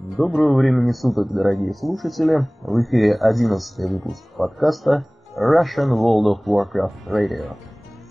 Доброго времени суток, дорогие слушатели! В эфире 11 выпуск подкаста Russian World of Warcraft Radio.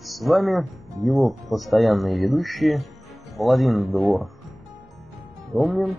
С вами его постоянные ведущие Паладин Дворф Домнин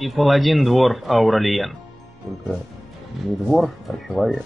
и Паладин Дворф Ауралиен. Только не Дворф, а человек.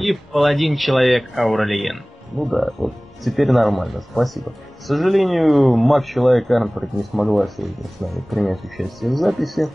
И Паладин Человек Ауралиен. Ну да, вот теперь нормально, спасибо. К сожалению, маг Человек Арнфорд не смогла сегодня с нами принять участие в записи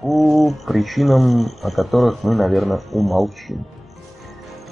по причинам, о которых мы, наверное, умолчим.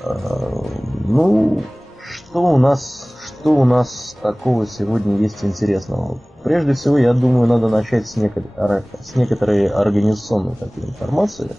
А, ну, что у нас, что у нас такого сегодня есть интересного? Прежде всего, я думаю, надо начать с, с некоторой организационной такой информации.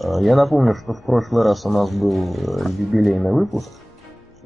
А, я напомню, что в прошлый раз у нас был э, юбилейный выпуск,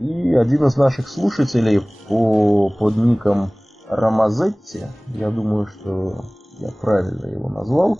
и один из наших слушателей по, под ником Рамазетти, я думаю, что я правильно его назвал,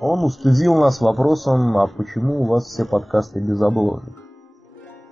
он устыдил нас вопросом, а почему у вас все подкасты без обложек?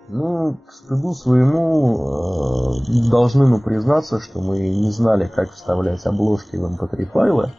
Ну, к стыду своему э, должны мы признаться, что мы не знали, как вставлять обложки в mp3 эм файлы.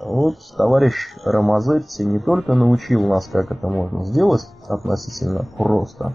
Вот товарищ Рамазетти не только научил нас, как это можно сделать относительно просто,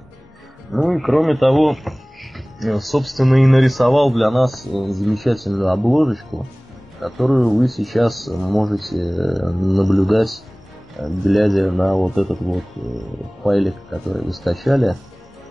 ну и кроме того, э, собственно, и нарисовал для нас э, замечательную обложечку, которую вы сейчас можете э, наблюдать, глядя на вот этот вот файлик, который вы скачали,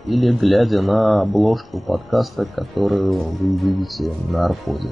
или глядя на обложку подкаста, которую вы видите на арподе.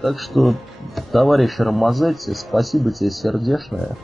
Так что, товарищ Рамазетти, спасибо тебе сердечное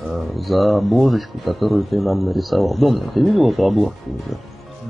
за обложечку, которую ты нам нарисовал. Домнин, ты видел эту обложку уже?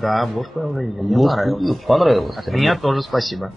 Да, обложку я уже видел. Мне понравилось. понравилось. От меня тоже спасибо.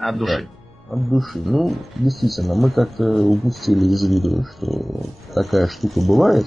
От души. Да, от души. Ну, действительно, мы как-то упустили из виду, что такая штука бывает.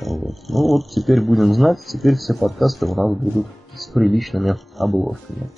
Вот. Ну вот теперь будем знать, теперь все подкасты у нас будут с приличными обложками.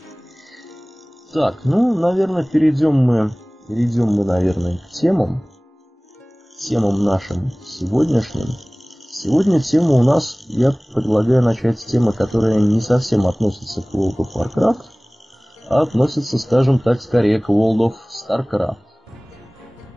Так, ну, наверное, перейдем мы, перейдем мы, наверное, к темам темам нашим сегодняшним. Сегодня тема у нас, я предлагаю начать с темы, которая не совсем относится к World of Warcraft, а относится, скажем так, скорее к World of Starcraft.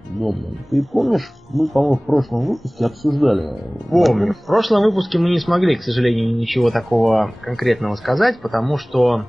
Домнин, ты помнишь, мы, по-моему, в прошлом выпуске обсуждали... Помню. В прошлом выпуске мы не смогли, к сожалению, ничего такого конкретного сказать, потому что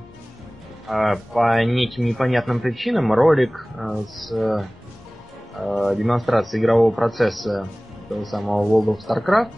э, по неким непонятным причинам ролик э, с э, демонстрации игрового процесса того самого World of StarCraft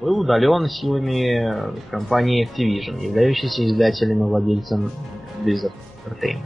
был удален силами компании Activision, являющейся издателем и владельцем Blizzard Entertainment.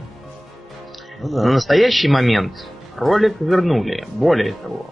Ну, да. На настоящий момент ролик вернули. Более того,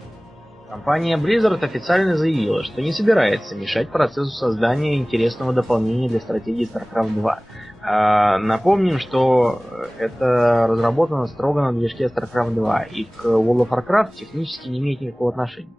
компания Blizzard официально заявила, что не собирается мешать процессу создания интересного дополнения для стратегии StarCraft 2. А, напомним, что это разработано строго на движке StarCraft 2 и к World of Warcraft технически не имеет никакого отношения.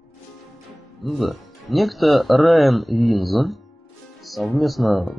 Ну да. Некто Райан Винзон совместно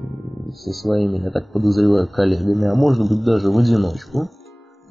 со своими, я так подозреваю, коллегами, а может быть даже в одиночку,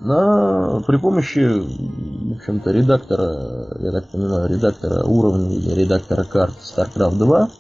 на, при помощи, в общем-то, редактора, я так понимаю, редактора уровней или редактора карт StarCraft 2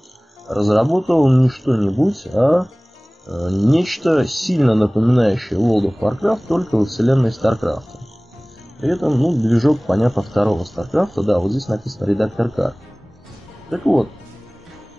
разработал не что-нибудь, а э, нечто сильно напоминающее World of Warcraft, только во вселенной StarCraft. При этом, ну, движок, понятно, второго StarCraft, да, вот здесь написано редактор карт. Так вот,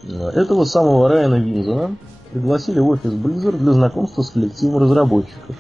этого самого Райана Винзона пригласили в офис Blizzard для знакомства с коллективом разработчиков.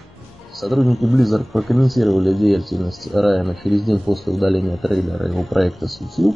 Сотрудники Blizzard прокомментировали деятельность Райана через день после удаления трейлера его проекта с YouTube,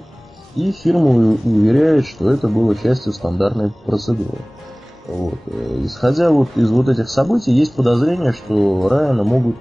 и фирма уверяет, что это было частью стандартной процедуры. Вот. Исходя вот из вот этих событий, есть подозрение, что Райана могут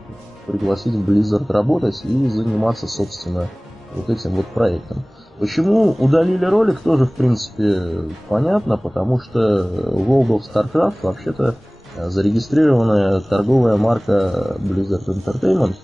пригласить в Blizzard работать и заниматься, собственно, вот этим вот проектом. Почему удалили ролик, тоже, в принципе, понятно, потому что World of StarCraft вообще-то зарегистрированная торговая марка Blizzard Entertainment,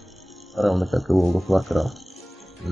равно как и World of Warcraft.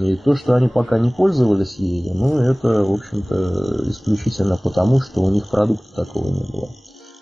И то, что они пока не пользовались ею, ну, это, в общем-то, исключительно потому, что у них продукта такого не было.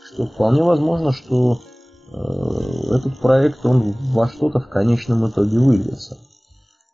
Что вполне возможно, что э, этот проект, он во что-то в конечном итоге выльется.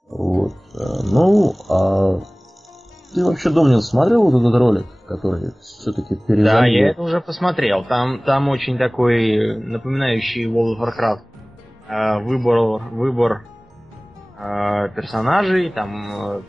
Вот. Э, ну, а ты вообще, Домнин, смотрел вот этот ролик, который все-таки перезалил? Да, я это уже посмотрел. Там, там очень такой напоминающий World of Warcraft э, выбор, выбор э, персонажей, там э,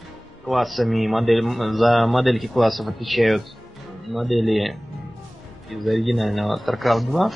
классами модель, за модельки классов отвечают модели из оригинального StarCraft 2.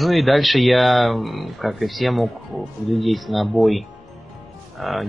Ну и дальше я, как и все, мог глядеть на бой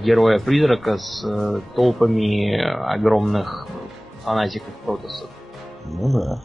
героя-призрака с э, толпами огромных фанатиков протосов. Ну да.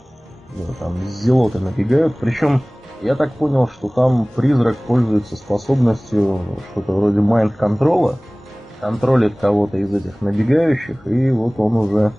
да там зелоты набегают. Причем я так понял, что там призрак пользуется способностью что-то вроде майнд-контрола, контролит кого-то из этих набегающих, и вот он уже,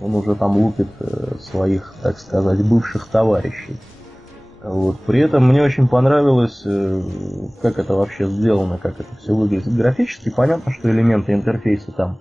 он уже там лупит э, своих, так сказать, бывших товарищей. Вот. При этом мне очень понравилось, э, как это вообще сделано, как это все выглядит графически. Понятно, что элементы интерфейса там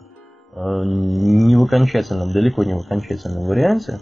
э, не в окончательном, далеко не в окончательном варианте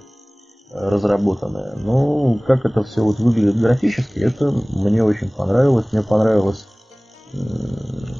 разработанное. Но как это все вот выглядит графически, это мне очень понравилось. Мне понравилась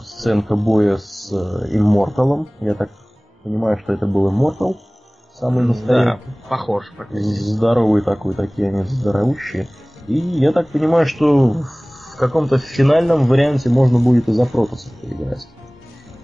сценка боя с Имморталом. Я так понимаю, что это был Иммортал. Самый настоящий. Да, похож. Здоровый такой, такие они здоровущие. И я так понимаю, что в каком-то финальном варианте можно будет и за протосов поиграть.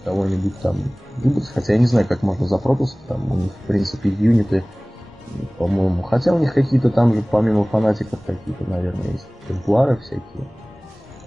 Кого-нибудь там выбрать. Хотя я не знаю, как можно за протосов. Там у них, в принципе, юниты, по-моему. Хотя у них какие-то там же, помимо фанатиков, какие-то, наверное, есть темплары всякие.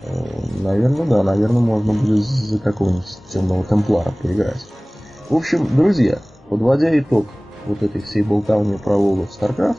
Э, наверное, да, наверное, можно будет за какого-нибудь темного темплара поиграть. В общем, друзья, подводя итог вот этой всей болтовни про Волу в StarCraft,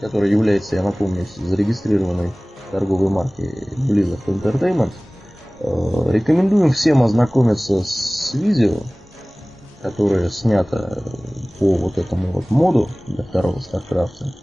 которая является, я напомню, зарегистрированной торговой маркой Blizzard Entertainment. Э, рекомендуем всем ознакомиться с видео, которое снято по вот этому вот моду для второго StarCraft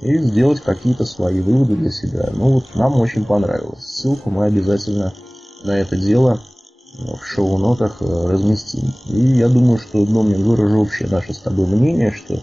и сделать какие-то свои выводы для себя. Ну вот нам очень понравилось. Ссылку мы обязательно на это дело в шоу-нотах э, разместим. И я думаю, что Домнин выражу общее наше с тобой мнение, что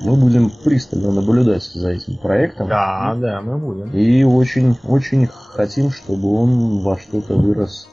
мы будем пристально наблюдать за этим проектом. Да, да, мы будем. И очень, очень хотим, чтобы он во что-то вырос,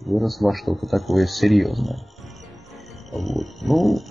вырос во что-то такое серьезное. Вот. Ну,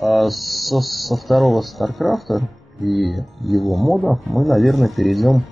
а со, со второго Старкрафта и его мода мы, наверное, перейдем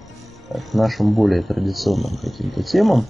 к нашим более традиционным каким-то темам.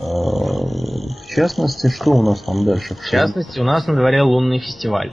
А, в частности, что у нас там дальше? В частности, у нас на дворе лунный фестиваль.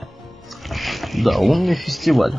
Да, лунный фестиваль.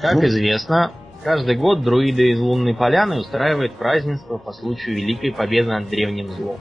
Как ну, известно, каждый год друиды из Лунной Поляны устраивают празднество по случаю Великой Победы над Древним Злом.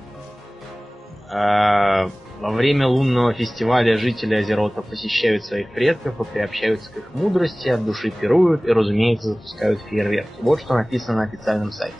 А, во время лунного фестиваля жители Азерота посещают своих предков и приобщаются к их мудрости, от души пируют и, разумеется, запускают фейерверки. Вот что написано на официальном сайте.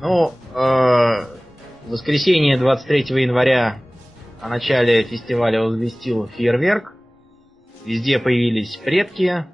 Ну, э, в воскресенье 23 января о начале фестиваля возвестил фейерверк, Везде появились предки,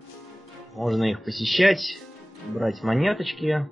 можно их посещать, брать монеточки.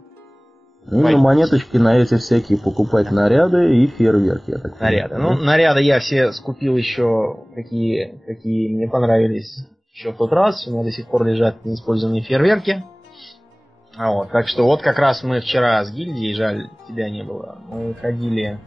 Ну, на монеточки на эти всякие покупать наряды и фейерверки, я так Наряды. Ну, наряды я все скупил еще, какие, какие мне понравились еще в тот раз. У меня до сих пор лежат неиспользованные фейерверки. А вот, так что вот как раз мы вчера с гильдией, жаль, тебя не было, мы ходили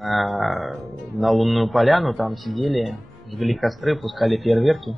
а, на лунную поляну, там сидели, жгли костры, пускали фейерверки.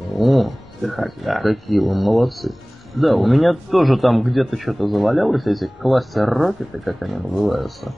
О, да. какие вы молодцы. Да, у меня тоже там где-то что-то завалялось, эти кластер-рокеты, как они называются,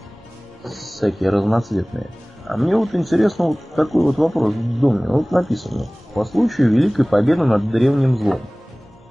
всякие разноцветные. А мне вот интересно вот такой вот вопрос в доме. Вот написано, по случаю Великой Победы над Древним Злом.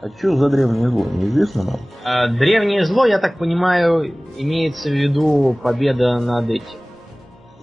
А что за древнее зло, неизвестно нам? А, древнее зло, я так понимаю, имеется в виду победа над этим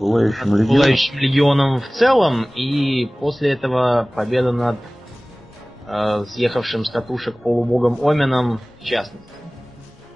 Пылающим легионом. Пылающим легионом в целом, и после этого победа над э, съехавшим с катушек полубогом Оменом в частности.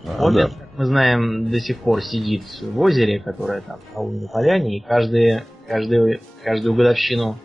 А, Омен, да. как мы знаем, до сих пор сидит в озере, которое там на поляне, и каждый, каждый, каждую годовщину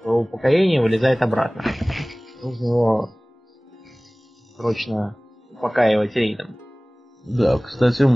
своего упокоения вылезает обратно. Нужно его срочно упокаивать рейдом. Да, кстати,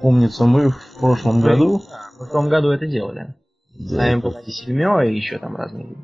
помнится, мы в прошлом году... В прошлом году это делали. Да, С нами был Сельмё и еще там разные люди.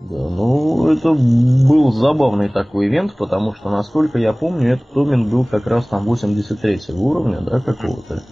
Да, ну это был забавный такой ивент, потому что, насколько я помню, этот Томин был как раз там 83 уровня, да, какого-то.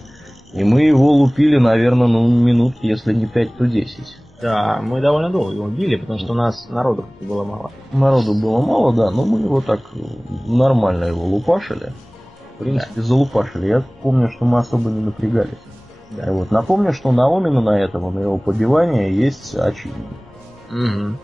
И мы его лупили, наверное, ну, минут, если не 5, то 10. Да, мы довольно долго его били, потому что у нас народу было мало. Народу было мало, да, но мы его так нормально его лупашили. В принципе, да. залупашили. Я помню, что мы особо не напрягались. Да. Вот. Напомню, что на на этом, на его побивание есть очевидно. Угу.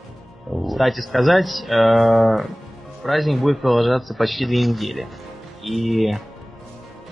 Вот. Кстати сказать, э, праздник будет продолжаться почти две недели. И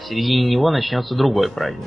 в середине него начнется другой праздник.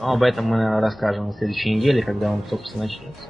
Но об этом мы расскажем на следующей неделе, когда он, собственно, начнется.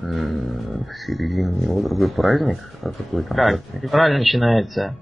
В середине него другой праздник? А какой там как? праздник? Февраль начинается.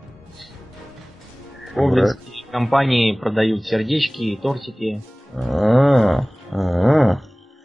Гоблинские компании продают сердечки и тортики. А, а,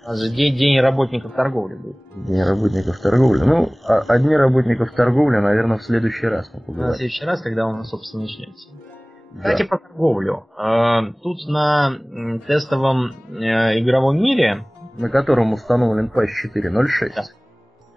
а же день, день работников торговли будет. День работников торговли. Ну, а, о дне работников торговли, наверное, в следующий раз мы поговорим. В следующий раз, когда он, собственно, начнется. Кстати, да. про торговлю. А, тут на тестовом э, игровом мире... На котором установлен PAS 4.06. Да.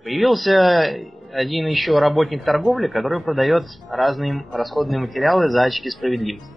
Появился один еще работник торговли, который продает разные расходные материалы за очки справедливости.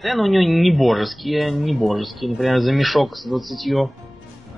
Цены у него не божеские, не божеские. Например, за мешок с 20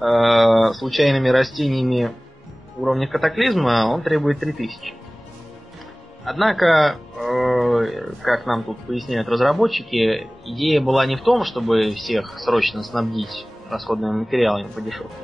э, случайными растениями уровня катаклизма он требует 3000. Однако, э, как нам тут поясняют разработчики, идея была не в том, чтобы всех срочно снабдить расходными материалами по дешевке,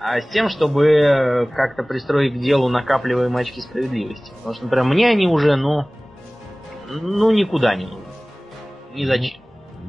а с тем, чтобы как-то пристроить к делу накапливаемые очки справедливости. Потому что, например, мне они уже, ну, ну никуда не нужны. Ни зачем.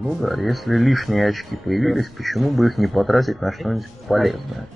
Ну да, если лишние очки появились, почему бы их не потратить на что-нибудь полезное?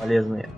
Полезные.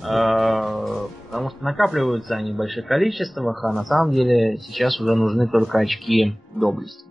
А, потому что накапливаются они в больших количествах, а на самом деле сейчас уже нужны только очки доблести.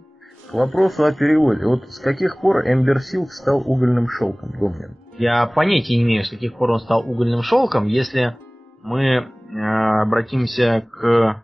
К вопросу о переводе. Вот с каких пор Эмбер Силк стал угольным шелком, Домнин? Я понятия не имею, с каких пор он стал угольным шелком. Если мы э, обратимся к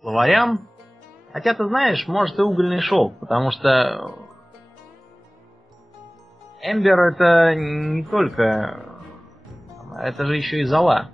словарям, хотя ты знаешь, может и угольный шелк, потому что Эмбер это не только это же еще и зола.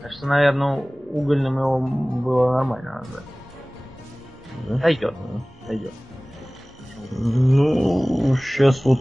Так что, наверное, угольным его было нормально назвать. Да? Сойдет. Ну, сейчас вот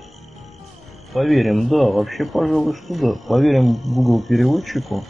поверим, да, вообще, пожалуй, что да. Поверим Google переводчику.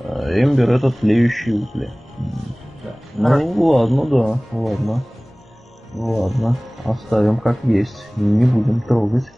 Эмбер это тлеющий угли. Да. Ну, Хорошо. ладно, да, ладно. Ладно, оставим как есть, не будем трогать.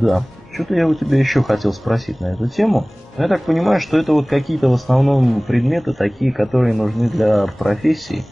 Да. Что-то я у тебя еще хотел спросить на эту тему. Я так понимаю, что это вот какие-то в основном предметы такие, которые нужны для профессии.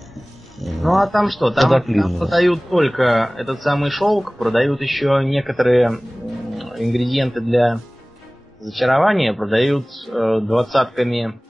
Ну а там что? Там, там продают только этот самый шелк, продают еще некоторые ингредиенты для зачарования, продают э, двадцатками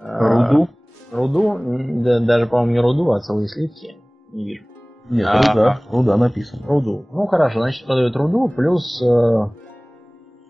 э, руду. Руду, да, даже, по-моему, не руду, а целые сливки. Не вижу. Нет, а, руда, руда написано. Руду. Ну хорошо, значит продают руду плюс э,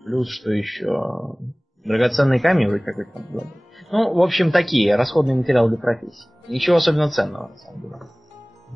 Плюс, что еще? Драгоценный камень вроде какой-то там. Ну, в общем, такие расходные материалы для профессии. Ничего особенно ценного, на самом деле.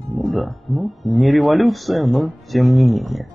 Ну да. Ну, не революция, но тем не менее.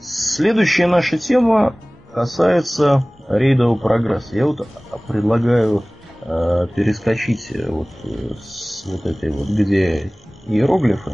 Следующая наша тема касается рейдового прогресса. Я вот предлагаю э, перескочить вот э, с вот этой вот, где иероглифы,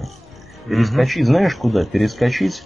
перескочить, mm-hmm. знаешь куда? Перескочить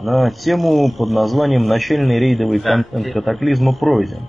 на тему под названием «Начальный рейдовый да. контент катаклизма пройден».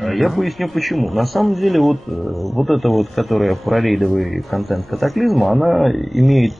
Mm-hmm. Я поясню почему. На самом деле вот, э, вот эта вот, которая про рейдовый контент катаклизма, она имеет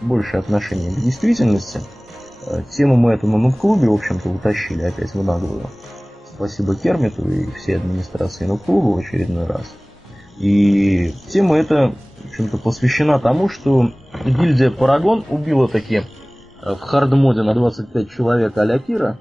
больше отношения к действительности. Э, тему мы эту на нут-клубе, в общем-то, утащили опять в наглую. Спасибо Кермиту и всей администрации нут-клуба в очередной раз. И тема эта, в общем-то, посвящена тому, что гильдия Парагон убила такие Э, в хардмоде на 25 человек а Кира,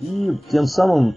и тем самым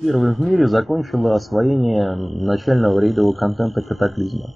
первым в мире закончила освоение начального рейдового контента катаклизма.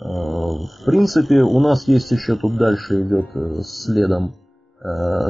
Э, в принципе, у нас есть еще тут дальше идет э, следом,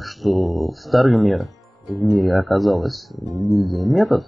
что вторыми в мире оказалась гильдия Метод,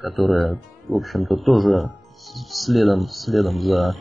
которая, в общем-то, тоже следом, следом за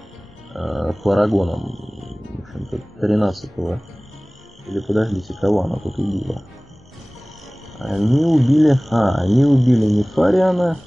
э, Парагоном, в общем-то, 13 или подождите, кого она тут убила? Они убили... А, они убили Нефариана.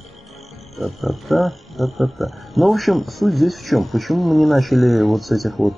Та-та-та, та-та-та. Ну, в общем, суть здесь в чем? Почему мы не начали вот с этих вот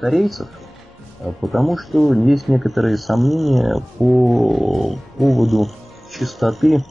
корейцев? А потому что есть некоторые сомнения по поводу чистоты,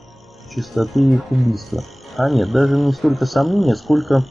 чистоты их убийства. А нет, даже не столько сомнения, сколько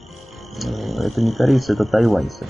э, это не корейцы, это тайваньцы.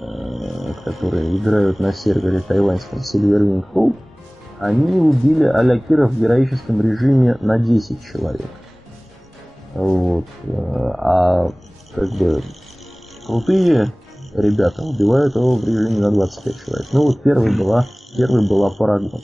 Э, которые играют на сервере тайваньском Silverwing Hope, они убили Алякира в героическом режиме на 10 человек. Вот. А как бы крутые ребята убивают его в режиме на 25 человек. Ну вот первый была, первый была Парагон.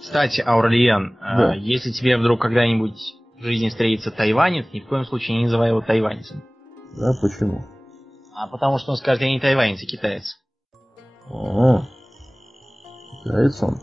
Кстати, Аурлиен, а, да. если тебе вдруг когда-нибудь в жизни встретится тайванец, ни в коем случае не называй его тайваньцем. Да, почему? А потому что он скажет, я не тайванец, а китаец. О, китаец он.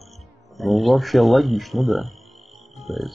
Ну, вообще логично, да. Китаец.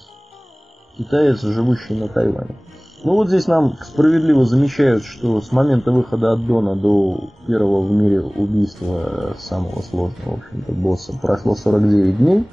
Китаец, живущий на Тайване. Ну вот здесь нам справедливо замечают, что с момента выхода от Дона до первого в мире убийства самого сложного, в общем-то, босса прошло 49 дней.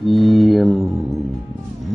И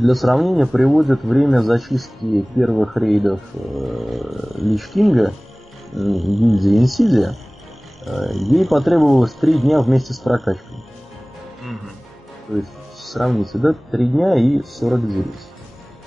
для сравнения приводят время зачистки первых рейдов э, Лич Кинга, гильдии Инсидия. Э, ей потребовалось 3 дня вместе с прокачкой. То есть сравните, да, 3 дня и 49.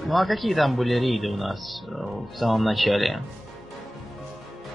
Ну а какие там были рейды у нас э, в самом начале?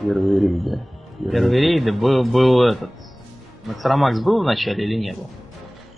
Первые рейды. Первые, Первые рейды был, был этот. Максрамакс был в начале или не был?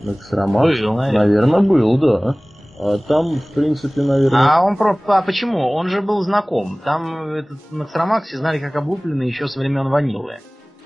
Максрамакс, был, наверное. наверное, был, да. А там, в принципе, наверное... А он про... А почему? Он же был знаком. Там этот Максрамакс все знали как облупленный еще со времен Ванилы.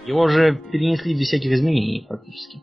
Его же перенесли без всяких изменений практически.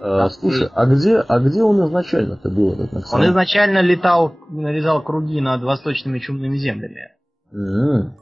А, слушай, а где, а где он изначально-то был, этот Наксамак? Он изначально летал, нарезал круги над восточными чумными землями. Mm.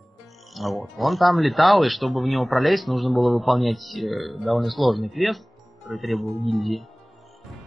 Вот. Он там летал, и чтобы в него пролезть, нужно было выполнять э, довольно сложный квест, который требовал гильдии,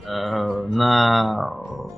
э, на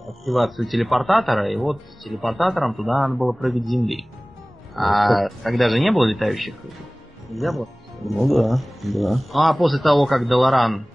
активацию телепортатора, и вот с телепортатором туда надо было прыгать с земли. А когда же не было летающих, нельзя было. Ну да, да. Ну а после того, как Деларан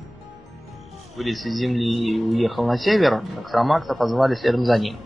вылез из земли и уехал на север, Аксрамакса позвали следом за ним,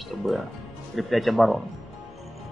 чтобы укреплять оборону.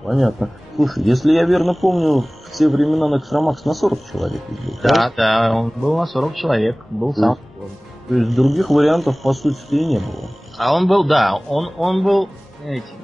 Понятно. Слушай, если я верно помню, в те времена Наксрамакс на 40 человек был. Да, да, да, он был на 40 человек, был то сам. то есть других вариантов по сути и не было. А он был, да, он, он был этим.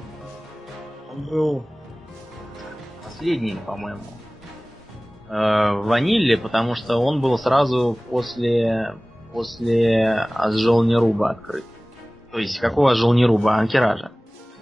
Он был последним, по-моему. Э, в ваниле, потому что он был сразу после после Азжолнируба открыт. То есть какого Азжолнируба? Анкеража.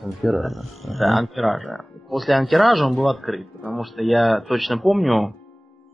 Анкеража. Да, Анкеража. После Анкеража он был открыт, потому что я точно помню,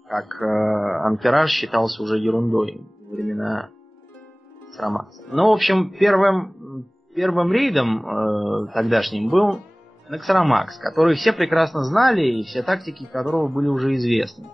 как э, Анкераж считался уже ерундой во времена Срамакса. Ну, в общем, первым, первым рейдом э, тогдашним был Нексарамакс, который все прекрасно знали, и все тактики которого были уже известны.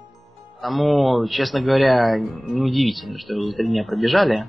Тому, честно говоря, неудивительно, что за три дня пробежали.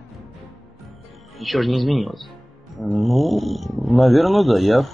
Ничего же не изменилось. Ну, наверное, да. Я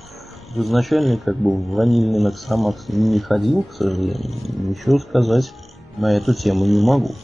в изначальный как бы в ванильный Наксамакс не ходил, к сожалению. Ничего сказать на эту тему не могу.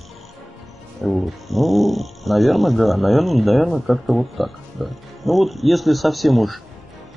Вот. Ну, наверное, да. Наверное, наверное, как-то вот так. Да. Ну вот, если совсем уж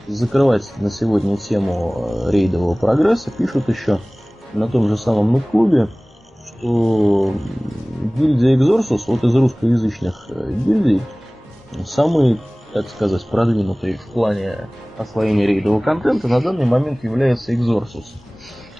закрывать на сегодня тему э, рейдового прогресса, пишут еще на том же самом клубе что гильдия Exorsus, вот из русскоязычных э, гильдий, самый, так сказать, продвинутый в плане освоения рейдового контента на данный момент является Exorsus,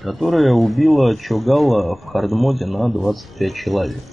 которая убила Чогала в хардмоде на 25 человек.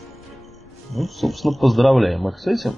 Ну, собственно, поздравляем их с этим.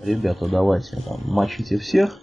Ребята, давайте там мочите всех.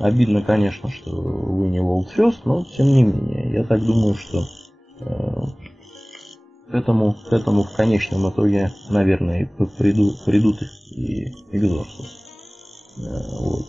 Обидно, конечно, что вы не World First, но тем не менее, я так думаю, что э, к этому, к этому в конечном итоге, наверное, придут, придут и Экзорсус. Вот.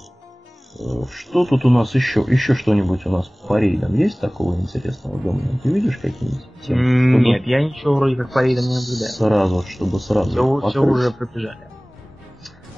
Э, что тут у нас еще? Еще что-нибудь у нас по рейдам есть такого интересного дома? Ты видишь какие-нибудь темы? Нет, я ничего вроде как по рейдам не наблюдаю. Сразу, чтобы сразу. Все, все уже пробежали.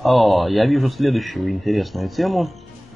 А, я вижу следующую интересную тему,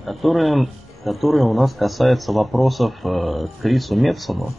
которая, которая у нас касается вопросов э, Крису Метсону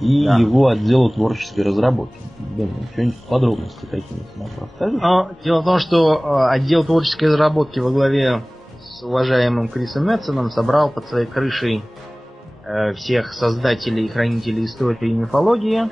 и да. его отделу творческой разработки. Думаю, что-нибудь подробности какие-нибудь нам расскажешь? А, дело в том, что а, отдел творческой разработки во главе с уважаемым Крисом Мэтсоном собрал под своей крышей э, всех создателей и хранителей истории и мифологии,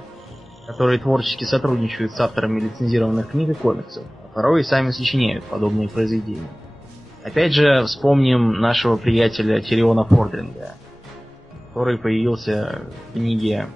которые творчески сотрудничают с авторами лицензированных книг и комиксов, а порой и сами сочиняют подобные произведения. Опять же, вспомним нашего приятеля Тириона Фордринга, который появился в книге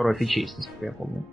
кровь и честь, насколько я помню.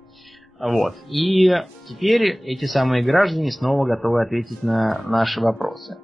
Вот. И теперь эти самые граждане снова готовы ответить на наши вопросы.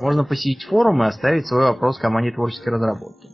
Можно посетить форум и оставить свой вопрос команде творческой разработки.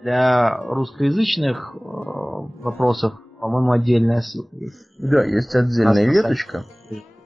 Для русскоязычных э, вопросов, по-моему, отдельная ссылка есть. Да, есть отдельная веточка.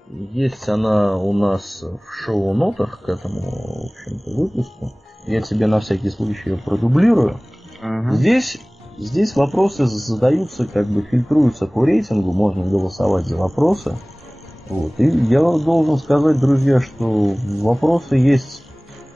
Есть она у нас в шоу-нотах к этому, в общем-то, выпуску. Я тебе на всякий случай ее продублирую. Угу. Здесь, здесь вопросы задаются, как бы фильтруются по рейтингу, можно голосовать за вопросы. Вот. И я должен сказать, друзья, что вопросы есть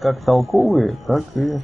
как толковые, так и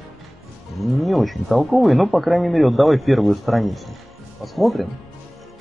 не очень толковые, но, по крайней мере, вот давай первую страницу посмотрим.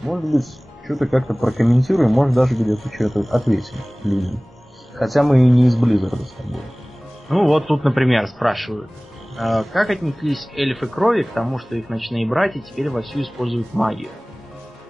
Может быть, что-то как-то прокомментируем, может даже где-то что-то ответим людям. Хотя мы и не из Blizzard с тобой. Ну вот тут, например, спрашивают. А как отнеслись эльфы крови к тому, что их ночные братья теперь вовсю используют магию?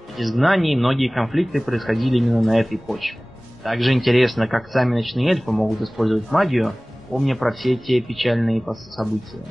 Ведь изгнания и многие конфликты происходили именно на этой почве. Также интересно, как сами ночные эльфы могут использовать магию, помня про все те печальные события.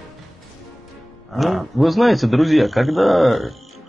Ну, а... вы знаете, друзья, когда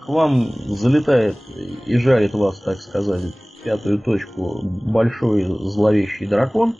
к вам залетает и жарит вас, так сказать, пятую точку большой зловещий дракон,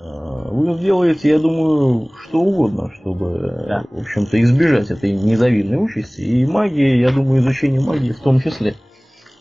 вы сделаете, я думаю, что угодно, чтобы, да. в общем-то, избежать этой незавидной участи. И магия, я думаю, изучение магии в том числе.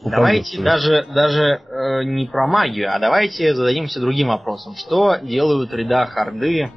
Давайте даже, даже э, не про магию, а давайте зададимся другим вопросом. Что делают ряда Харды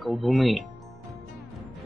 колдуны?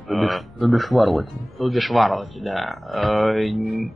То бишь варлоки. То бишь варлоки, да. Э,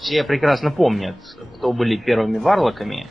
все прекрасно помнят, кто были первыми варлоками.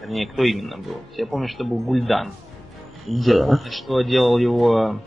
Вернее, кто именно был. Все помнят, что был Гульдан. Да. помнят, что делал его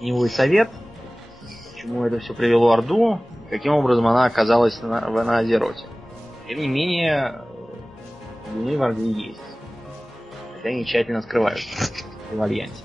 теневой совет, почему это все привело Орду, каким образом она оказалась на, на Азероте. Тем не менее, Луны в Орде есть. Хотя они тщательно скрываются в Альянсе.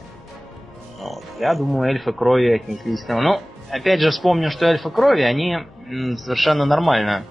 Вот. Я думаю, эльфы крови отнеслись к тому. Ну, опять же, вспомню, что эльфы крови, они совершенно нормально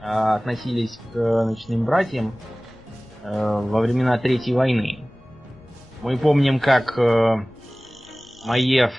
э, относились к ночным братьям э, во времена Третьей войны. Мы помним, как э, Маев,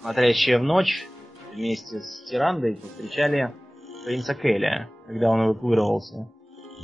смотрящая в ночь, вместе с Тирандой встречали принца Келля, когда он эвакуировался.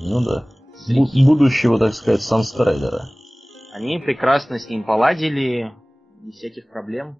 Ну да. Бу- будущего, так сказать, Санстрайдера. Они прекрасно с ним поладили, без всяких проблем.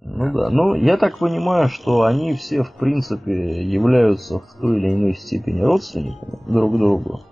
Ну да, ну я так понимаю, что они все в принципе являются в той или иной степени родственниками друг другу.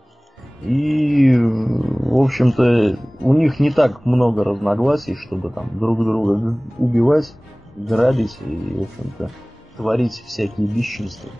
И, в общем-то, у них не так много разногласий, чтобы там друг друга убивать, грабить и, в общем-то, творить всякие бесчинства.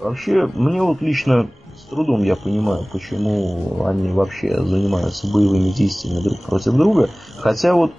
Вообще, мне вот лично с трудом я понимаю, почему они вообще занимаются боевыми действиями друг против друга. Хотя вот,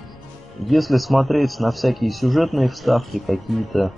если смотреть на всякие сюжетные вставки, какие-то,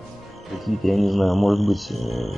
какие-то, я не знаю, может быть, э,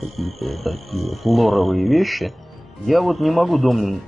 какие-то такие вот лоровые вещи, я вот не могу, Домнин,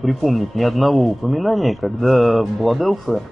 припомнить ни одного упоминания, когда Бладелфы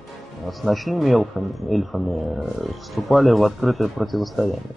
с ночными эльфами, эльфами э, вступали в открытое противостояние.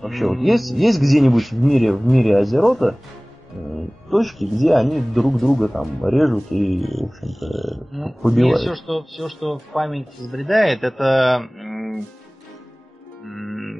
Вообще, вот есть, есть где-нибудь в мире, в мире Азерота Э, точки, где они друг друга там режут и, в общем-то, ну, побивают. Все что, все, что в память взбредает, это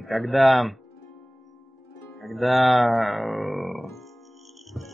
когда, когда э,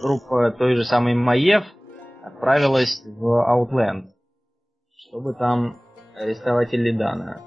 группа той же самой Маев отправилась в Outland, чтобы там арестовать Иллидана.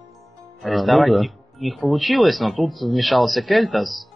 Арестовать а, ну да. их, их получилось, но тут вмешался Кель'тас,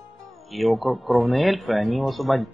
и его кровные эльфы, они его освободили.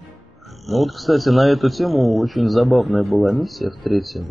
Ну вот, кстати, на эту тему очень забавная была миссия в третьем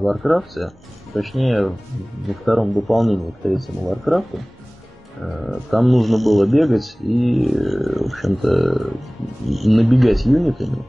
Варкрафте, точнее, во втором дополнении к третьему Варкрафту. Э, там нужно было бегать и, в общем-то, набегать юнитами.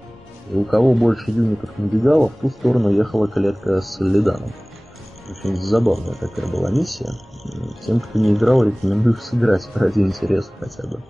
И у кого больше юнитов набегало, в ту сторону ехала клетка с Лиданом. Очень забавная такая была миссия. Тем, кто не играл, рекомендую сыграть ради интереса хотя бы.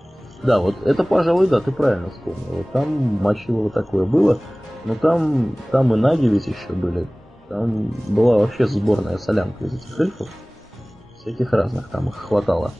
Да, вот это, пожалуй, да, ты правильно вспомнил. Вот там мочилово такое было. Но там, там и наги ведь еще были. Там была вообще сборная солянка из этих эльфов. Всяких разных там их хватало.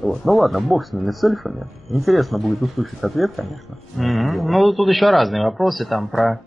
Вот. Ну ладно, бог с ними, с эльфами. Интересно будет услышать ответ, конечно. Mm-hmm. Ну, тут еще разные вопросы там про,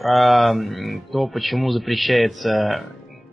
про то, почему запрещается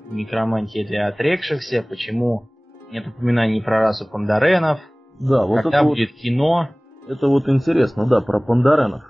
некромантия для отрекшихся, почему нет упоминаний про расу пандаренов, да, вот Когда это будет вот, кино? Это вот интересно, да, про пандаренов.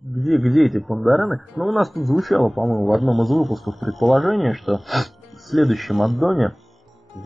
где, где эти пандарены? Ну, у нас тут звучало, по-моему, в одном из выпусков предположение, что в следующем аддоне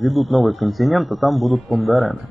ведут новый континент, а там будут пандарены.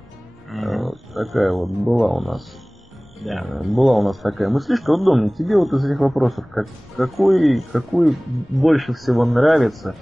Mm-hmm. Вот такая вот была у нас. Да. Э, была у нас такая мыслишка. Вот, Домни, тебе вот из этих вопросов, как, какой, какой больше всего нравится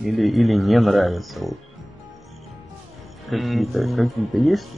или, или не нравится? Вот. Какие-то, mm-hmm. какие-то есть?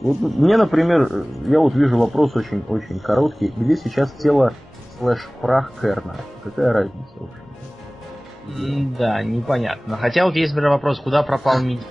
Вот мне, например, я вот вижу вопрос очень-очень короткий. Где сейчас тело слэш прах Керна? Какая разница, в общем? Да, непонятно. Хотя вот есть, например, вопрос, куда пропал Медив?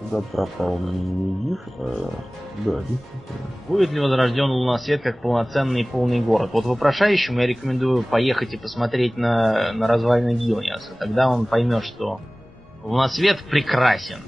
Куда пропал Медив? Э, да, действительно. Будет ли возрожден Лунасвет как полноценный полный город? Вот вопрошающему я рекомендую поехать и посмотреть на, на развалины Гилниаса. Тогда он поймет, что Лунасвет прекрасен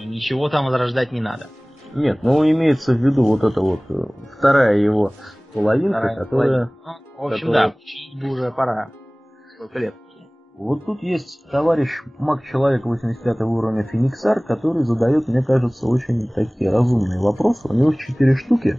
и ничего там возрождать не надо. Нет, ну имеется в виду вот это вот э, вторая его половинка, вторая которая... Половинка. Ну, в общем, которая... да, уже пора. Сколько лет? Вот тут есть товарищ маг-человек 85 уровня Фениксар, который задает, мне кажется, очень такие разумные вопросы. У него четыре штуки,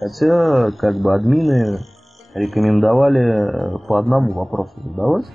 хотя как бы админы рекомендовали э, по одному вопросу задавать.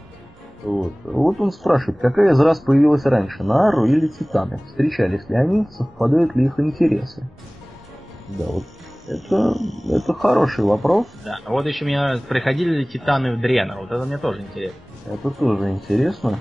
Вот. вот он спрашивает, какая из раз появилась раньше, Наару или Титаны? Встречались ли они, совпадают ли их интересы? Да, вот это, это хороший вопрос. Да, вот еще меня приходили ли Титаны в Дренер, вот это мне тоже интересно. Это тоже интересно.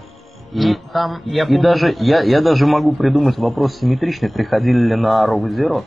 И, ну, там, я и даже я, я даже могу придумать вопрос симметричный, приходили ли на Ару в Зеро?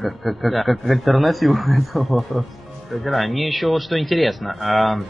Как, как, да. как, как альтернативу этого вопроса. Да, мне еще вот что интересно. А,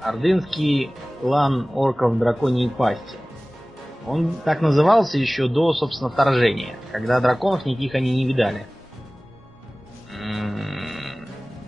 Ордынский клан орков драконьей пасти. Он так назывался еще до, собственно, вторжения, когда драконов никаких они не видали.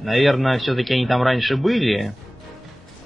Наверное, все-таки они там раньше были.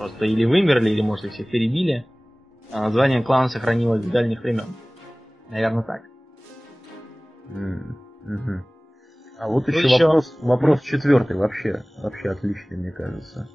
Просто или вымерли, или, может, их всех перебили. А название клана сохранилось с дальних времен. Наверное, так. А вот еще, еще вопрос, вопрос четвертый, вообще, вообще отличный, мне кажется.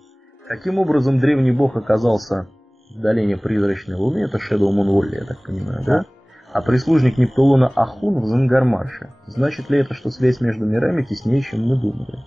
Каким образом древний бог оказался в долине призрачной луны? Это Shadow Moon Valley, я так понимаю, да? А прислужник Нептулона Ахун в Зангармарше. Значит ли это, что связь между мирами теснее, чем мы думали?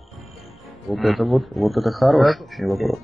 Вот это вот, вот это хороший очень вопрос.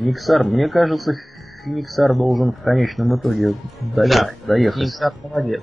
Фениксар, мне кажется, Фениксар должен в конечном итоге доехать. Да, доехать. Фениксар молодец.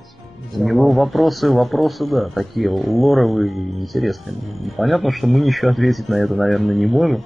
У него вопросы, вопросы, да, такие лоровые и интересные. Понятно, что мы ничего ответить на это, наверное, не можем.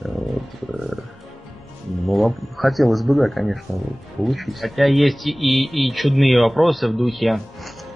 Вот. Э, ну, хотелось бы, да, конечно, получить. Хотя есть и, и, чудные вопросы в духе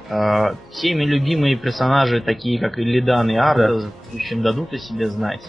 э, всеми любимые персонажи, такие как Илидан и Арта, да. в будущем дадут о себе знать.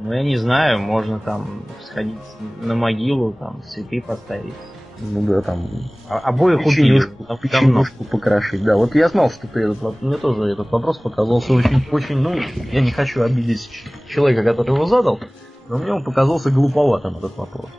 Ну, я не знаю, можно там сходить на могилу, там цветы поставить. Ну да, там... А, обоих печенюшку, убили. Печенюшку покрошить, да. Вот я знал, что ты этот вопрос... Мне тоже этот вопрос показался очень, очень, ну, я не хочу обидеть человека, который его задал, но мне он показался глуповатым, этот вопрос.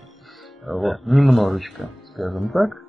Вот, да. немножечко, скажем так.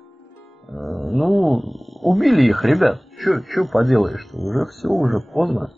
Э, ну, убили их, ребят. Что поделаешь-то? Уже все, уже поздно.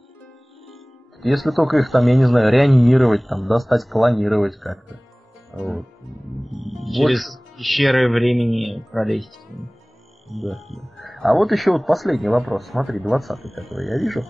Если только их там, я не знаю, реанимировать, там, достать, клонировать как-то. Вот. Через Больше пещеры времени пролезть. Да, да. А вот еще вот последний вопрос, смотри, 20 который я вижу.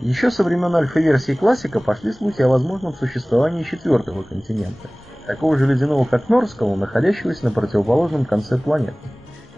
Еще со времен альфа-версии классика пошли слухи о возможном существовании четвертого континента, такого же ледяного, как Норского, находящегося на противоположном конце планеты.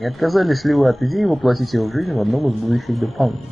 Не отказались ли вы от идеи воплотить его в жизнь в одном из будущих дополнений?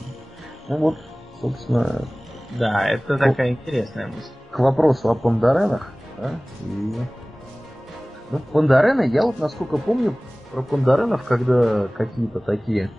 Ну вот, собственно... Да, это такая интересная мысль. К вопросу о Пандаренах, да, и ну, Пандарены, я вот насколько помню, про Пандаренов, когда какие-то такие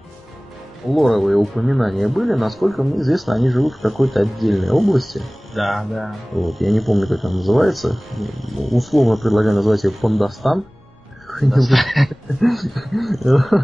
лоровые упоминания были, насколько мне известно, они живут в какой-то отдельной области. Да, да. Вот, я не помню, как она называется. Условно предлагаю назвать ее Пандастан.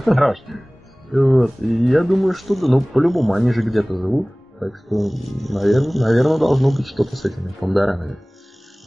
Хорош. Вот. И я думаю, что да, ну по-любому они же где-то живут. Так что, наверное, наверное, должно быть что-то с этими пандаранами.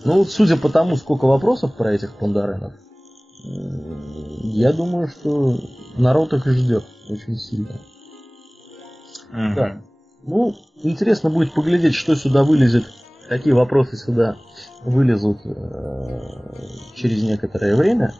Ну, вот судя по тому, сколько вопросов про этих пандаренов, я думаю, что народ их ждет очень сильно. Угу. Да. Ну, интересно будет поглядеть, что сюда вылезет, какие вопросы сюда вылезут э, через некоторое время.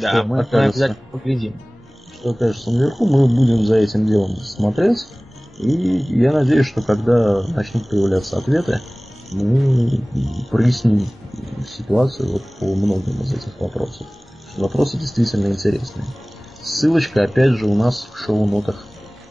Да, мы окажется, обязательно поглядим. Что окажется наверху, мы будем за этим делом смотреть. И я надеюсь, что когда начнут появляться ответы, мы проясним ситуацию вот по многим из этих вопросов. Вопросы действительно интересные. Ссылочка опять же у нас в шоу-нотах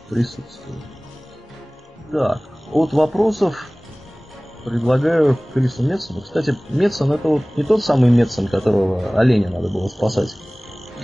присутствует. Так, от вопросов предлагаю Крису Метсону. Кстати, Метсон это вот не тот самый Метсон, которого оленя надо было спасать.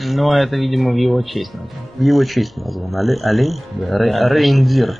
Ну, это, видимо, в его честь назван. В его честь назван. Оле... Олень? Да, Рей... да Рейндир.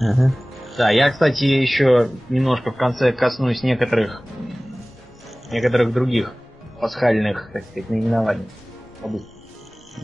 Ага. Да, я, кстати, еще немножко в конце коснусь некоторых некоторых других пасхальных, так сказать, наименований.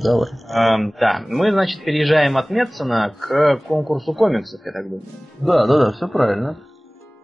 Давай. Эм, да, мы, значит, переезжаем от Метсона к конкурсу комиксов, я так думаю. Да, да, да, все правильно.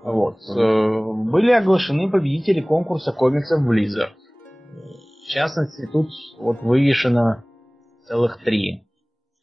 Вот. Э, были оглашены победители конкурса комиксов Blizzard. В частности, тут вот вывешено целых три.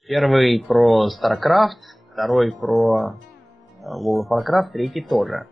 Первый про StarCraft, второй про э, World of Warcraft, третий тоже.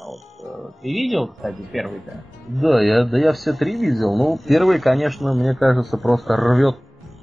А вот, э, ты видел, кстати, первый-то? Да, я, да я все три видел. Ну, первый, конечно, мне кажется, просто рвет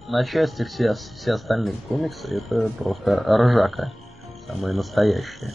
на части все, все остальные комиксы. Это просто ржака. Самое настоящее.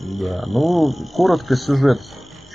Да, ну, коротко сюжет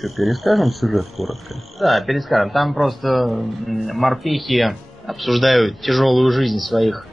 что, перескажем сюжет коротко? Да, перескажем. Там просто морпехи обсуждают тяжелую жизнь своих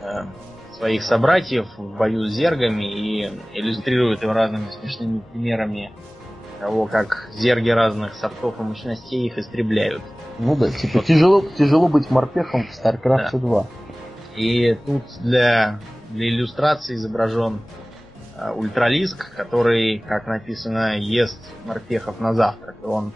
э, своих собратьев в бою с зергами и иллюстрируют им разными смешными примерами того, как зерги разных сортов и мощностей их истребляют. Ну да, типа вот. тяжело, тяжело быть морпехом в StarCraft да. 2. И тут для, для иллюстрации изображен Э, ультралиск, который, как написано, ест морпехов на завтрак. И он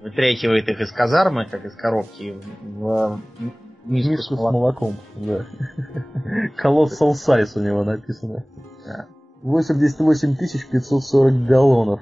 вытряхивает их из казармы, как из коробки, в миску, миску с молоком. С молоком да. Colossal size у него написано. Да. 88 540 галлонов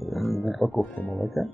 в упаковке молока.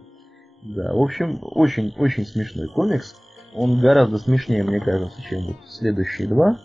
Да, в общем, очень-очень смешной комикс. Он гораздо смешнее, мне кажется, чем вот следующие два.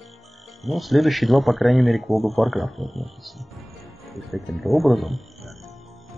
Но следующие два, по крайней мере, к World of Warcraft относятся каким-то образом.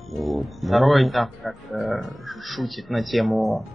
Вот. Второй там как-то шутит на тему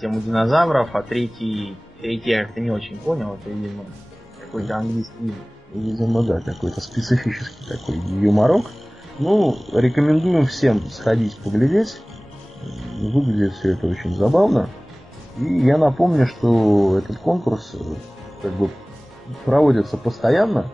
тему динозавров, а третий, третий я как-то не очень понял, это, видимо, какой-то английский Видимо, да, какой-то специфический такой юморок. Ну, рекомендуем всем сходить поглядеть. Выглядит все это очень забавно. И я напомню, что этот конкурс э, как бы проводится постоянно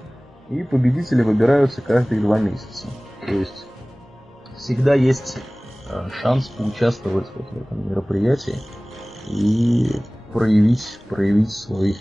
и победители выбираются каждые два месяца. То есть всегда есть э, шанс поучаствовать вот в этом мероприятии и проявить, проявить свой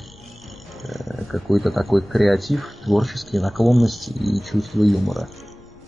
э, какой-то такой креатив, творческие наклонности и чувство юмора.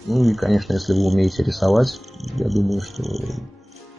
Ну и, конечно, если вы умеете рисовать, я думаю, что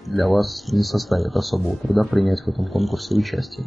для вас не составит особого труда принять в этом конкурсе участие.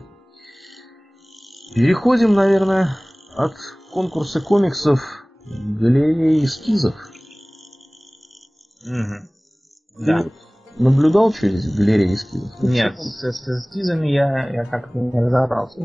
Переходим, наверное, от конкурса комиксов галереи эскизов. Угу. Да. Наблюдал в галерее эскизов? Нет, с, с эскизами я, я как-то не разобрался.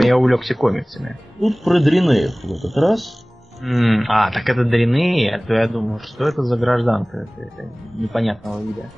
Я увлекся комиксами. Тут про Дринеев в этот раз. Mm, а, так это Дринеи, а то я думаю, что это за гражданка это, это непонятного вида.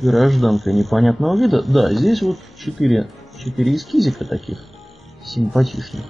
Гражданка непонятного вида? Да, здесь вот четыре, четыре эскизика таких симпатичных.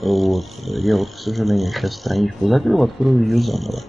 Вот. Я вот, к сожалению, сейчас страничку закрыл, открою ее заново.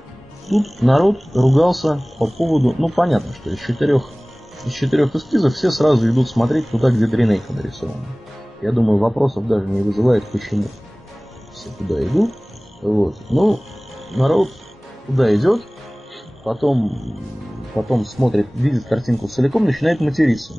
Тут народ ругался по поводу, ну понятно, что из четырех, из четырех эскизов все сразу идут смотреть туда, где дренейка нарисована. Я думаю, вопросов даже не вызывает, почему. Все туда идут. Вот. Ну, народ туда идет, потом, потом смотрит, видит картинку целиком, начинает материться.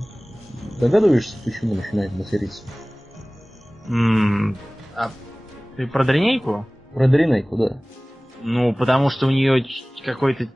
Догадываешься, почему начинает материться? Mm, а ты про Дринейку? Про Дринейку, да. Ну, потому что у нее какой-то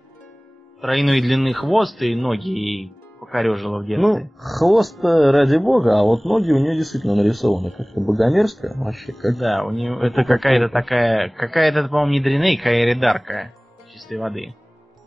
тройной длины хвост и ноги ей покорежило в детстве. Ну, хвост ради бога, а вот ноги у нее действительно нарисованы как-то богомерзко вообще. Как... Да, у нее это какая-то такая, какая-то, по-моему, не Дринейка, а Эридарка чистой воды.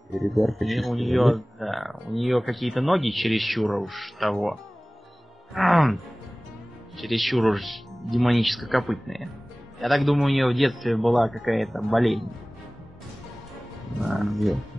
Эридарка чистой у нее? Да, у нее какие-то ноги чересчур уж того. чересчур уж демоническо-копытные. Я так думаю, у нее в детстве была какая-то болезнь. Да.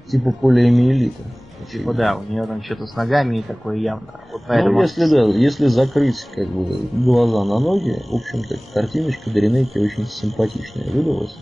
Типа полиомиелита. Типа да, у нее там что-то с ногами и такое явно. Вот на ну, если да, если закрыть как бы глаза на ноги, в общем-то, картиночка Дринейки очень симпатичная выдалась.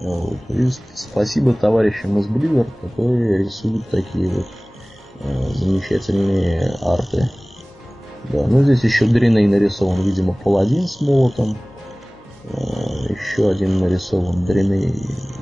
Вот. И спасибо товарищам из Blizzard, которые рисуют такие вот э, замечательные арты. Да, ну здесь еще Дриней нарисован, видимо, паладин с молотом. Э, еще один нарисован Дриней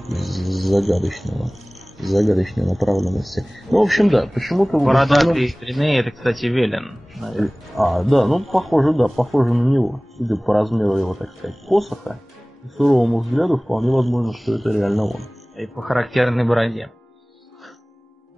из загадочного загадочной направленности. Ну, в общем, да, почему-то... Бородатый основном... Дриней, это, кстати, Велен. Наверное. А, да, ну, похоже, да, похоже на него. Судя по размеру его, так сказать, посоха и суровому взгляду, вполне возможно, что это реально он. И по характерной бороде.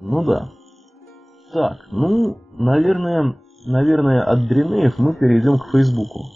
Ну да. Так, ну, наверное, наверное, от Дринеев мы перейдем к Фейсбуку.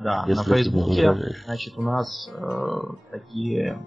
Да, на Фейсбуке, значит, у нас э, такие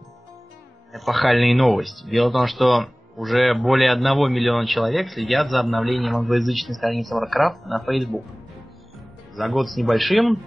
эпохальные новости. Дело в том, что уже более одного миллиона человек следят за обновлением англоязычной страницы Warcraft на Facebook. За год с небольшим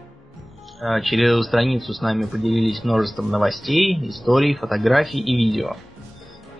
э, через эту страницу с нами поделились множеством новостей, историй, фотографий и видео.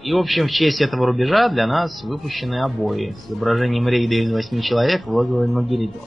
И, в общем, в честь этого рубежа для нас выпущены обои с изображением рейда из восьми человек в логове Магеридона.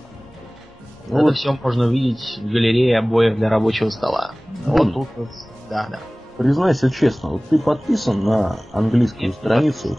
Вот. Это все можно увидеть в галерее обоев для рабочего стола. Вот тут вот, да, да признайся честно, вот ты подписан на английскую Нет, страницу.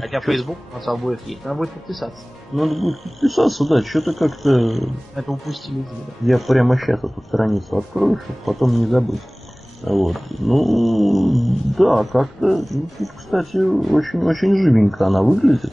Хотя что? Facebook у нас обоих есть, надо будет подписаться. Надо будет подписаться, да, что-то как-то... Это упустили. Я прямо сейчас эту страницу открою, чтобы потом не забыть. Вот. Ну, да, как-то, ну, тут, кстати, очень-очень живенько она выглядит.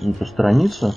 Эта страница.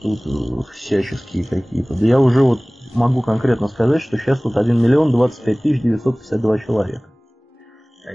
Тут э, всяческие какие-то. Да я уже вот могу конкретно сказать, что сейчас тут 1 миллион 25 тысяч 952 человека.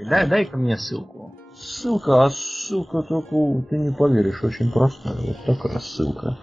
Дай, дай-ка мне ссылку. Ссылка, а ссылка только, ты не поверишь, очень простая. Вот такая ссылка.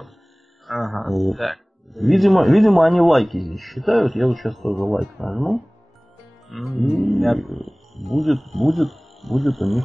Ага, вот. так. Видимо, видимо, они лайки здесь считают. Я вот сейчас тоже лайк нажму. Mm, и я... будет, будет, будет у них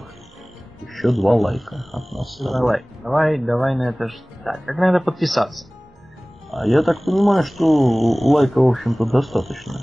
еще два лайка от нас. Давай, давай, давай на это. Так, как на это подписаться? А я так понимаю, что лайка, в общем-то, достаточно.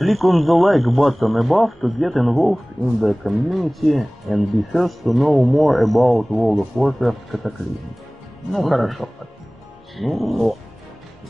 Click on the like button above to get involved in the community and be first to know more about World of Warcraft Cataclysm. Ну, ну хорошо. Ну,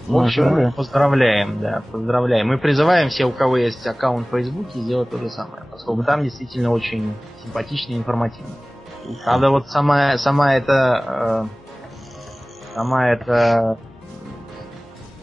в общем, поздравляем, да, поздравляем. Мы призываем все, у кого есть аккаунт в Фейсбуке, сделать то же самое, поскольку там действительно очень симпатично и информативно. Правда, вот сама, сама эта, э, сама эта,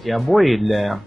эти обои для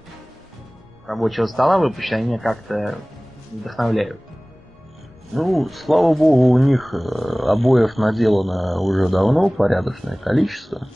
рабочего стола выпущены, они меня как-то вдохновляют. Ну, слава богу, у них э, обоев наделано уже давно порядочное количество.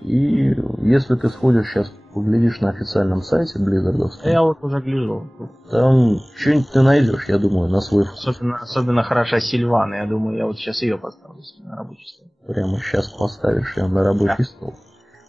И если ты сходишь сейчас, поглядишь на официальном сайте Blizzardовском. Я вот уже гляжу. Там что-нибудь ты найдешь, я думаю, на свой вкус. Особенно, особенно хороша Сильвана. Я думаю, я вот сейчас ее поставлю на рабочий стол. Прямо сейчас поставишь ее на рабочий да. стол.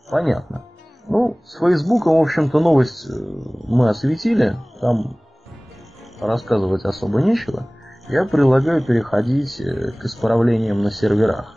Понятно. Ну, с Фейсбуком, в общем-то, новость э, мы осветили. Там рассказывать особо нечего. Я предлагаю переходить э, к исправлениям на серверах.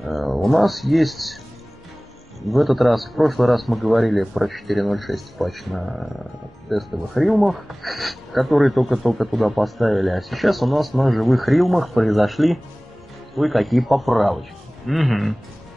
Э, у нас есть в этот раз, в прошлый раз мы говорили про 4.06 патч на тестовых рилмах, которые только-только туда поставили, а сейчас у нас на живых рилмах произошли кое-какие поправочки. Угу.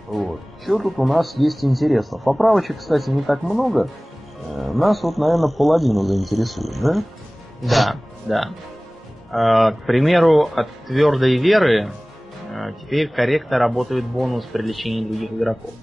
Вот. Что тут у нас есть интересно? Поправочек, кстати, не так много. Э, нас вот, наверное, паладину заинтересует, да? Да, да. А, к примеру, от твердой веры а, теперь корректно работает бонус при лечении других игроков.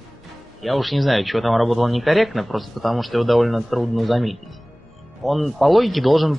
Я уж не знаю, чего там работало некорректно, просто потому что его довольно трудно заметить. Он по логике должен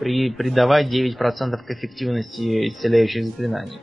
при, придавать 9% к эффективности исцеляющих заклинаний.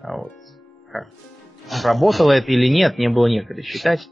А вот как Работало это или нет, не было некогда считать.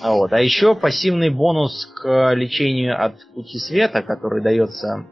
А, вот. а еще пассивный бонус к лечению от пути света, который дается...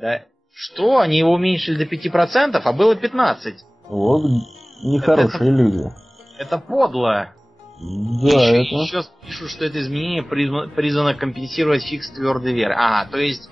Да, что? Они его уменьшили до 5%, а было 15%. Вот нехорошая это, иллюзия. Это подло. Да, еще, это... еще пишут, что это изменение призвано, компенсировать фикс твердой веры. А, то есть,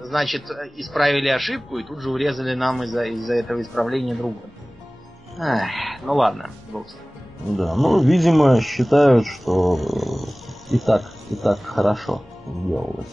значит, исправили ошибку и тут же урезали нам из-за из этого исправления другое. Эх, ну ладно, Да, ну, видимо, считают, что и так, и так хорошо сделалось.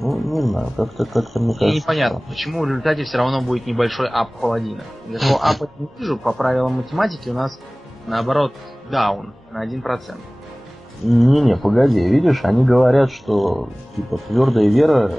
Ну, не знаю, как-то как-то мне кажется. непонятно, что... почему в результате все равно будет небольшой ап холодина. Никакого апа не вижу, по правилам математики у нас наоборот даун на 1%. Не-не, погоди, видишь, они говорят, что типа твердая вера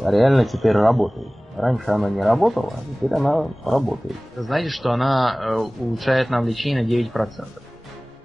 реально теперь работает. Раньше она не работала, а теперь она работает. Знаете, что она э, улучшает нам лечение на 9%.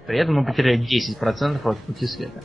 При этом мы потеряли 10% от пути света.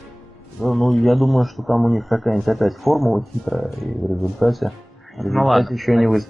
Ну, ну, я думаю, что там у них какая-нибудь опять формула хитрая, и в результате, в результате ну, ладно, еще не вы...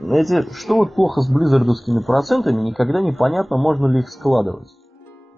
Знаете, что вот плохо с близзардовскими процентами, никогда непонятно, можно ли их складывать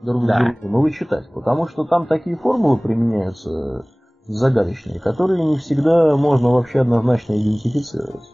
друг да. с другом и вычитать. Потому что там такие формулы применяются загадочные, которые не всегда можно вообще однозначно идентифицировать.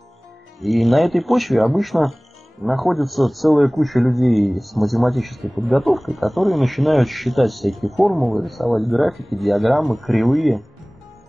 И на этой почве обычно находится целая куча людей с математической подготовкой, которые начинают считать всякие формулы, рисовать графики, диаграммы, кривые.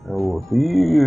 Вот, и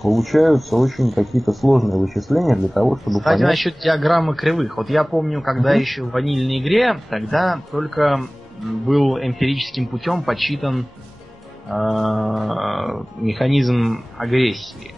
получаются очень какие-то сложные вычисления для того, чтобы Кстати, понять... насчет диаграммы кривых. Вот я помню, когда угу. еще в ванильной игре, тогда только был эмпирическим путем подсчитан э, механизм агрессии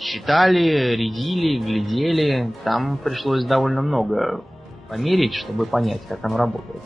считали, рядили, глядели. Там пришлось довольно много померить, чтобы понять, как оно работает.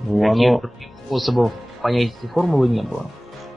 Ну, Никаких оно... других способов понять эти формулы не было.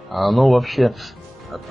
А оно вообще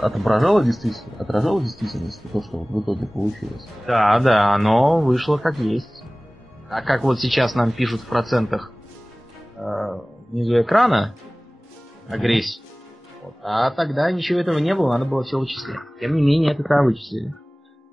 отображало действительно, отражало действительность, то, что вот в итоге получилось? Да, да, оно вышло как есть. А как вот сейчас нам пишут в процентах э, внизу экрана агрессии, вот. А тогда ничего этого не было, надо было все вычислять. Тем не менее, это тогда вычислили.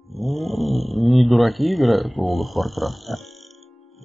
Ну, не дураки играют в World of Warcraft.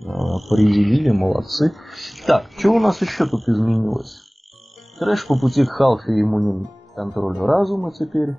А, определили, молодцы. Так, что у нас еще тут изменилось? Трэш по пути к Халфе иммунен контролю разума теперь.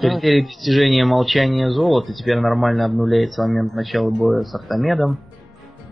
Критерий достижения молчания золота теперь нормально обнуляется в момент начала боя с Автомедом.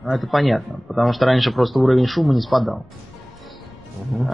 Ну, это понятно, потому что раньше просто уровень шума не спадал. Угу.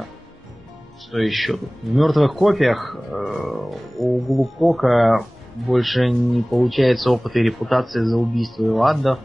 Что еще тут? В мертвых копях э, у Глубтока больше не получается опыта и репутации за убийство аддов.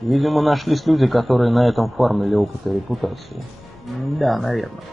Видимо, нашлись люди, которые на этом фармили опыт и репутацию. Да, наверное.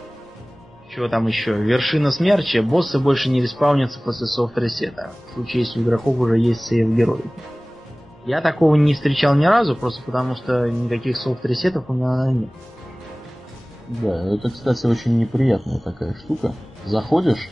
Чего там еще? Вершина Смерча. Боссы больше не респаунятся после софт-ресета. В случае, если у игроков уже есть сейв героика. Я такого не встречал ни разу, просто потому что никаких софт-ресетов у меня нет. Да, это, кстати, очень неприятная такая штука. Заходишь,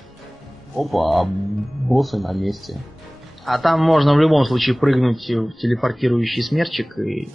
опа, а боссы на месте. А там можно в любом случае прыгнуть в телепортирующий смерчик и,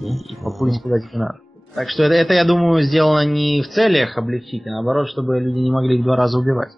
да? и поплыть куда тебе надо. Так что это, это, я думаю, сделано не в целях облегчить, а наоборот, чтобы люди не могли их два раза убивать.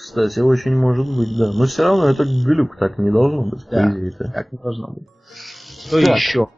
Кстати, очень может быть, да. Но все равно это глюк, так не должно быть, да, по идее-то. Так не должно быть. Что так, еще?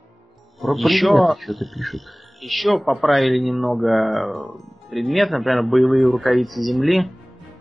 Про еще... что-то пишет. Еще поправили немного предмет, например, боевые рукавицы земли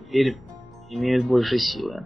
теперь имеют больше силы.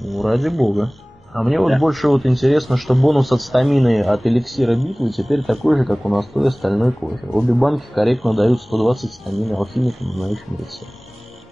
Ну, ради бога. А мне да. вот больше вот интересно, что бонус от стамины от эликсира битвы теперь такой же, как у настоя стальной кофе. Обе банки корректно дают 120 стамины алхимикам, знающим рецепт.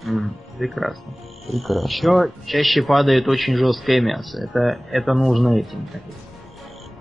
Mm, прекрасно. Прекрасно. Еще чаще падает очень жесткое мясо. Это, это нужно этим.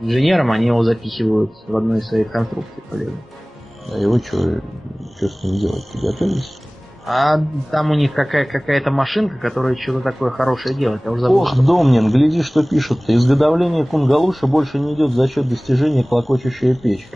Инженерам, они его запихивают в одну из своих конструкций полезных. А его что, что с ним делать? Готовились? А там у них какая- какая-то машинка, которая что-то такое хорошее делает. Я уже забыл, Ох, что... Домнин, гляди, что пишут-то. Изготовление кунгалуша больше не идет за счет достижения клокочущая печь.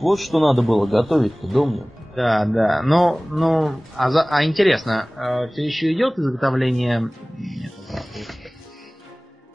Вот что надо было готовить-то, Домнин. Да, да. Ну, ну, а, за, а интересно, э, все еще идет изготовление...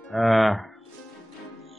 Э,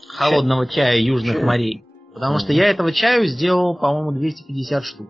холодного чая южных Чай. морей. Потому что я этого чаю сделал, по-моему, 250 штук.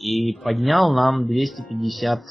И поднял нам 250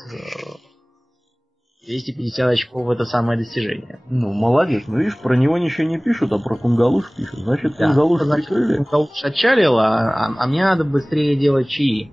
250 очков это самое достижение. Ну, молодец. Ну, видишь, про него ничего не пишут, а про Кунгалуш пишут. Значит, да, Кунгалуш значит, прикрыли. Кунгалуш отчалил, а, а, мне надо быстрее делать чаи.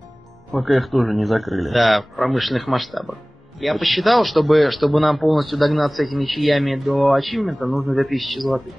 Пока их тоже не закрыли. Да, в промышленных масштабах. Я посчитал, чтобы, чтобы нам полностью догнаться этими чаями до ачивмента, нужно 2000 золотых.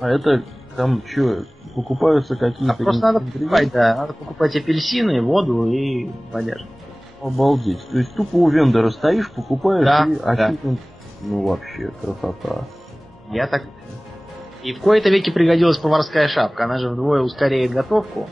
А это там что, покупаются какие-то... А просто надо покупать, да, надо покупать апельсины, воду и водяжку. Обалдеть. То есть тупо у вендора стоишь, покупаешь да, и да. Ну вообще, красота. Я так... И в кои-то веке пригодилась поварская шапка. Она же вдвое ускоряет готовку.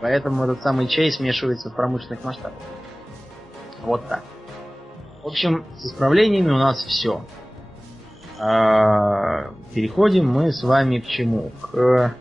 Поэтому этот самый чай смешивается в промышленных масштабах. Вот так. В общем, с исправлениями у нас все. А, переходим мы с вами к чему? К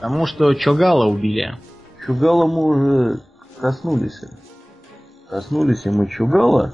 тому, что Чогала убили. Чугала мы уже коснулись. Коснулись и мы Чугала.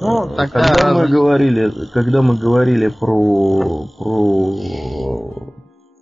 Ну, Э, тогда- когда мы говорили, когда мы говорили про про,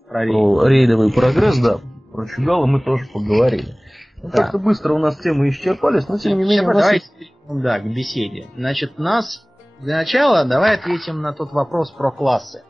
Про рейд. про рейдовый прогресс, да, про Чугала мы тоже поговорили. Ну, Да. Как-то быстро у нас темы исчерпались, но тем не менее нас Давайте есть- да, к беседе. Значит, нас для начала давай ответим на тот вопрос про классы,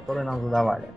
который нам задавали.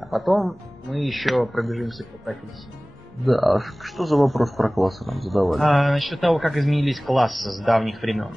А потом мы еще пробежимся по профессии. Да, а что за вопрос про классы нам задавали? А, насчет того, как изменились классы с давних времен.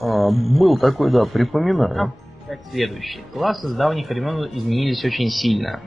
А, был такой, да, припоминаю. Как следующий. Классы с давних времен изменились очень сильно.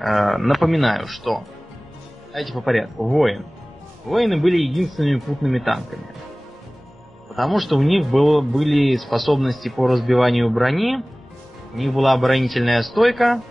А, напоминаю, что... Давайте по порядку. Воин. Воины были единственными путными танками. Потому что у них было, были способности по разбиванию брони, у них была оборонительная стойка,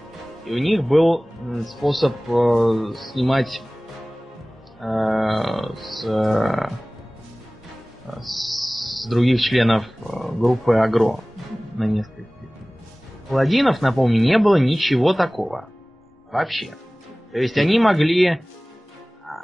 и у них был способ э, снимать с, э, с других членов э, группы Агро на несколько. Паладинов, напомню, не было ничего такого. Вообще. То есть они могли...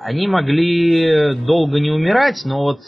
Они могли долго не умирать, но вот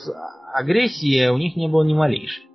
агрессии у них не было ни малейшей.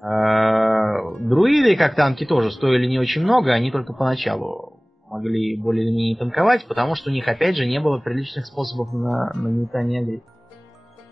А, Друиды, как танки, тоже стоили не очень много, они только поначалу могли более или менее танковать, потому что у них, опять же, не было приличных способов на нагнетание агрессии.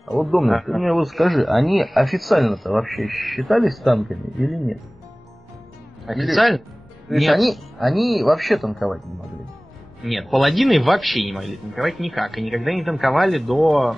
А вот, Домнин, ты мне вот скажи, они официально-то вообще считались танками или нет? Официально? Есть Нет. они, они вообще танковать не могли? Нет, паладины вообще не могли танковать никак. И никогда не танковали до,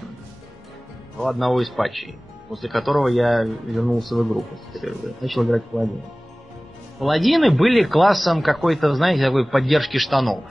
до одного из патчей, после которого я вернулся в игру после. Начал играть в паладина. Паладины были классом какой-то, знаете, такой поддержки штанов.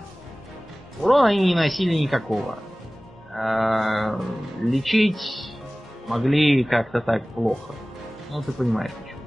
Урона они не носили никакого. А, лечить могли как-то так плохо. Ну, ты понимаешь, почему.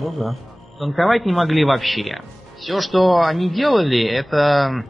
Ну да. Танковать не могли вообще. Все, что они делали, это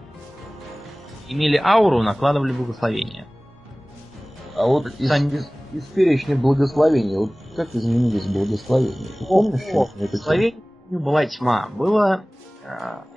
имели ауру, накладывали благословение. А вот из, Сань- из- из перечня благословения, вот как изменились благословения? Ты помнишь, О, чем это благословение была тьма. Было,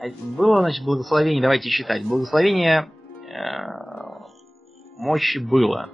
э, было, значит, благословение, давайте считать. Благословение э, мощи было.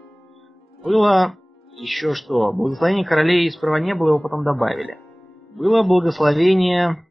Было еще что? Благословение королей сперва не было, его потом добавили. Было благословение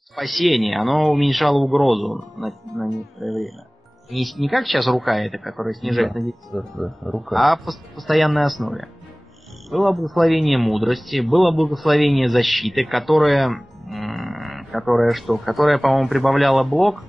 спасения. Оно уменьшало угрозу на, на некоторое время. Не, не как сейчас рука эта, которая снижает Да. на 10 Да, да, рука. а по постоянной основе. Было благословение мудрости, было благословение защиты, которое, которое что? Которое, по-моему, прибавляло блок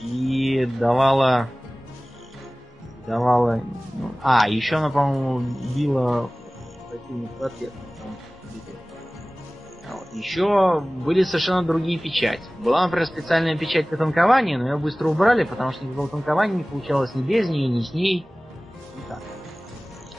и давало, давало, ну, а еще оно, по-моему, ответ. А. Еще были совершенно другие печати. Была, например, специальная печать по танкованию, но ее быстро убрали, потому что никакого танкования не получалось ни без нее, ни с ней.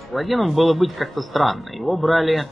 Паладином было быть как-то странно. Его брали...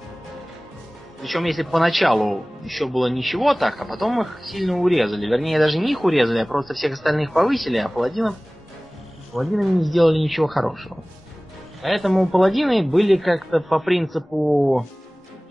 Причем, если поначалу еще было ничего так, а потом их сильно урезали. Вернее, даже не их урезали, а просто всех остальных повысили, а паладинов... Паладинами не сделали ничего хорошего. Поэтому паладины были как-то по принципу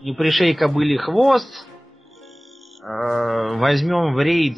не пришей кобыли хвост, э, возьмем в рейд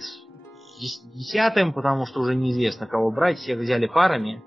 дес- десятым, потому что уже неизвестно кого брать, всех взяли парами,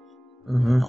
Мгм.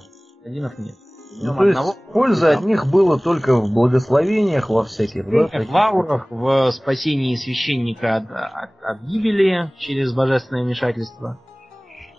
паладинов нет. Ну, то есть одного, польза там. от них было только в благословениях во всяких, да? в аурах, в спасении священника от, от- от гибели через божественное вмешательство.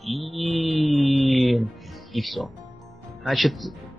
И... и все. Значит,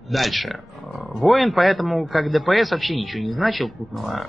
дальше. Воин, поэтому как ДПС вообще ничего не значил путного.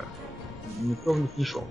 Никто в них не шел.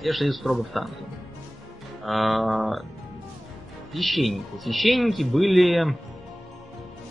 Все шли строго в танки. А, Священники. Священники были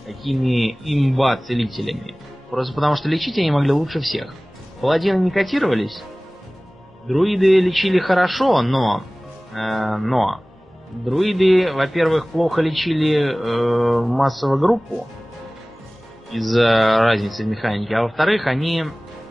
такими имба-целителями. Просто потому, что лечить они могли лучше всех. Паладины не котировались. Друиды лечили хорошо, но... э, но... Друиды, во-первых, плохо лечили э, массово группу из-за разницы в механике, а во-вторых, они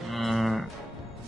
м,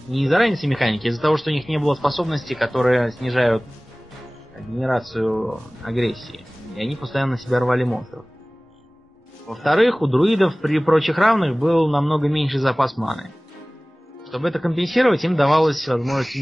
не из-за разницы механики, а из-за того, что у них не было способностей, которые снижают генерацию агрессии. И они постоянно себя рвали монстров. Во-вторых, у друидов при прочих равных был намного меньше запас маны. Чтобы это компенсировать, им давалась возможность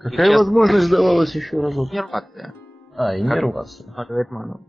Какая часто... возможность давалась еще разок? Иннервация. А, иннервация. Как ману.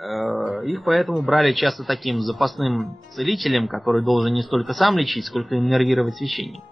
Э, их поэтому брали часто таким запасным целителем, который должен не столько сам лечить, сколько иннервировать священник.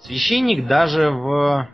Священник даже в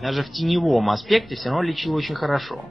даже в теневом аспекте все равно лечил очень хорошо.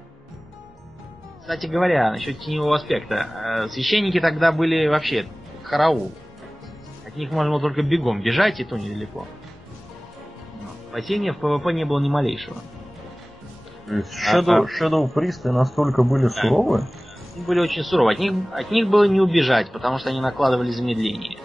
Кстати говоря, насчет теневого аспекта. Э, священники тогда были вообще караул. От них можно было только бегом бежать, и то недалеко. Спасения в ПВП не было ни малейшего. Shadow, а, Shadow Priest настолько были да. суровы? Они были очень суровы. От них, от них было не убежать, потому что они накладывали замедление.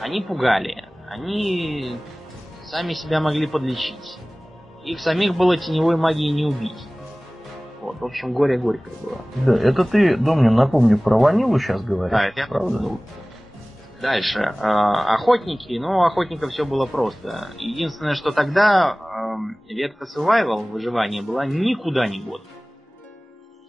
Они пугали. Они сами себя могли подлечить. Их самих было теневой магией не убить. Вот, в общем, горе горькое было. Да, это ты, Домнин, напомню, про ванилу сейчас говоришь, да, это правда? Я... Дальше. Э, охотники. Ну, у охотников все было просто. Единственное, что тогда э, ветка survival, выживания, была никуда не год.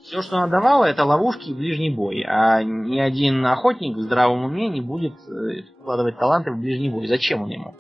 Все, что она давала, это ловушки и ближний бой. А ни один охотник в здравом уме не будет э, вкладывать таланты в ближний бой. Зачем он ему?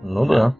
Ну да.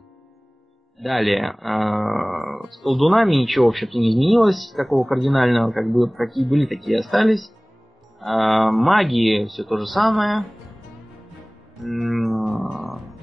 Далее. Э, с колдунами ничего, в общем-то, не изменилось. Такого кардинального, как бы, какие были, такие остались. А, магии все то же самое.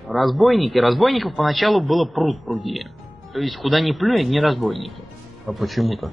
Разбойники. Разбойников поначалу было пруд пруди. То есть куда ни плюнь, не разбойники. А почему так?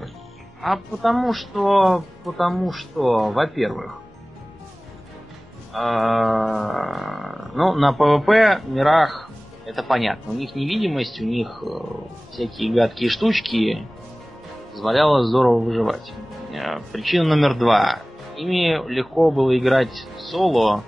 А потому что, потому что, во-первых, э, ну, на ПВП мирах это понятно. У них невидимость, у них э, всякие гадкие штучки позволяло здорово выживать. Э, причина номер два. Ими легко было играть соло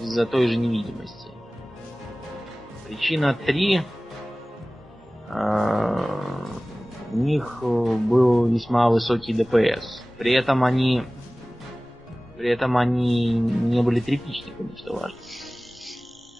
из-за той же невидимости. Причина 3. Э, у них был весьма высокий ДПС. При этом они при этом они не были тряпичниками, что важно.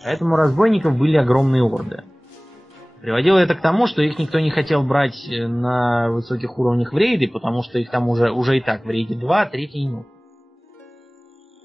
Поэтому разбойников были огромные орды. Приводило это к тому, что их никто не хотел брать на высоких уровнях в рейды, потому что их там уже, уже и так в рейде 2, третий не нужно.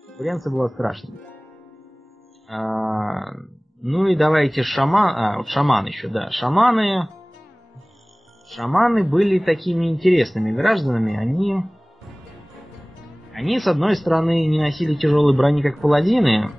Конкуренция была страшной. А, ну и давайте шаман... А, вот шаман еще, да. Шаманы... Шаманы были такими интересными гражданами. Они... Они, с одной стороны, не носили тяжелой брони, как паладины,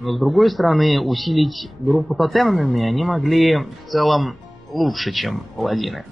но с другой стороны, усилить группу тотемами они могли в целом лучше, чем паладины.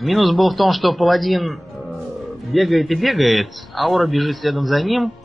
Минус был в том, что паладин э, бегает и бегает, аура бежит следом за ним –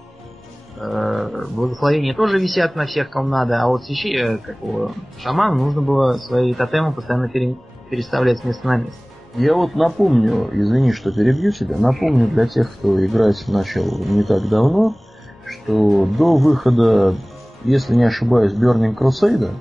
Э, благословения тоже висят на всех, кому надо, а вот свящи, э, как его, шаману нужно было свои тотемы постоянно пере, переставлять с места на место. Я вот напомню, извини, что перебью тебя, напомню для тех, кто играть начал не так давно, что до выхода, если не ошибаюсь, Burning Crusade,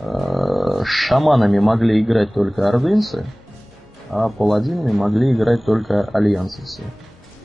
э, шаманами могли играть только ордынцы, а паладинами могли играть только альянсовцы.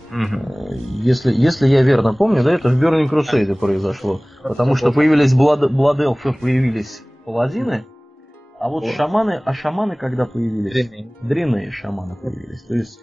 Угу. Если, если я верно помню, да, это в Burning Crusade произошло. Потому что появились Blood Elf, появились паладины, а вот, вот шаманы, а шаманы когда появились? Дряные. Дряные шаманы появились. То есть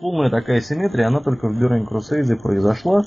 полная такая симметрия, она только в Burning Crusade произошла.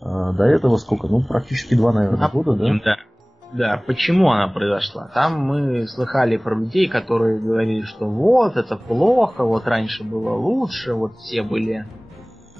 А, до этого сколько? Ну, практически два, наверное, а, года, да? Да. Да, почему она произошла? Там мы слыхали про людей, которые говорили, что вот, это плохо, вот раньше было лучше, вот все были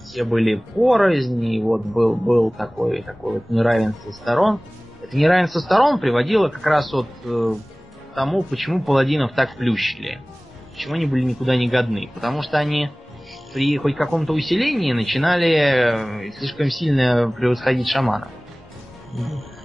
все были порознь, и вот был, был такой, такой вот неравенство сторон. Это неравенство сторон приводило как раз вот э, к тому, почему паладинов так плющили. Почему они были никуда не годны. Потому что они при хоть каком-то усилении начинали э, слишком сильно превосходить шаманов.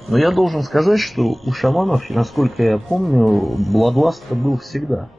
Но я должен сказать, что у шаманов, насколько я помню, Бладласт был всегда.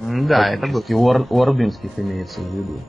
Да, это был. У, ор- у ордынских имеется в виду.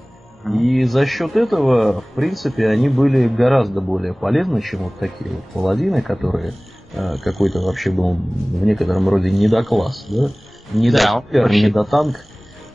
И за счет этого, в принципе, они были гораздо более полезны, чем вот такие вот паладины, которые э, какой-то вообще был в некотором роде недокласс, да? Недопер, да, недотанк.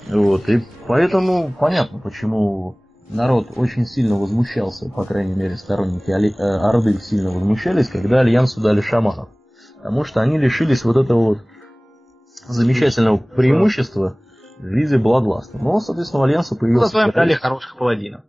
Вот. И поэтому понятно, почему народ очень сильно возмущался, по крайней мере, сторонники э, Орды сильно возмущались, когда Альянсу дали шаманов. Потому что они лишились вот этого вот замечательного преимущества, в виде Бладласта. Но, соответственно, у Альянса появился... Ну, им дали хороших паладинов.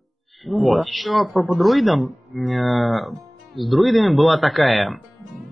Ну, вот. Да. Еще по, по друидам. Э, с друидами была такая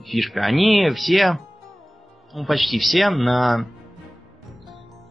фишка. Они все, ну почти все, на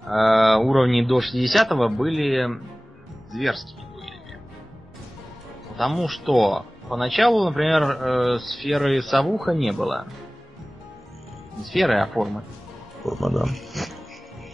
э, уровне до 60 были зверскими друидами. Потому что поначалу, например, э, сферы Савуха не было. Не сферы, а формы. Форма, да.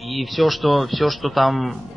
И все, что, все, что там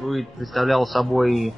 друид представлял собой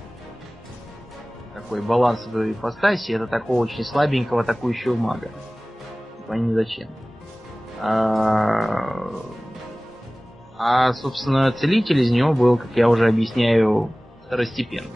такой балансовой ипостаси, это такого очень слабенького атакующего мага. Понятно зачем. А... а, собственно, целитель из него был, как я уже объясняю, второстепенный.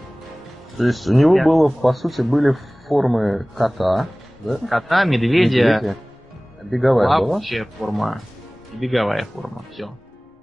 То есть у него я... было, по сути, были формы кота, да? Кота, медведя. медведя. Беговая была? форма. беговая форма, все.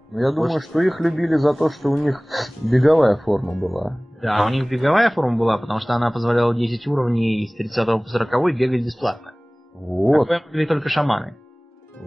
Ну, я думаю, Может... что их любили за то, что у них беговая форма была. Да, у них беговая форма была, потому что она позволяла 10 уровней с 30 по 40 бегать бесплатно. Вот. Такое могли только шаманы.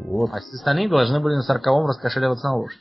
Вот. А все остальные должны были на 40 раскошеливаться на лошадь.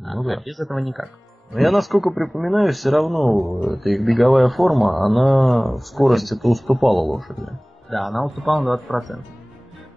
Ну, а да. без этого никак. Но я, насколько припоминаю, все равно эта их беговая форма, она в скорости-то уступала лошади. Да, она уступала на 20%.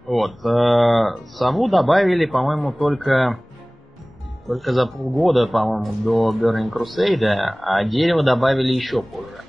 Вот. Э, сову добавили, по-моему, только только за полгода, по-моему, до Burning Crusade, а дерево добавили еще позже.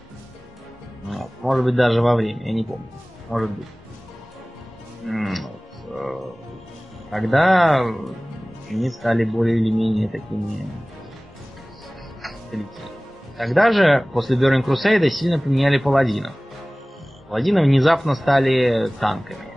Вот. Может быть, даже во время, я не помню. Может быть. Вот. Э, тогда они стали более или менее такими Тогда же, после Burning Crusade, сильно поменяли паладинов. Паладины внезапно стали танками.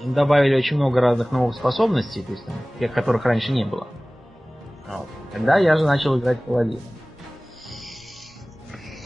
Им добавили очень много разных новых способностей, то есть там, тех, которых раньше не было. Вот. Тогда я же начал играть паладина.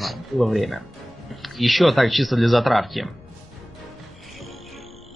А, было время. Еще так, чисто для затравки.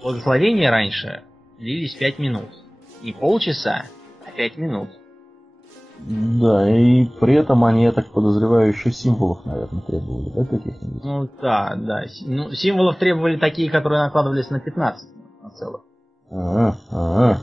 Благословения раньше длились 5 минут. Не полчаса, а 5 минут. Да, и при этом они, я так подозреваю, еще символов, наверное, требовали, да, каких-нибудь? Ну да, да. Ну, символов требовали такие, которые накладывались на 15 на целых. Ага, ага.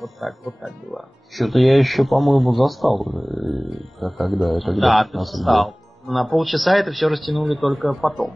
Вот так, вот так было. Что-то я еще, по-моему, застал э, когда, когда Да, ты застал. На полчаса это все растянули только потом.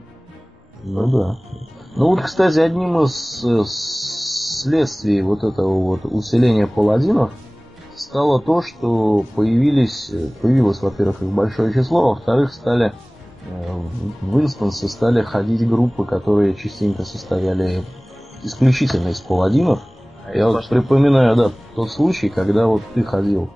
Ну да. Ну вот, кстати, одним из э, следствий вот этого вот усиления паладинов стало то, что появились, э, появилось, во-первых, их большое число, а во-вторых, стали в инстансе стали ходить группы, которые частенько состояли исключительно из паладинов, а Я вот припоминаю, да, тот случай, когда вот ты ходил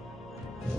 э,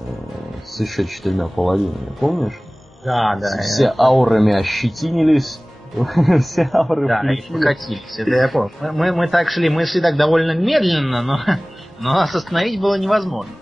с еще четырьмя половинами, помнишь? Да, да. Все я... аурами ощетинились. Все ауры Да, и покатились, это я помню. Мы, мы так шли, мы шли так довольно медленно, но, но нас остановить было невозможно.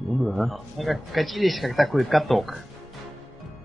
Ну да. Мы как катились, как такой каток.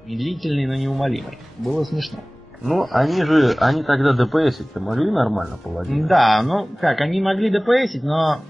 Медлительный, но неумолимый. Было смешно. Ну, они же, они тогда ДПСить-то могли нормально паладины? Да, ну как, они могли ДПСить, но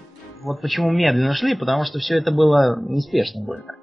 вот почему медленно шли, потому что все это было неспешно больно.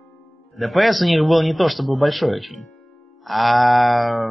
ДПС у них был не то чтобы большой очень, а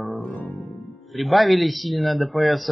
прибавили сильно ДПС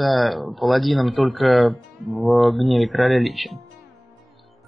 паладинам только в гневе короля Лича.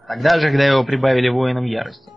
Тогда же, когда его прибавили воинам ярости.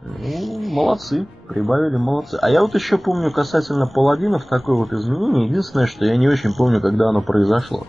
Ну, молодцы, прибавили, молодцы. А я вот еще помню касательно паладинов такое вот изменение. Единственное, что я не очень помню, когда оно произошло.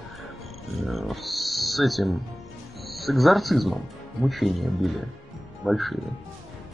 Э, с этим, с экзорцизмом мучения были большие.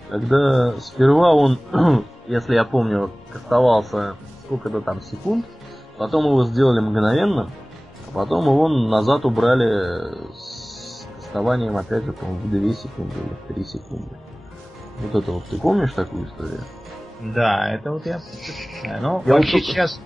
Когда сперва он, если я помню, кастовался сколько-то там секунд, потом его сделали мгновенно, а потом его назад убрали с кастованием, опять же, по-моему, в 2 секунды или в 3 секунды. Вот это вот, ты помнишь такую историю? Да, это вот я... Ну, я вообще вот сейчас...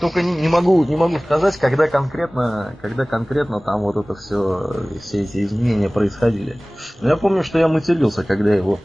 Только не, не могу не могу сказать, когда конкретно, когда конкретно там вот это все, все эти изменения происходили. Но я помню, что я матерился, когда его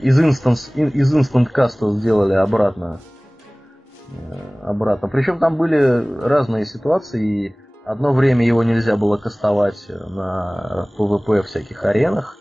из инстанс из инстант каста сделали обратно э, обратно. Причем там были разные ситуации. И одно время его нельзя было кастовать на PvP всяких аренах.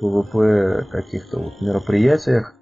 PvP каких-то вот мероприятиях.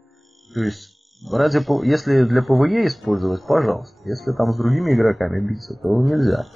То есть, ради, если для PvE использовать, пожалуйста. Если там с другими игроками биться, то нельзя.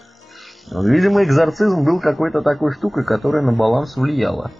Видимо, экзорцизм был какой-то такой штукой, которая на баланс влияла.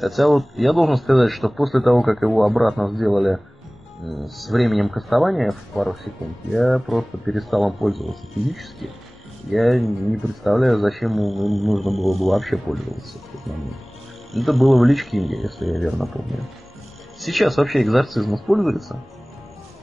Хотя вот я должен сказать, что после того, как его обратно сделали с временем кастования в пару секунд я просто перестал им пользоваться физически. Я не представляю, зачем им нужно было бы вообще пользоваться. Это было в Личкинге, если я верно помню. Сейчас вообще экзорцизм используется?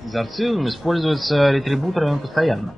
Экзорцизм используется ретрибуторами постоянно.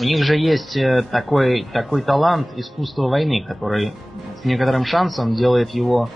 У них же есть э, такой, такой талант искусства войны, который с некоторым шансом делает его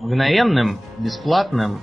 мгновенным, бесплатным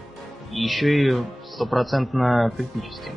и еще и стопроцентно критическим.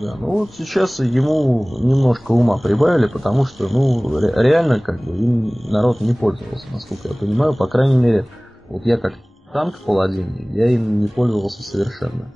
Да, ну вот сейчас ему немножко ума прибавили, потому что, ну, реально, как бы, им народ не пользовался, насколько я понимаю. По крайней мере, вот я как танк паладин, я им не пользовался совершенно.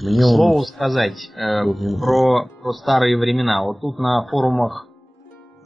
Мне Слово он... сказать э, про, про старые времена. Вот тут на форумах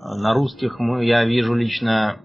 э, на русских мы, я вижу лично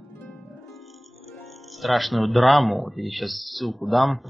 страшную драму. Вот я сейчас ссылку дам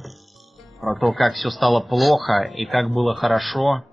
про то, как все стало плохо и как было хорошо.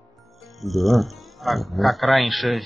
Да. Как, угу. как раньше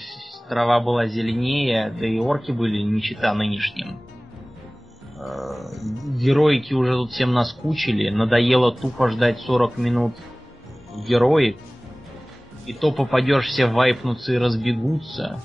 трава была зеленее, да и орки были не чита нынешним. Э, героики уже тут всем наскучили, надоело тупо ждать 40 минут герои. И то попадешь, все вайпнутся и разбегутся.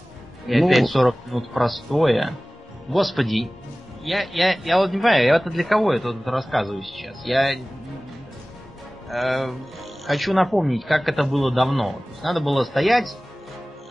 И ну... опять 40 минут простое. Господи, я, я, я вот не понимаю, я это для кого я тут рассказываю сейчас? Я э, хочу напомнить, как это было давно. То есть надо было стоять,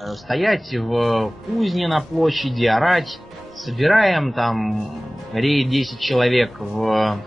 э, стоять в кузне на площади, орать, собираем там рейд 10 человек в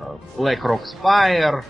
э, Black Rock Spire,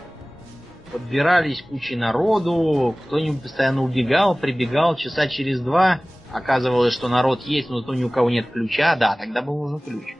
подбирались кучи народу, кто-нибудь постоянно убегал, прибегал, часа через два оказывалось, что народ есть, но зато ни у кого нет ключа, да, тогда был нужен ключ.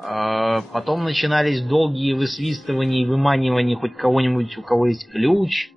А, потом начинались долгие высвистывания и выманивания хоть кого-нибудь, у кого есть ключ.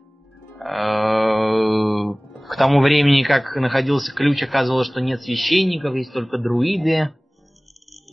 А, к тому времени, как находился ключ, оказывалось, что нет священников, есть только друиды.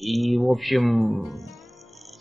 И, в общем,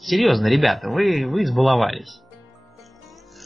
серьезно, ребята, вы, вы избаловались.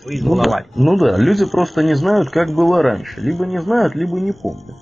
Вы избаловались. Ну, ну да, люди просто не знают, как было раньше. Либо не знают, либо не помнят.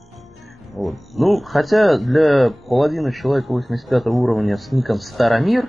Вот. Ну, хотя для паладина человека 85 уровня с ником Старомир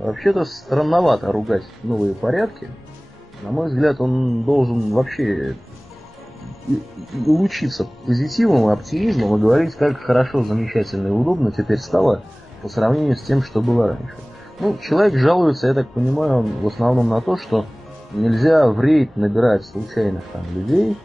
вообще-то странновато ругать новые порядки. На мой взгляд, он должен вообще лучиться позитивом и оптимизмом и говорить, как хорошо, замечательно и удобно теперь стало по сравнению с тем, что было раньше. Ну, человек жалуется, я так понимаю, в основном на то, что нельзя в рейд набирать случайных там людей.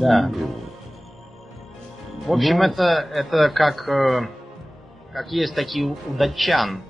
Да. И в общем, ну... это, это как, э, как есть такие у датчан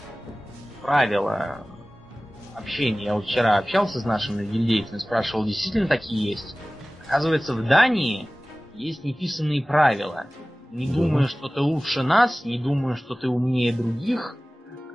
правила общения. Я вот вчера общался с нашими гильдейцами, спрашивал, действительно такие есть? Оказывается, в Дании есть неписанные правила. Не да. думая, что ты лучше нас, не думая, что ты умнее других,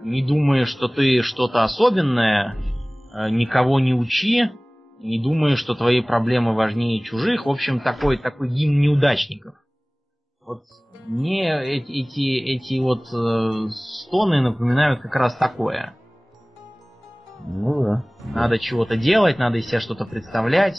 не думая, что ты что-то особенное, э, никого не учи, не думая, что твои проблемы важнее чужих. В общем, такой, такой гимн неудачников. Вот мне эти, эти, эти вот э, стоны напоминают как раз такое. Ну да. Надо чего-то делать, надо из себя что-то представлять.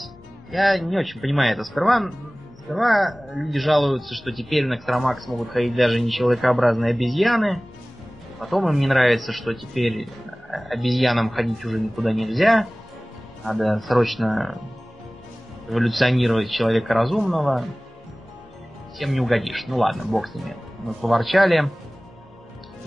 Я не очень понимаю это. Сперва, сперва люди жалуются, что теперь на Экстрамак смогут ходить даже не человекообразные обезьяны. Потом им не нравится, что теперь обезьянам ходить уже никуда нельзя. Надо срочно эволюционировать человека разумного всем не угодишь. Ну ладно, бог с ними. Мы поворчали.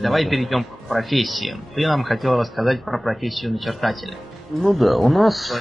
Давай ну, перейдем к профессии. Ты нам хотел рассказать про профессию начертателя. Ну да, у нас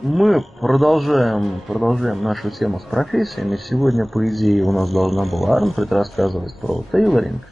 мы продолжаем, продолжаем нашу тему с профессиями. Сегодня, по идее, у нас должна была Арнфрид рассказывать про тейлоринг.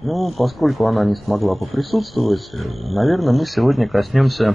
Ну, поскольку она не смогла поприсутствовать, наверное, мы сегодня коснемся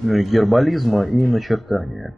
ну, гербализма и начертания.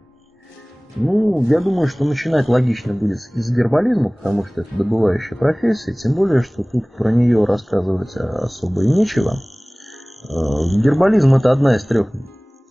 Ну, я думаю, что начинать логично будет с гербализма, потому что это добывающая профессия, тем более, что тут про нее рассказывать особо и нечего. Э, гербализм это одна из трех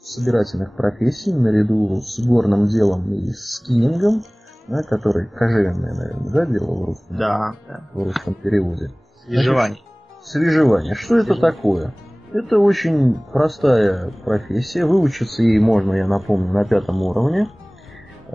собирательных профессий, наряду с горным делом и скинингом, да, который кожевенное, наверное, да, дело в русском, да, в русском переводе. Свежевание. Значит, свежевание. Что Свежевание. это такое? Это очень простая профессия. Выучиться ей можно, я напомню, на пятом уровне.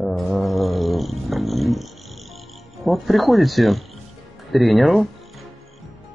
Э, вот приходите к тренеру,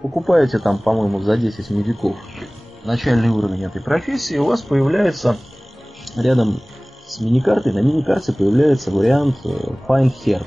покупаете там, по-моему, за 10 медиков начальный уровень этой профессии, у вас появляется рядом с миникартой, на миникарте появляется вариант э, Find Herb,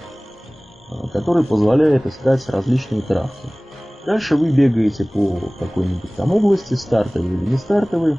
э, который позволяет искать различные травки. Дальше вы бегаете по какой-нибудь там области, стартовой или не стартовой,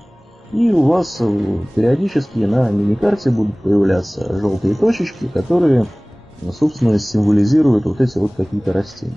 и у вас э, периодически на миникарте будут появляться желтые точечки, которые, собственно, символизируют вот эти вот какие-то растения.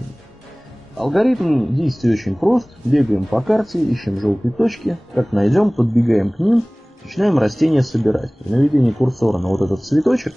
Алгоритм действий очень прост. Бегаем по карте, ищем желтые точки. Как найдем, подбегаем к ним, начинаем растения собирать. При наведении курсора на вот этот цветочек,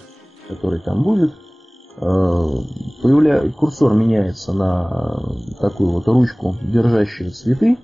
который там будет, э, появля... курсор меняется на такую вот ручку, держащую цветы.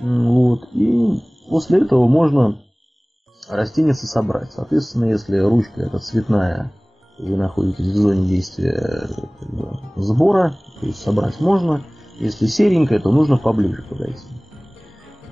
Вот, и после этого можно растеница собрать. Соответственно, если ручка эта цветная вы находитесь в зоне действия сбора, то есть собрать можно. Если серенькая, то нужно поближе подойти.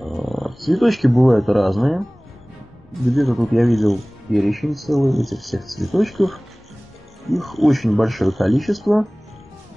А, цветочки бывают разные. Где-то тут я видел перечень целый этих всех цветочков. Их очень большое количество.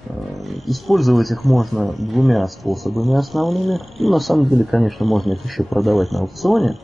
А, использовать их можно двумя способами основными. Ну, на самом деле, конечно, можно их еще продавать на аукционе.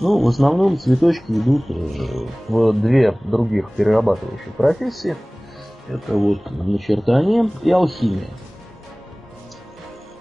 Ну, в основном цветочки идут э, в две других перерабатывающих профессии. Это вот начертание и алхимия.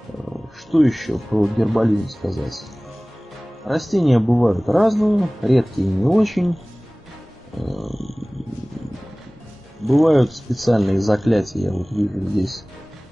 Э, что еще про гербализм сказать? Растения бывают разные, редкие не очень. Бывают специальные заклятия, я вот вижу здесь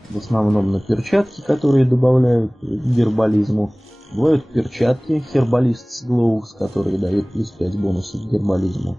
в основном на перчатки, которые добавляют гербализму. Бывают перчатки Herbalist's Gloves, которые дают плюс 5 бонусов к гербализму.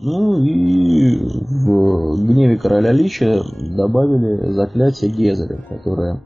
Ну и в Гневе Короля Лича добавили заклятие Гезеля, которое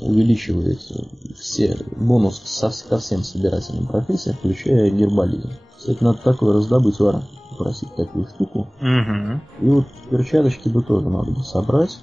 увеличивает все бонус ко всем собирательным профессиям, включая гербализм. Кстати, надо такое раздобыть, Вара, попросить такую штуку. Угу. И вот перчаточки бы тоже надо бы собрать,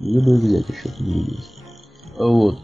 и бы взять еще поглядеть. Вот.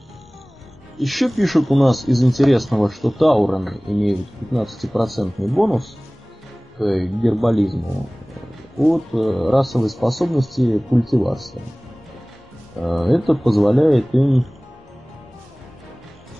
Еще пишут у нас из интересного, что Таурены имеют 15% бонус к гербализму от э, расовой способности культивации. Э, это позволяет им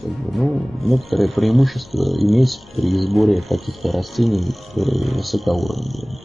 ну, некоторое преимущество иметь при сборе каких-то растений, которые высокоуровневые.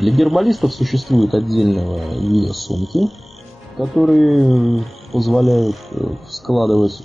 Для гербалистов существует отдельного вида сумки, которые позволяют э, складывать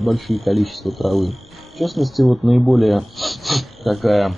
большие количества травы. В частности, вот наиболее такая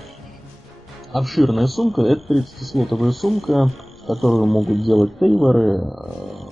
обширная сумка, это 30-слотовая сумка, которую могут делать тейлоры э,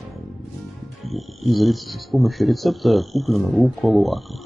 из, с помощью рецепта, купленного у колуаков.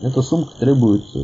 Эта сумка требует э,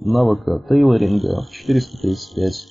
навыка тейлоринга в 435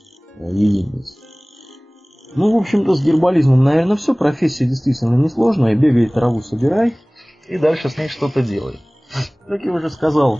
единиц. Ну, в общем-то, с гербализмом, наверное, все. Профессия действительно несложная. Бегай, траву собирай, и дальше с ней что-то делай. Как я уже сказал,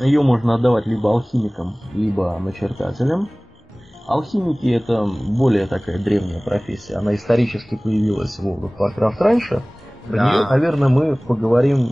ее можно отдавать либо алхимикам, либо начертателям. Алхимики это более такая древняя профессия. Она исторически появилась в World of Warcraft раньше. Про да. нее, наверное, мы поговорим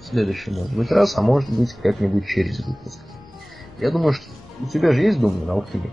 в следующий, может быть, раз, а может быть, как-нибудь через выпуск. Я думаю, что у тебя же есть, думаю, алхимик?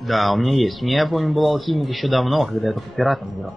Да, у меня есть. У меня, я помню, был алхимик еще давно, когда я только пиратом играл.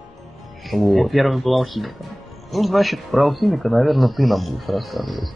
Вот. Я первый был алхимиком. Ну, значит, про алхимика, наверное, ты нам будешь рассказывать.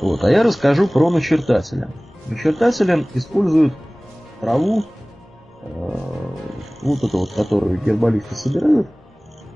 Вот, а я расскажу про начертателя. Начертателя используют траву, э, вот эту вот, которую гербалисты собирают,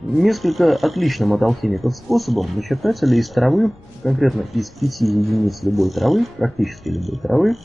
несколько отличным от алхимиков способом начертатели из травы, конкретно из пяти единиц любой травы, практически любой травы,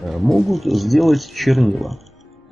э, могут сделать чернила.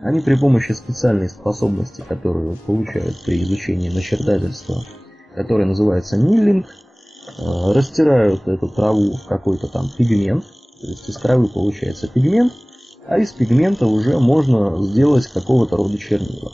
Они при помощи специальной способности, которую получают при изучении начертательства, которая называется миллинг, э, растирают эту траву в какой-то там пигмент, то есть из травы получается пигмент, а из пигмента уже можно сделать какого-то рода чернила.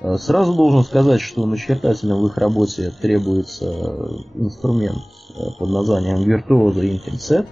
Э, сразу должен сказать, что начертателям в их работе требуется инструмент э, под названием Virtuoso Inking Set,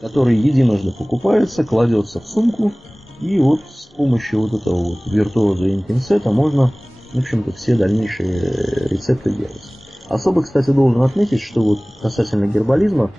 который единожды покупается, кладется в сумку, и вот с помощью вот этого вот Virtuoso Inking можно в общем-то, все дальнейшие рецепты делать. Особо, кстати, должен отметить, что вот касательно гербализма,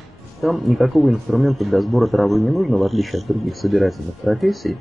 там никакого инструмента для сбора травы не нужно, в отличие от других собирательных профессий.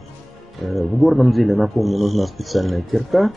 Э, в горном деле, напомню, нужна специальная кирка,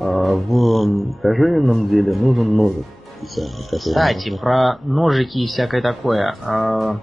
а в кожевенном деле нужен ножик специальный. Кстати, про ножики и всякое такое. А,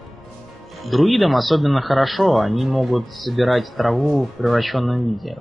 Друидам особенно хорошо, они могут собирать траву в превращенном виде.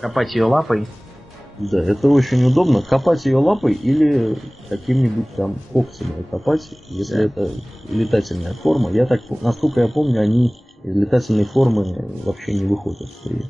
Копать ее лапой. Да, это очень удобно. Копать ее лапой или каким-нибудь там когтем копать, если да. это летательная форма. Я так, насколько я помню, они из летательной формы вообще не выходят при,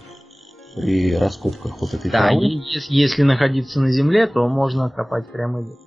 при раскопках вот этой да, травы. Если, если находиться на земле, то можно копать прямо здесь.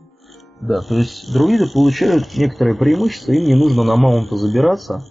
Да, то есть друиды получают некоторые преимущества, им не нужно на маунта забираться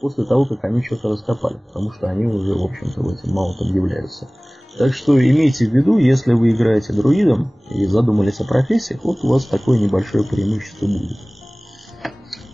после того, как они что-то раскопали, потому что они уже, в общем-то, в этим маунтом являются. Так что имейте в виду, если вы играете друидом и задумались о профессиях, вот у вас такое небольшое преимущество будет.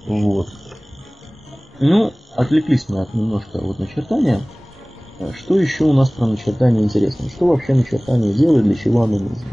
Вот. Ну, отвлеклись мы от немножко от начертания. Что еще у нас про начертание интересно? Что вообще начертание делает, для чего оно нужно?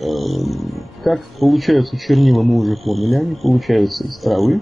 Эм, как получаются чернила, мы уже поняли, они получаются из травы.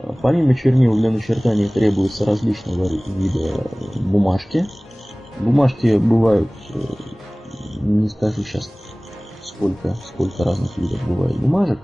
Э, помимо чернил для начертания требуются различного вида бумажки. Бумажки бывают, э, не скажу сейчас, сколько, сколько разных видов бывает бумажек.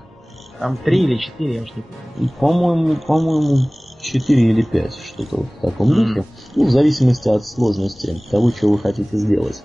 Там три или четыре, я уж не помню. По-моему, по-моему, четыре или пять, что-то вот в таком mm. духе. Ну, в зависимости от сложности того, что вы хотите сделать.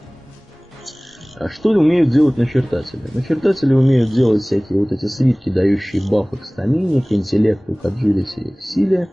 А что умеют делать начертатели? Начертатели умеют делать всякие вот эти свитки, дающие бафы к стамине, к интеллекту, к аджилити, к силе,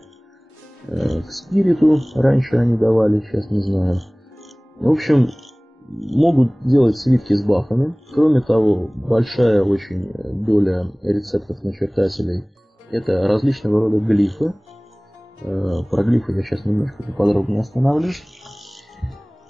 э, к спириту. Раньше они давали, сейчас не знаю. В общем, могут делать свитки с бафами. Кроме того, большая очень доля рецептов начертателей это различного рода глифы. Э, про глифы я сейчас немножко поподробнее остановлюсь.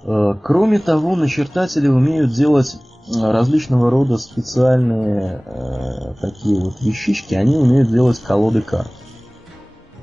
Э, кроме того, начертатели умеют делать э, различного рода специальные э, такие вот вещички. Они умеют делать колоды карт.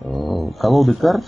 Э, колоды карт,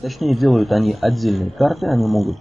точнее делают они отдельные карты, они могут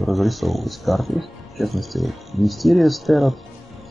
разрисовывать карты. В частности, вот Mysterious Tarot,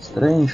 Strange,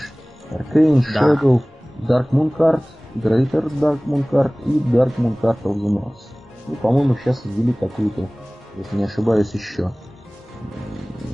Arcane, да. Shadow, Dark Moon Card, Greater Dark Moon Card и Dark Moon Card of the North. Ну, по-моему, сейчас ввели какую-то, если не ошибаюсь, еще.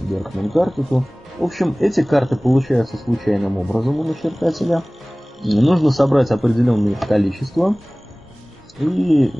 Бергман карту. В общем, эти карты получаются случайным образом у начертателя. Нужно собрать определенное их количество. И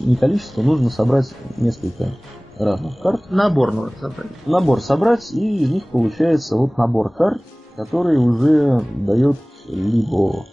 не количество, нужно собрать несколько разных карт. Набор нужно собрать. Набор собрать, и из них получается вот набор карт, который уже дает либо...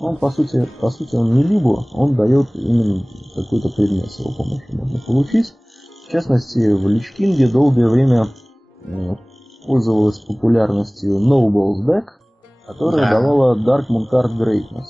Он, по сути, по сути, он не либо, он дает именно какой-то предмет с его помощью можно получить. В частности, в Личкинге долгое время пользовалась популярностью Nobles Deck, которая да. давала Dark Moon Card Greatness.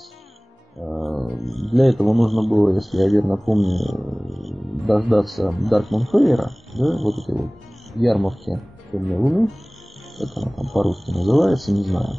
Э, для этого нужно было, если я верно помню, дождаться Dark Moon Fair, да, вот этой вот ярмарки Темной Луны, как она там по-русски называется, не знаю.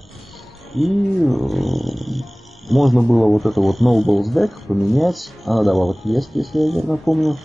И э, можно было вот это вот Nobles Deck поменять, она давала квест, если я верно помню,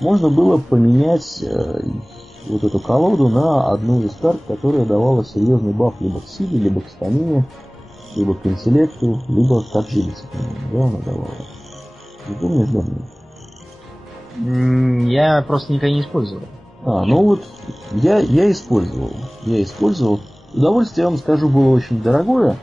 можно было поменять э, вот эту колоду на одну из карт, которая давала серьезный баф либо к силе, либо к стамине, либо к интеллекту, либо к agility, да, она давала. Не помнишь, Домин? Я просто никогда не использовал. А, ну вот, я, я использовал. Я использовал. Удовольствие, я вам скажу, было очень дорогое.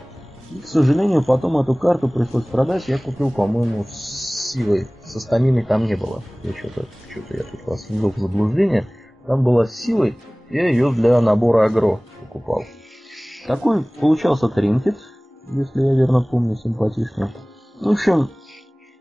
И, к сожалению, потом эту карту пришлось продать. Я купил, по-моему, силой. Со стаминой там не было. Я что-то, что-то я тут вас ввел в заблуждение. Там была силой, я ее для набора агро покупал. Такой получался тринкет, если я верно помню, симпатичный. В общем,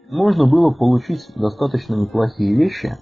можно было получить достаточно неплохие вещи,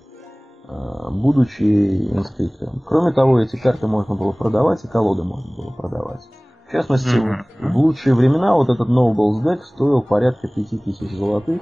э, будучи инскриптором. Кроме того, эти карты можно было продавать, и колоды можно было продавать. В частности, mm-hmm. в лучшие времена вот этот Nobles Deck стоил порядка 5000 золотых,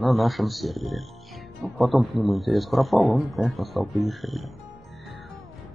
на нашем сервере. Ну, потом к нему интерес пропал, он, конечно, стал подешевле.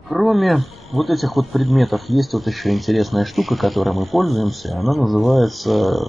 Кроме вот этих вот предметов, есть вот еще интересная штука, которой мы пользуемся. Она называется,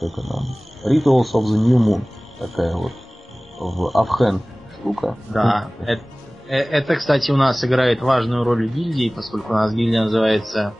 как она, Rituals of the New Moon. Такая вот в Авхен штука. Да, это, э, это, кстати, у нас играет важную роль в гильдии, поскольку у нас гильдия называется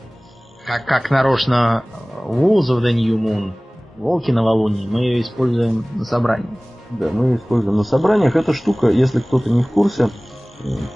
как, как нарочно Wolves of the New Moon, Волки новолуние, мы ее используем на собрании. Да, мы используем на собраниях. Эта штука, если кто-то не в курсе,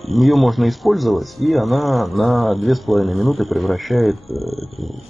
ее можно использовать, и она на две с половиной минуты превращает э,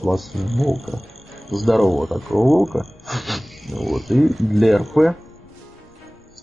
вас в волка. Здорового такого волка. Вот. И для РП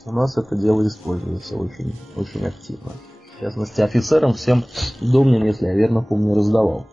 у нас это дело используется очень, очень активно. В частности, офицерам всем Домнин, если я верно помню, раздавал.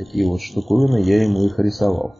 Такие вот штуковины, я ему их рисовал.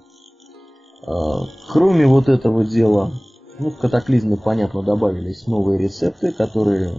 А, кроме вот этого дела, ну, в катаклизме, понятно, добавились новые рецепты, которые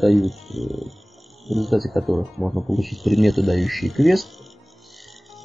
дают, э, в результате которых можно получить предметы, дающие квест.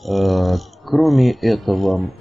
А, кроме этого,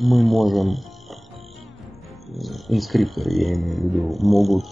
мы можем, инскрипторы, я имею в виду, могут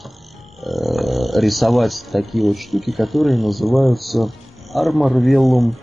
э, рисовать такие вот штуки, которые называются Armor Vellum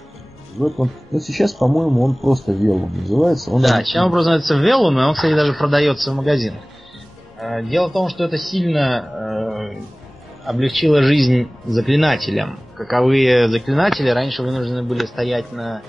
Weapon. Ну, сейчас, по-моему, он просто Vellum называется. Он да, чем он просто называется Vellum, и он, кстати, даже продается в магазинах. Дело в том, что это сильно э, облегчило жизнь заклинателям. Каковые заклинатели раньше вынуждены были стоять на,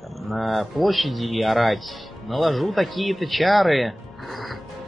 там, на площади и орать наложу такие-то чары.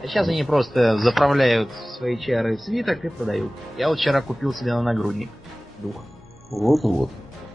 А сейчас они просто заправляют свои чары в свиток и продают. Я вот вчера купил себе на нагрудник дух. Вот-вот.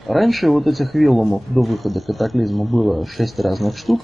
Раньше вот этих велумов до выхода катаклизма было 6 разных штук,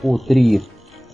по 3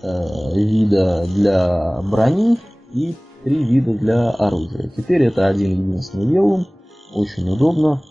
э, вида для брони и 3 вида для оружия. Теперь это один единственный велум, очень удобно.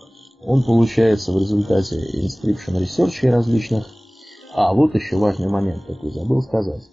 Он получается в результате inscription research различных а, вот еще важный момент такой забыл сказать.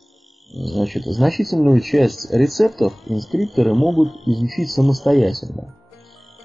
Значит, значительную часть рецептов инскрипторы могут изучить самостоятельно.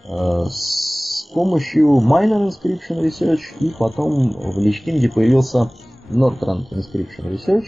Э, с помощью Minor Inscription Research и потом в Личкинге появился Northrend Inscription Research.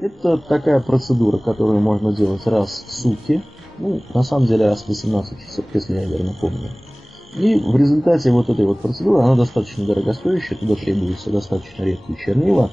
Это такая процедура, которую можно делать раз в сутки. Ну, на самом деле раз в 18 часов, если я верно помню. И в результате вот этой вот процедуры, она достаточно дорогостоящая, туда требуются достаточно редкие чернила,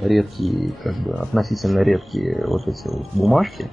редкие, как бы относительно редкие вот эти вот бумажки.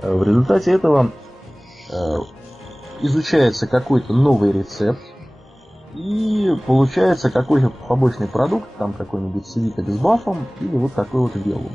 Э, в результате этого э, изучается какой-то новый рецепт, и получается какой-то побочный продукт, там какой-нибудь свиток с бафом, или вот такой вот белый.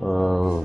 Э,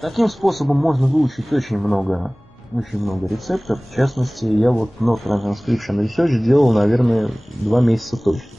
таким способом можно выучить очень много очень много рецептов. В частности, я вот Not Transcription Research делал, наверное, два месяца точно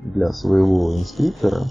для своего инскриптора.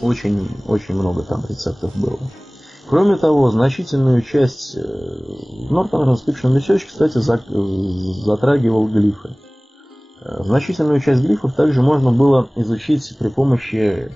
Очень, очень много там рецептов было. Кроме того, значительную часть Norton Transcription Research, кстати, затрагивал глифы. Э, значительную часть глифов также можно было изучить при помощи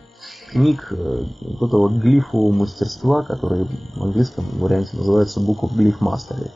книг э, вот этого глифового мастерства, который в английском варианте называется Book of Glyph Mastery.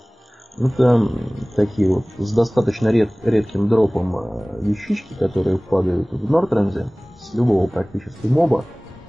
Это такие вот с достаточно ред, редким дропом э, вещички, которые падают в Нортренде с любого практически моба.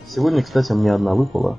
Сегодня, кстати, мне одна выпала.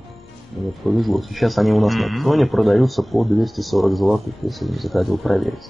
Мне повезло. Сейчас они у нас mm-hmm. на аукционе продаются по 240 золотых, если не захотел проверить.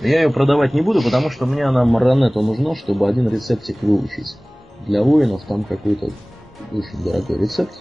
Но я ее продавать не буду, потому что мне она Маронету нужно, чтобы один рецептик выучить. Для воинов там какой-то очень дорогой рецепт,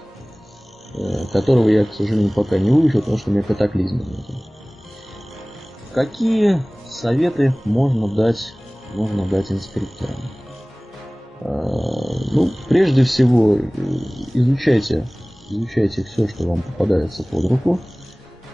э, которого я, к сожалению, пока не выучил, потому что у меня катаклизма нет. Какие советы можно дать, можно дать инспекторам? Э, ну, прежде всего, изучайте, изучайте все, что вам попадается под руку.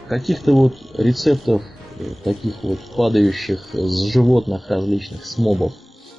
Каких-то вот рецептов, э, таких вот падающих с животных различных, с мобов,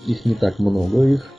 их не так много, их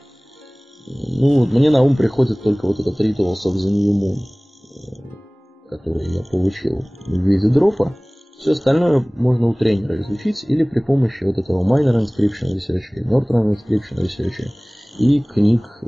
ну, мне на ум приходит только вот этот Rituals of the New Moon, э, который я получил в виде дропа. Все остальное можно у тренера изучить или при помощи вот этого Minor Inscription Research, Northern Inscription Research и книг э,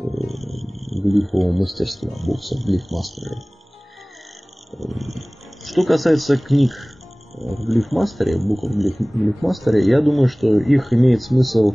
глифового мастерства, Books of Glyph Mastery. Э, что касается книг в Glyph Mastery, Book of Glyph Mastery, я думаю, что их имеет смысл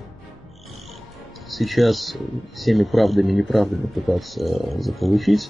сейчас всеми правдами и неправдами пытаться заполучить.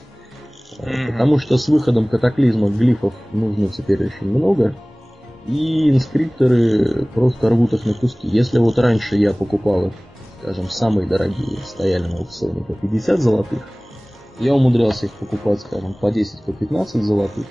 Mm-hmm. Потому что с выходом катаклизма глифов нужно теперь очень много. И инскрипторы просто рвут их на куски. Если вот раньше я покупал их, скажем, самые дорогие, стояли на аукционе по 50 золотых, я умудрялся их покупать, скажем, по 10, по 15 золотых.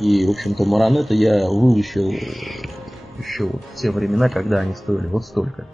И, в общем-то, маронеты я выучил еще вот в те времена, когда они стоили вот столько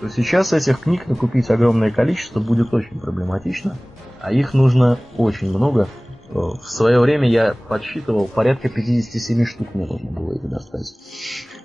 то сейчас этих книг накупить огромное количество будет очень проблематично, а их нужно очень много. Э, в свое время я подсчитывал, порядка 57 штук мне нужно было их достать.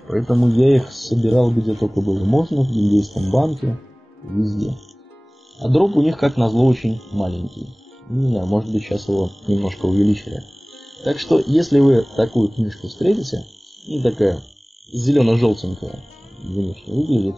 Поэтому я их собирал где только было можно, в Гильдейском банке, везде. А дроп у них, как назло, очень маленький. Не знаю, может быть сейчас его немножко увеличили. Так что, если вы такую книжку встретите, И такая зелено-желтенькая внешне выглядит.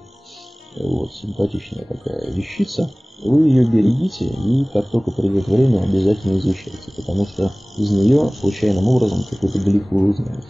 Вот, симпатичная такая вещица. Вы ее берегите и как только придет время, обязательно изучайте, потому что из нее случайным образом какой-то глиф вы узнаете.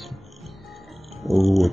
Вот.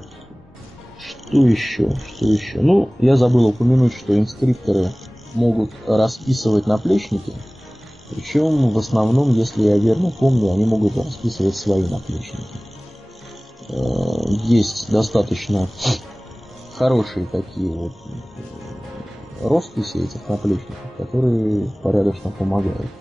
Что еще? Что еще? Ну, я забыл упомянуть, что инскрипторы могут расписывать наплечники, причем в основном, если я верно помню, они могут расписывать свои наплечники. Э, есть достаточно хорошие такие вот росписи этих наплечников, которые порядочно помогают.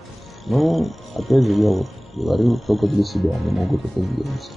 Ну, опять же, я вот говорю, только для себя они могут это сделать.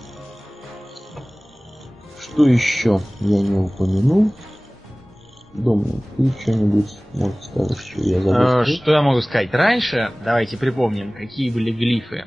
Что еще я не упомянул? Домнин, ты что-нибудь, может, скажешь, что я забыл? А, что я могу сказать? Раньше, давайте припомним, какие были глифы.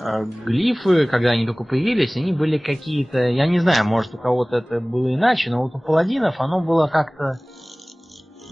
А, глифы, когда они только появились, они были какие-то, я не знаю, может у кого-то это было иначе, но вот у паладинов оно было как-то,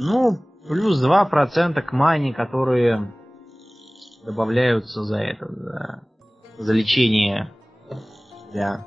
ну, плюс 2% к мане, которые добавляются за это, за, за лечение. Да.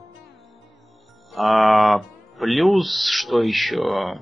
А, плюс, что еще?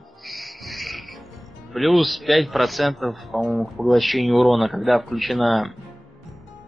Плюс 5%, по-моему, к поглощению урона, когда включена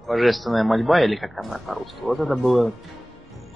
божественная мольба, или как она по-русски. Вот это было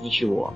ничего.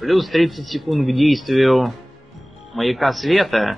Плюс 30 секунд к действию маяка света.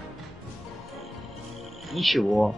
Ничего.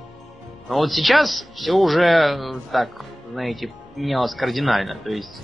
Но вот сейчас все уже э, так, знаете, менялось кардинально. То есть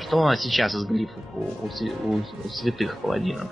что у нас сейчас из глифов у, у, у святых паладинов?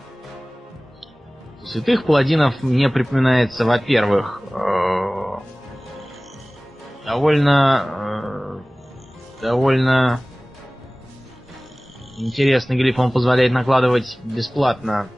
У святых паладинов мне припоминается, во-первых, э, довольно э, довольно интересный глиф. Он позволяет накладывать бесплатно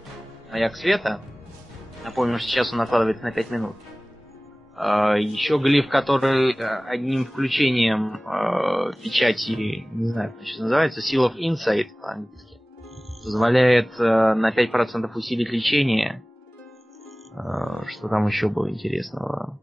маяк света. Напомню, что сейчас он накладывается на 5 минут. А, Еще глиф, который э, одним включением э, печати, не знаю, как это называется, Seal of Insight по-английски, позволяет э, на 5% усилить лечение. Что там еще было интересного?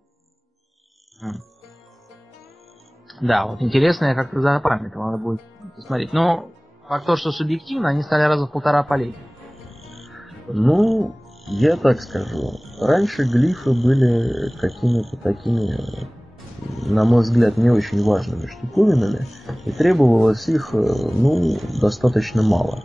Да, вот интересно, я как-то запамятовал, надо будет посмотреть. Но факт то, что субъективно, они стали раза в полтора полей. Ну, я так скажу. Раньше глифы были какими-то такими, на мой взгляд, не очень важными штуковинами, и требовалось их, э, ну, достаточно мало.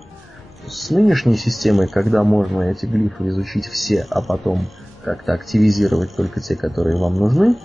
С нынешней системой, когда можно эти глифы изучить все, а потом как-то активизировать только те, которые вам нужны,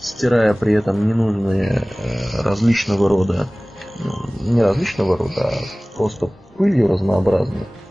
стирая при этом ненужные э, различного рода, ну, не различного рода, а просто пылью разнообразной, Э,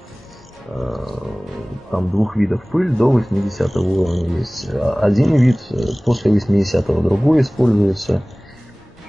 там двух видов пыль до 80 уровня есть. Один вид э, после 80 другой используется.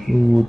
Вот.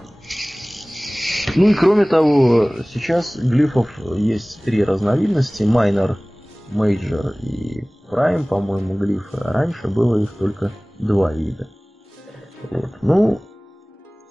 Ну и кроме того, сейчас глифов есть три разновидности. Minor, Major и Prime, по-моему, глифы. А раньше было их только два вида. Вот. Ну,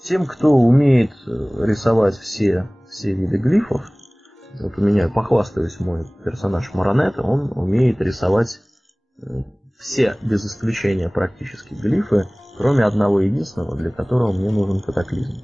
тем, кто умеет рисовать все, все виды глифов, вот у меня, похвастаюсь, мой персонаж Маронета, он умеет рисовать э, все, без исключения практически, глифы, кроме одного единственного, для которого мне нужен катаклизм.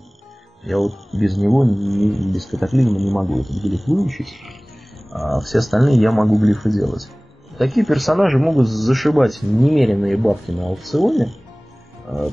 Я вот без него, не, без катаклизма не могу этот глиф выучить, а все остальные я могу глифы делать. Такие персонажи могут зашибать немеренные бабки на аукционе, э,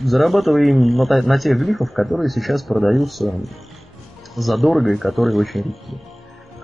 зарабатывая им на, на тех глифов, которые сейчас продаются задорого и которые очень редки.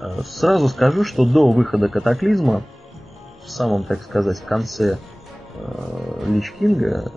Э, сразу скажу, что до выхода катаклизма, в самом, так сказать, конце э, Лич Кинга,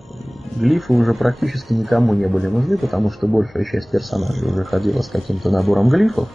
глифы уже практически никому не были нужны, потому что большая часть персонажей уже ходила с каким-то набором глифов,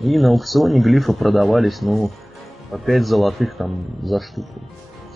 и на аукционе глифы продавались, ну, по 5 золотых там за штуку.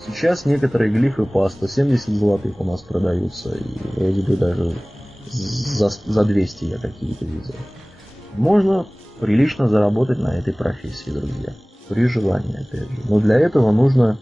Сейчас некоторые глифы по 170 золотых у нас продаются, и вроде бы даже за, за 200 я какие-то видел. Можно прилично заработать на этой профессии, друзья. При желании, опять же. Но для этого нужно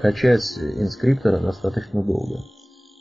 качать инскриптора достаточно долго.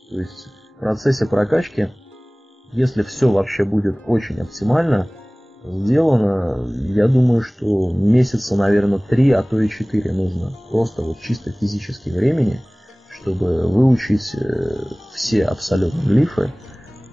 То есть в процессе прокачки, если все вообще будет очень оптимально сделано, я думаю, что месяца, наверное, три, а то и четыре нужно. Просто вот чисто физически времени, чтобы выучить э, все абсолютно глифы,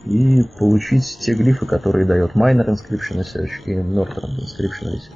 и получить те глифы, которые дает Minor Inscription Research и Northern Inscription Research.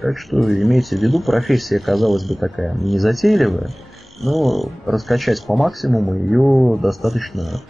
Так что имейте в виду, профессия, казалось бы, такая незатейливая, но раскачать по максимуму ее достаточно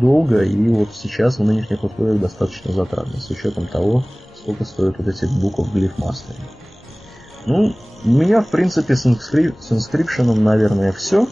долго и вот сейчас в нынешних условиях достаточно затратно, с учетом того, сколько стоят вот эти буквы глифмастеры. Ну, у меня, в принципе, с, инскрип... с инскрипшеном, наверное, все.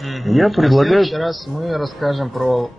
Mm-hmm. Я предлагаю... В следующий раз мы расскажем про...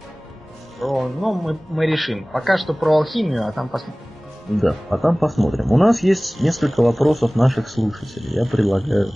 про... Ну, мы, мы решим. Пока что про алхимию, а там посмотрим. Да, а там посмотрим. У нас есть несколько вопросов наших слушателей. Я предлагаю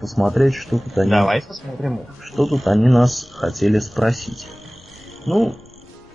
посмотреть, что тут они... Давай посмотрим. Что тут они нас хотели спросить. Ну,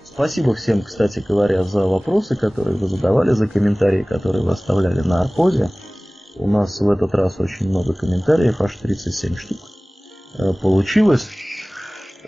спасибо всем, кстати говоря, за вопросы, которые вы задавали, за комментарии, которые вы оставляли на Арподе. У нас в этот раз очень много комментариев, аж 37 штук э, получилось.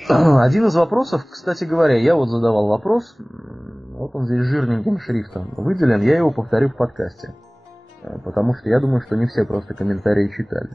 Один из вопросов, кстати говоря, я вот задавал вопрос, вот он здесь жирненьким шрифтом выделен, я его повторю в подкасте. Э, потому что я думаю, что не все просто комментарии читали.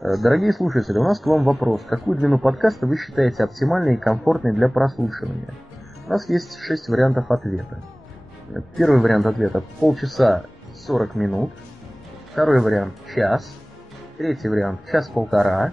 Э, дорогие слушатели, у нас к вам вопрос. Какую длину подкаста вы считаете оптимальной и комфортной для прослушивания? У нас есть шесть вариантов ответа. Первый вариант ответа полчаса 40 минут. Второй вариант час. Третий вариант час-полтора.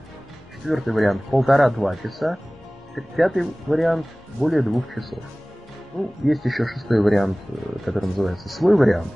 Четвертый вариант полтора-два часа. Пятый вариант более двух часов. Ну, есть еще шестой вариант, э, который называется свой вариант.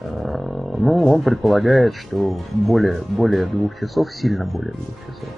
Э, ну, он предполагает, что более, более двух часов, сильно более двух часов.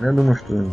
Я думаю, что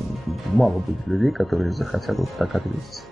мало будет людей, которые захотят вот так ответить.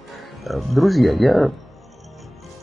Э, друзья, я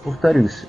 повторюсь,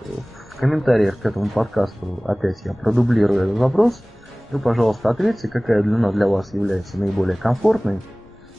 в комментариях к этому подкасту опять я продублирую этот вопрос. Вы, пожалуйста, ответьте, какая длина для вас является наиболее комфортной.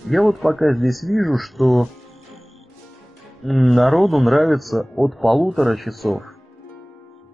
Я вот пока здесь вижу, что народу нравится от полутора часов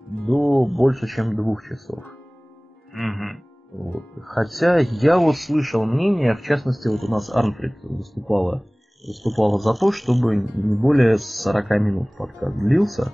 до больше, чем двух часов. Угу. Вот. Хотя я вот слышал мнение, в частности, вот у нас Арнфрид выступала, выступала за то, чтобы не более 40 минут подкаст длился.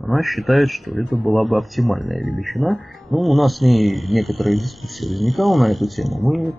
Она считает, что это была бы оптимальная величина. Ну, у нас с ней некоторая дискуссия возникала на эту тему. Мы,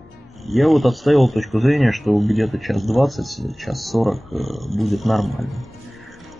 я вот отставил точку зрения, что где-то час 20, час 40 э, будет нормально.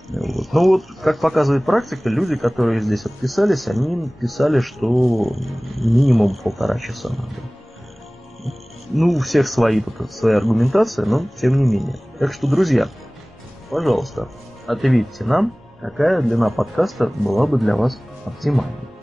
Вот. Ну вот, как показывает практика, люди, которые здесь отписались, они писали, что минимум полтора часа надо. Ну, у всех свои тут своя аргументация, но тем не менее. Так что, друзья, пожалуйста, ответьте нам, какая длина подкаста была бы для вас оптимальной.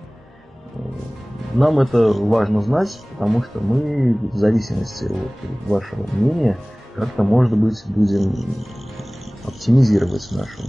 Нам это важно знать, потому что мы в зависимости от вашего мнения как-то, может быть, будем оптимизировать нашу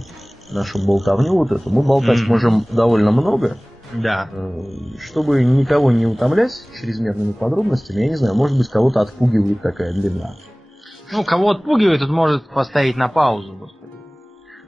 нашу болтовню вот эту. Мы болтать mm-hmm. можем довольно много. Да. Э, чтобы никого не утомлять чрезмерными подробностями, я не знаю, может быть, кого-то отпугивает такая длина. Ну, кого отпугивает, тот может поставить на паузу, господи.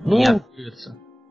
Ну, не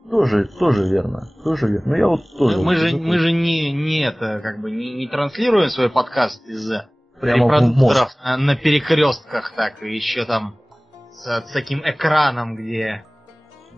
Тоже, тоже верно. Тоже верно. Но я вот тоже. Мы, же, мы же не, не это, как бы, не, не транслируем свой подкаст из Прямо репродукторов на, на перекрестках, так, и еще там с, с таким экраном, где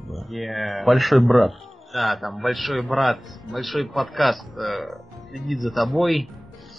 да. Yeah. Большой брат. Да, там большой брат, большой подкаст э, следит за тобой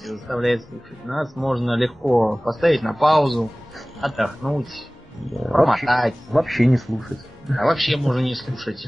и заставляет слушать нас. Можно легко поставить на паузу, отдохнуть, да, промотать. Вообще, вообще не слушать. А вообще можно не слушать.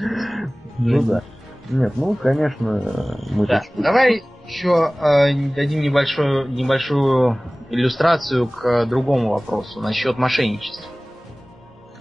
Ну да. Нет, ну, конечно, мы да. Давай еще э, дадим небольшую, небольшую иллюстрацию к другому вопросу насчет мошенничества.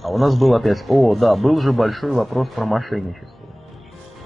А у нас был опять... О, да, был же большой вопрос про мошенничество.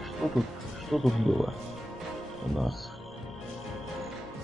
Что тут, что тут было у нас?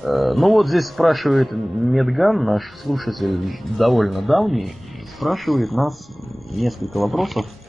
Э, ну вот здесь спрашивает Медган, наш слушатель довольно давний, спрашивает нас несколько вопросов э,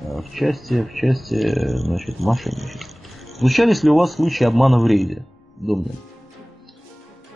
в части, в части значит, мошенничества. Случались ли у вас случаи обмана в рейде, Домнин?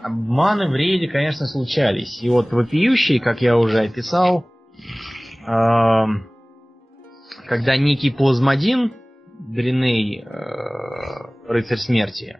Обманы в рейде, конечно, случались. И вот вопиющий, как я уже описал, когда некий плазмодин, дреней э, рыцарь смерти,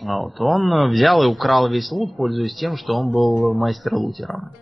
вот, он взял и украл весь лут, пользуясь тем, что он был мастер-лутером.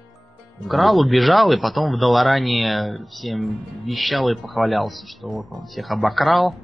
Украл, убежал, и потом в Долоране всем вещал и похвалялся, что вот он всех обокрал,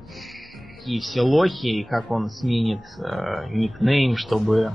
какие все лохи, и как он сменит э, никнейм, чтобы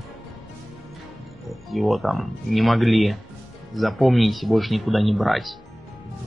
его там не могли запомнить и больше никуда не брать.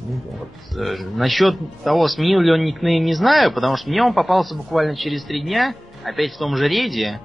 Вот. Э, насчет того, сменил ли он никнейм, не знаю, потому что мне он попался буквально через три дня, опять в том же рейде.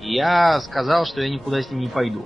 И я сказал, что я никуда с ним не пойду.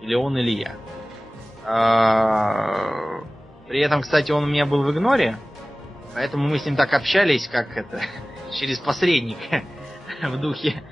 Или он, или я. А, при этом, кстати, он у меня был в игноре, поэтому мы с ним так общались, как это, через посредника в духе.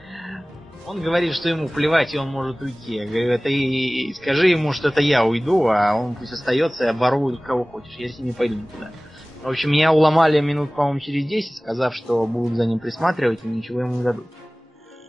Он говорит, что ему плевать, и он может уйти. Я говорю, это и, и скажи ему, что это я уйду, а он пусть остается и оборует кого хочешь. Я с ним не пойду никуда. В общем, меня уломали минут, по-моему, через 10, сказав, что будут за ним присматривать и ничего ему не дадут.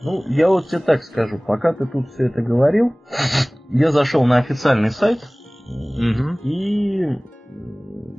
Ну, я вот тебе так скажу, пока ты тут все это говорил, я зашел на официальный сайт угу. и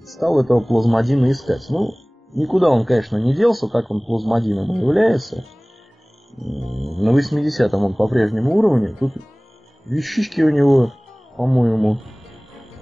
стал этого плазмодина искать. Ну, никуда он, конечно, не делся, так он плазмодином является. На 80-м он по-прежнему уровне. Тут вещички у него, по-моему,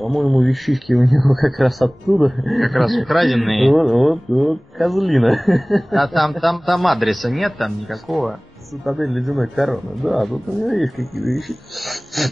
по-моему, вещички у него как раз оттуда. Как раз украденные. Вот, вот, вот, козлина. А там, там, там адреса нет, там никакого. Цитадель ледяной короны. Да, тут у него есть какие-то вещи.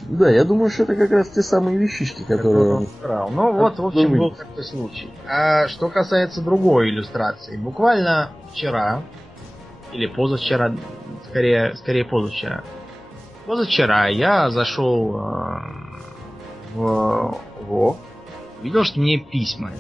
Да, я думаю, что это как раз те самые вещички, которые он украл. Ну вот, в общем, был такой случай. А что касается другой иллюстрации. Буквально вчера, или позавчера, скорее, скорее позавчера. Позавчера я зашел э, в ВО, увидел, что мне письма.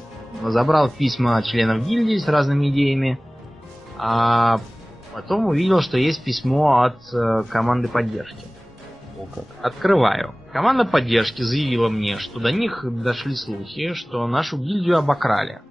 Забрал письма членов гильдии с разными идеями, а потом увидел, что есть письмо от э, команды поддержки. О, как. Открываю. Команда поддержки заявила мне, что до них дошли слухи, что нашу гильдию обокрали.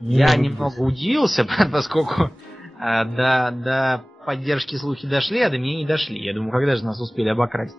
Не Я немного удивился, поскольку э, до, до поддержки слухи дошли, а до меня не дошли. Я думаю, когда же нас успели обокрасть?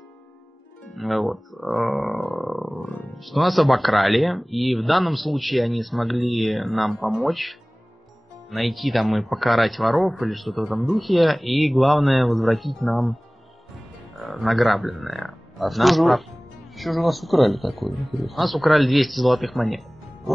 Вот. Э, что нас обокрали, и в данном случае они смогли нам помочь найти там и покарать воров или что-то в этом духе, и главное возвратить нам э, награбленное. А что, же, прав... что же у нас украли такое? Интересно? Нас украли 200 золотых монет. А,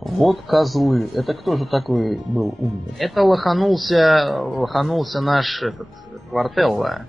вот козлы. Это кто же такой был умный? Это лоханулся, лоханулся наш этот, Квартелло.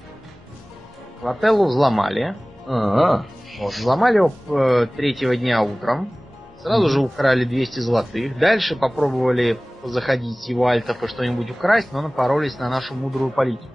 Квартеллу взломали. А-а. Вот, взломали его э, третьего дня утром. Сразу же украли 200 золотых. Дальше попробовали заходить его альтов и что-нибудь украсть, но напоролись на нашу мудрую политику.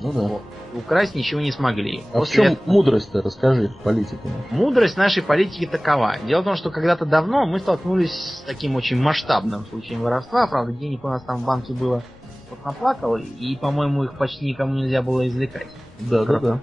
Ну да. Вот. Украсть ничего не смогли. А После в чем этого... мудрость-то, расскажи, политики? Мудрость нашей политики такова. Дело в том, что когда-то давно мы столкнулись с таким очень масштабным случаем воровства. Правда, денег у нас там в банке было вот наплакал, и, по-моему, их почти никому нельзя было извлекать. Да, да, да.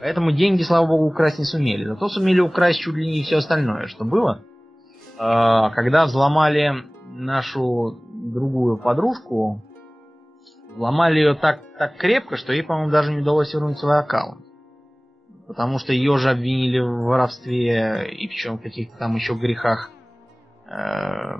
Поэтому деньги, слава богу, украсть не сумели. Зато сумели украсть чуть ли не все остальное, что было. А, когда взломали нашу другую подружку, взломали ее так, так крепко, что ей, по-моему, даже не удалось вернуть свой аккаунт. Потому что ее же обвинили в воровстве и причем в каких-то там еще грехах э,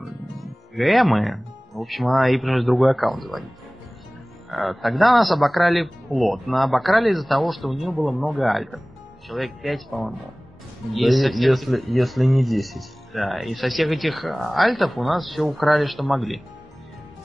ГМы. В общем, она ей пришлось другой аккаунт заводить. Э, тогда нас обокрали плотно. Обокрали из-за того, что у нее было много альтов. Человек 5, по-моему. Если, этих... если не 10. Да, и со всех этих альтов у нас все украли, что могли.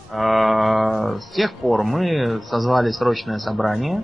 Э, с тех пор мы созвали срочное собрание,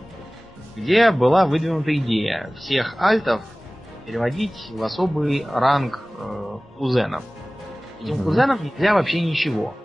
где была выдвинута идея всех альтов переводить в особый ранг э, кузенов. Этим угу. кузенам нельзя вообще ничего.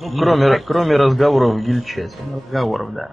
Ну, кроме, так... кроме разговоров в гильчате. Разговоров, да.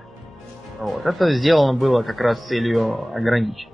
Вот. Это сделано было как раз с целью ограничить.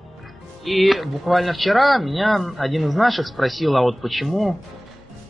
И буквально вчера меня один из наших спросил, а вот почему,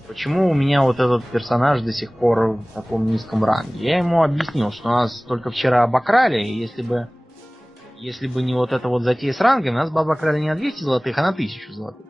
почему у меня вот этот персонаж до сих пор в таком низком ранге. Я ему объяснил, что нас только вчера обокрали, и если бы, если бы не вот это вот затея с рангами, нас бы обокрали не на 200 золотых, а на 1000 золотых.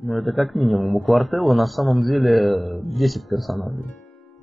Ну это как минимум. У квартела на самом деле 10 персонажей.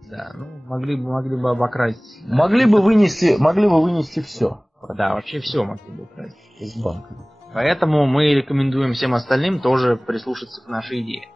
Да, ну могли бы могли бы обокрасть. Могли бы вынести, могли бы вынести все. Да, вообще все могли бы украсть. Из банка. Поэтому мы рекомендуем всем остальным тоже прислушаться к нашей идее.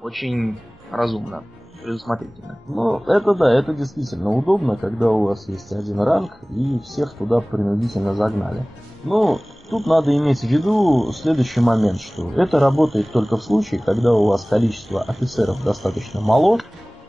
Очень разумно, предусмотрительно. Ну, это да, это действительно удобно, когда у вас есть один ранг и всех туда принудительно загнали. Но тут надо иметь в виду следующий момент, что это работает только в случае, когда у вас количество офицеров достаточно мало,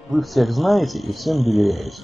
вы всех знаете и всем доверяете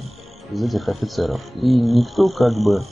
из этих офицеров. И никто как бы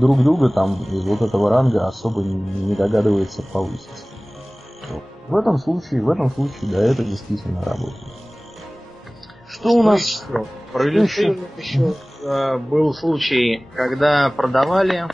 друг друга там из вот этого ранга особо не догадывается повысить. В этом случае, в этом случае, да, это действительно работает. Что, что у нас? Еще? Про еще? еще? э, был случай, когда продавали...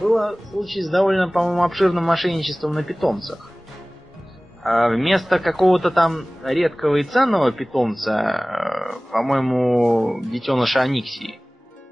Было случай с довольно, по-моему, обширным мошенничеством на питомцах. А вместо какого-то там редкого и ценного питомца, э, по-моему, детеныша Аниксии,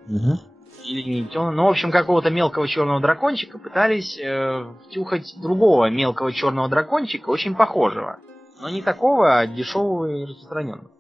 угу. или не детеныша, ну, в общем, какого-то мелкого черного дракончика пытались э, втюхать другого мелкого черного дракончика, очень похожего. Но не такого, а дешевого и распространенного.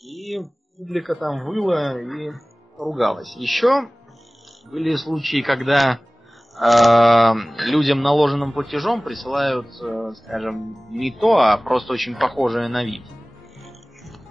И публика там выла и ругалась. Еще были случаи, когда людям наложенным платежом присылают, э, скажем, не то, а просто очень похожее на вид.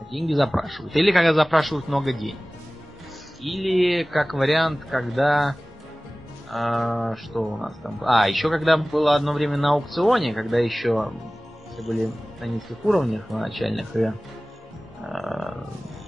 деньги запрашивают. Или когда запрашивают много денег. Или, как вариант, когда... Э, что у нас там? А, еще когда было одно время на аукционе, когда еще все были на низких уровнях, на начальных, и э,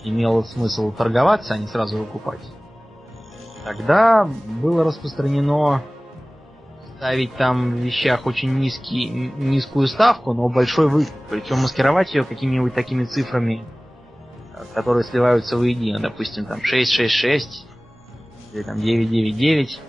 имело смысл торговаться, а не сразу выкупать. Тогда было распространено ставить там в вещах очень низкий, низкую ставку, но большой выкуп. Причем маскировать ее какими-нибудь такими цифрами, которые сливаются воедино. Допустим, там 666 или там 999.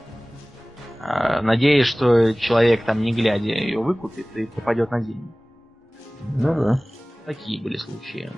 А, надеясь, что человек там не глядя ее выкупит и попадет на деньги. Ну да. Такие были случаи.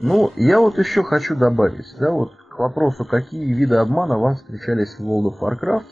Ну, я вот еще хочу добавить, да, вот к вопросу, какие виды обмана вам встречались в World of Warcraft,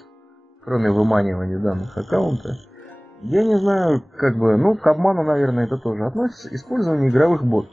кроме выманивания данных аккаунта. Я не знаю, как бы, ну, к обману, наверное, это тоже относится. Использование игровых ботов.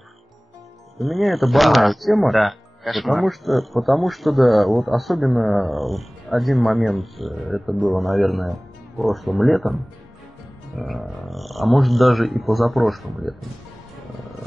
У меня это больная да, тема. Да, потому что, потому что, да, вот особенно один момент, э, это было, наверное, прошлым летом, э, а может даже и позапрошлым летом, э,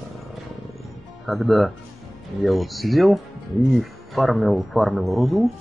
когда я вот сидел и фармил, фармил руду,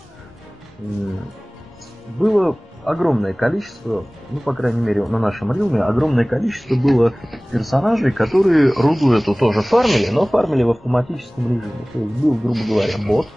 было огромное количество, ну, по крайней мере, на нашем рилме, огромное количество было персонажей, которые руду эту тоже фармили, но фармили в автоматическом режиме. То есть был, грубо говоря, бот,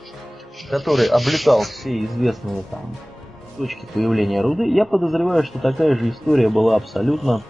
который облетал все известные там точки появления руды. Я подозреваю, что такая же история была абсолютно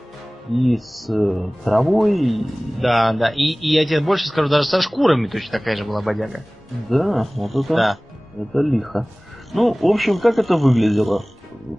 и с э, травой. И... Да, да. И, и я тебе больше скажу, даже со шкурами точно такая же была бодяга. Да, вот это, да. это лихо. Ну, в общем, как это выглядело?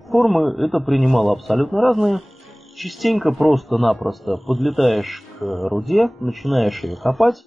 Формы это принимало абсолютно разные. Частенько просто-напросто подлетаешь к руде, начинаешь ее копать,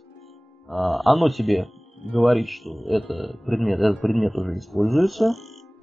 а, оно тебе говорит, что это предмет, этот предмет уже используется,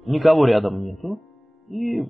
никого рядом нету, и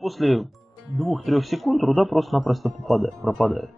после двух-трех секунд руда просто-напросто пропадает.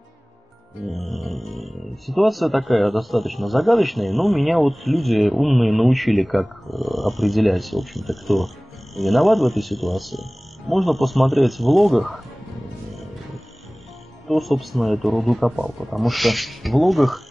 Ситуация такая достаточно загадочная, но меня вот люди умные научили, как э, определять, в общем-то, кто виноват в этой ситуации. Можно посмотреть в логах, кто, собственно, эту руду копал, потому что в логах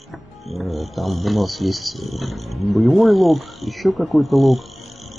э, там у нас есть боевой лог, еще какой-то лог,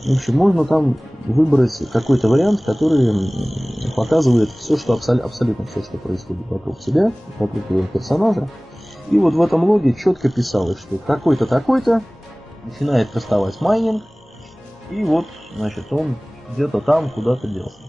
в общем, можно там выбрать какой-то вариант, который показывает все, что абсолютно все, что происходит вокруг тебя, вокруг твоего персонажа. И вот в этом логе четко писалось, что такой-то, такой-то начинает кастовать майнинг, и вот, значит, он где-то там куда-то делся.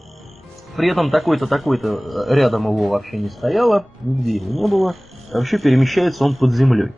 При этом такой-то, такой-то рядом его вообще не стояло, нигде его не было. А вообще перемещается он под землей.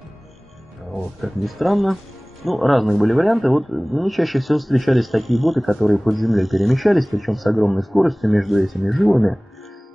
Вот, как ни странно. Ну, разные были варианты. Вот мне чаще всего встречались такие боты, которые под землей перемещались, причем с огромной скоростью между этими жилами.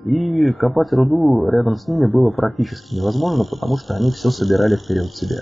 И копать руду рядом с ними было практически невозможно, потому что они все собирали вперед себя.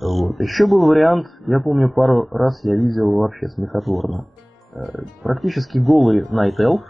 Вот. Еще был вариант, я помню, пару раз я видел вообще смехотворно. Э, практически голый Night Elf,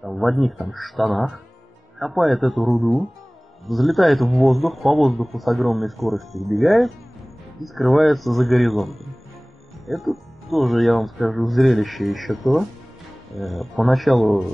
там, в одних там штанах, копает эту руду, взлетает в воздух, по воздуху с огромной скоростью убегает, и скрывается за горизонтом. Это тоже, я вам скажу, зрелище еще то. Э, поначалу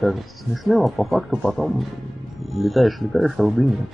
кажется смешным, а по факту потом летаешь, летаешь, а руды нет.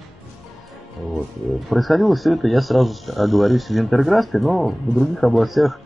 Вот. Происходило все это, я сразу оговорюсь, в Винтерграспе, но в других областях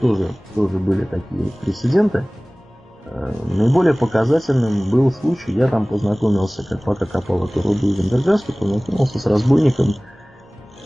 тоже, тоже были такие прецеденты. Э, наиболее показательным был случай, я там познакомился, как пока копал эту руду в Винтерграспе, познакомился с разбойником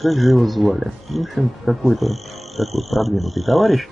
как же его звали? В общем, какой-то такой продвинутый товарищ.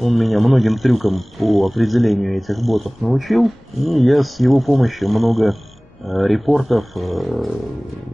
Он меня многим трюкам по определению этих ботов научил, и я с его помощью много э, репортов э,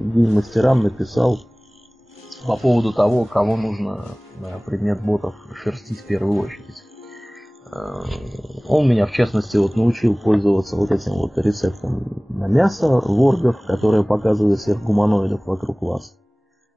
гейм-мастерам написал по поводу того, кого нужно на предмет ботов шерстить в первую очередь. Э, он меня, в частности, вот научил пользоваться вот этим вот рецептом на мясо воргов, которое показывает всех гуманоидов вокруг вас.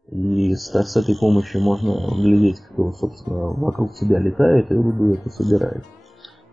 И с, с этой помощью можно глядеть, кто, собственно, вокруг тебя летает и руду эту собирает.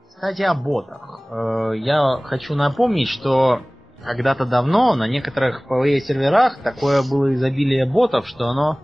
Кстати, о ботах. Э, я хочу напомнить, что когда-то давно на некоторых PvE серверах такое было изобилие ботов, что оно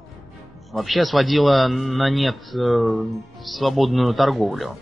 вообще сводило на нет э, свободную торговлю.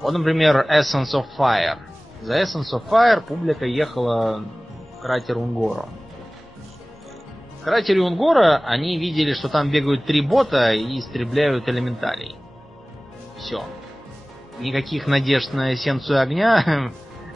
Вот, например, Essence of Fire. За Essence of Fire публика ехала в кратер Унгоро. В кратере Унгора они видели, что там бегают три бота и истребляют элементалей. Все. Никаких надежд на эссенцию огня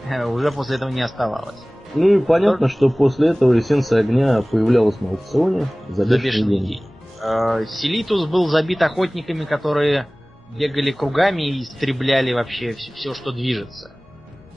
уже после этого не оставалось. Ну и понятно, что после этого эссенция огня появлялась на аукционе за бешеные деньги. Э, Селитус был забит охотниками, которые бегали кругами и истребляли вообще все, все, что движется.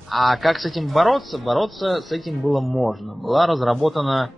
А как с этим бороться? Бороться с этим было можно. Была разработана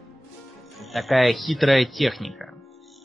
такая хитрая техника.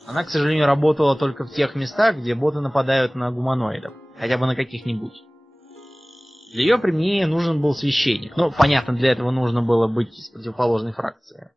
Она, к сожалению, работала только в тех местах, где боты нападают на гуманоидов. Хотя бы на каких-нибудь. Для ее применения нужен был священник. Ну, понятно, для этого нужно было быть из противоположной фракции.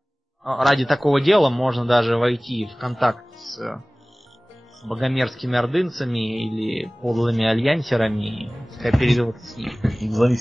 Ради такого дела можно даже войти в контакт с богомерзкими ордынцами или подлыми альянсерами и скооперироваться с ними.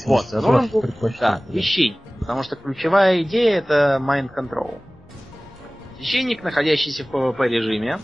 Вот. от ваших предпочтений. Да, вещей. Потому что ключевая идея это mind control. Священник, находящийся в PvP режиме,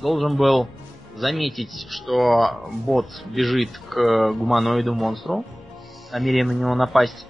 должен был заметить, что бот бежит к гуманоиду монстру, намерен на него напасть.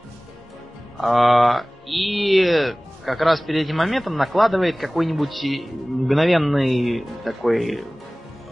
А, и как раз перед этим моментом накладывает какой-нибудь мгновенный такой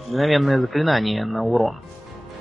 мгновенное заклинание на урон.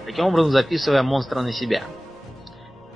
Таким образом записывая монстра на себя.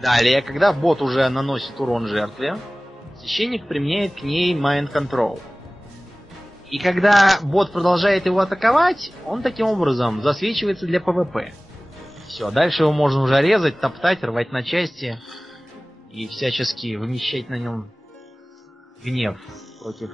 Далее, когда бот уже наносит урон жертве, священник применяет к ней Mind Control. И когда бот продолжает его атаковать, он таким образом засвечивается для PvP. Все, дальше его можно уже резать, топтать, рвать на части и всячески вымещать на нем гнев против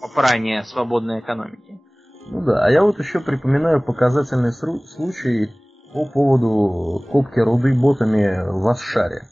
попрания свободной экономики. Ну да, а я вот еще припоминаю показательный случай по поводу копки руды ботами в Асшаре.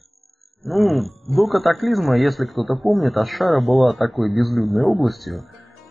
Ну, до катаклизма, если кто-то помнит, Асшара была такой безлюдной областью.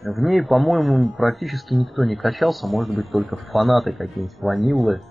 В ней, по-моему, практически никто не качался, может быть, только фанаты какие-нибудь ваниллы,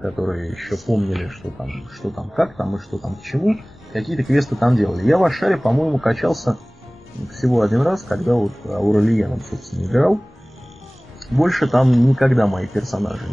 которые еще помнили, что там, что там, как там и что там к чему, какие-то квесты там делали. Я в Ашаре, по-моему, качался всего один раз, когда вот Аурелиеном, собственно, играл. Больше там никогда мои персонажи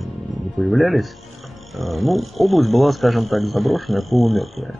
не появлялись. Э, ну, область была, скажем так, заброшенная, полумертвая.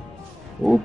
Вот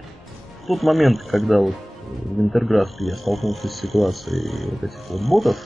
в тот момент, когда вот в Интерграске я столкнулся с ситуацией вот этих вот ботов,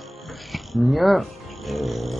меня э,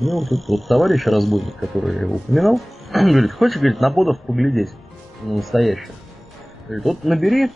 мне вот этот вот товарищ разбойник, который я его упоминал, говорит, хочешь, говорит, на ботов поглядеть, на настоящих? Говорит, вот набери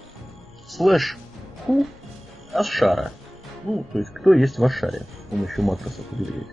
слэш ху Ашара. Ну, то есть, кто есть в Ашаре, с помощью макроса поглядеть.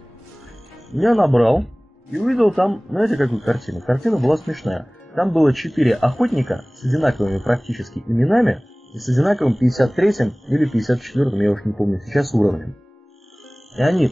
Я набрал и увидел там, знаете, какую картину? Картина была смешная. Там было четыре охотника с одинаковыми практически именами и с одинаковым 53-м или 54-м, я уж не помню сейчас, уровнем. И они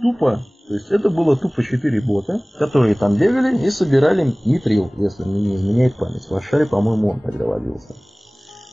тупо, то есть это было тупо четыре бота, которые там бегали и собирали митрил, если мне не изменяет память. В Ашаре, по-моему, он тогда водился.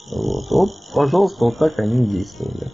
Вот. вот, пожалуйста, вот так они действовали.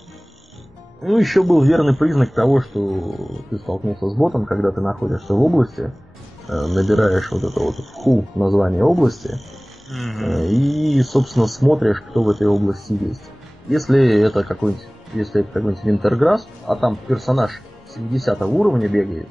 Ну, еще был верный признак того, что ты столкнулся с ботом, когда ты находишься в области, э, набираешь вот это вот ху название области, mm-hmm. и, собственно, смотришь, кто в этой области есть. Если это какой-нибудь, если это какой-нибудь Винтерграсс, а там персонаж 70 уровня бегает,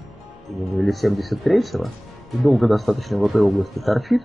или 73-го, и долго достаточно в этой области торчит,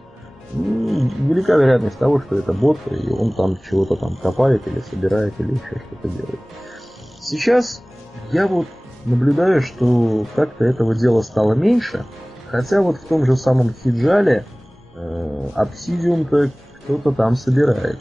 велика вероятность того, что это бот, и он там чего-то там копает или собирает, или еще что-то делает. Сейчас я вот наблюдаю, что как-то этого дела стало меньше, хотя вот в том же самом Хиджале э, обсидиум-то кто-то там собирает.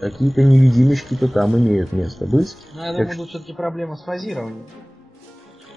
Какие-то невидимочки-то там имеют место быть. Но я думаю, тут все-таки проблема с фазированием.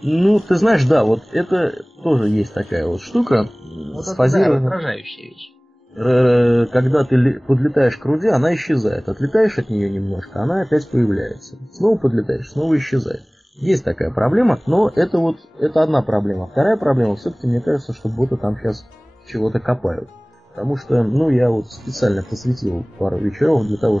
Ну, ты знаешь, да, вот это тоже есть такая вот штука. Вот с это, фазированием. да, раздражающая вещь когда ты подлетаешь к руде, она исчезает. Отлетаешь от нее немножко, она опять появляется. Снова подлетаешь, снова исчезает. Есть такая проблема, но это вот это одна проблема. Вторая проблема, все-таки мне кажется, что боты там сейчас чего-то копают. Потому что, ну, я вот специально посвятил пару вечеров для того,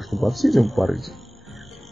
чтобы обсидиум порыть.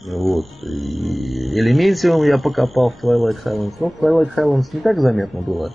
Вот. И Элементиум я покопал в Twilight Highlands. Но в Twilight Highlands не так заметно было.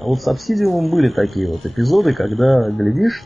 А вот с Обсидиумом были такие вот эпизоды, когда, глядишь,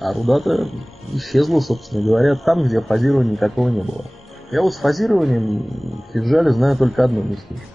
а руда-то исчезла, собственно говоря, там, где фазирования никакого не было. Я вот с фазированием в знаю только одно местечко,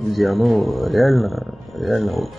где оно реально, реально вот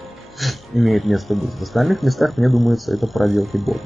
имеет место быть. В остальных местах, мне думается, это проделки бота.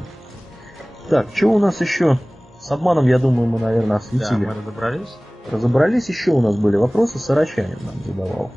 Так, что у нас еще? С обманом, я думаю, мы, наверное, осветили. Да, мы разобрались. Разобрались, еще у нас были вопросы, Сарачанин нам задавал.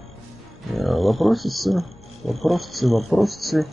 Э, вопросы, вопросы, вопросы.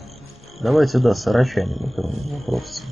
Давайте, да, Сарачанин, это вопросы.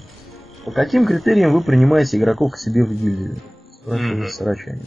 По каким критериям вы принимаете игроков к себе в гильдию? Спрашивает mm-hmm.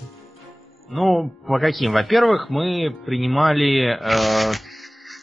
Ну, по каким? Во-первых, мы принимали э,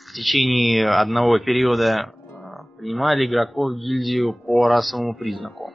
в течение одного периода э, принимали игроков в гильдию по расовому признаку.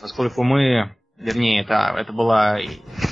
Поскольку мы, вернее, это, это была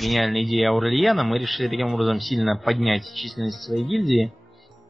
гениальная идея Аурельяна, мы решили таким образом сильно поднять численность своей гильдии,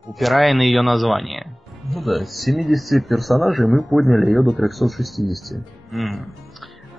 упирая на ее название. Ну да, с 70 персонажей мы подняли ее до 360. Mm.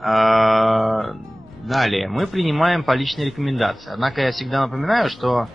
А, далее, мы принимаем по личной рекомендации. Однако я всегда напоминаю, что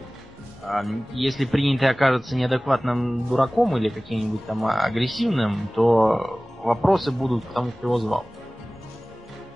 а, если принятый окажется неадекватным дураком или каким-нибудь там агрессивным, то вопросы будут к тому, кто его звал.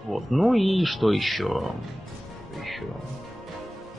Вот. Ну и что еще? еще?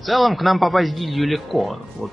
В целом к нам попасть в гильдию легко. Вот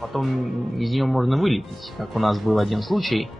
потом из нее можно вылететь, как у нас был один случай.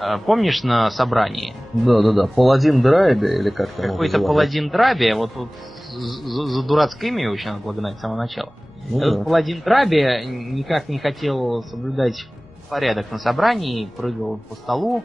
А, помнишь на собрании? Да, да, да. Паладин Драйбе или как то Какой-то Паладин Драйбе, вот тут за, за дурацкое имя его еще надо благодарить с самого начала. Ну, Этот да. Паладин Драйбе никак не хотел соблюдать порядок на собрании, прыгал по столу.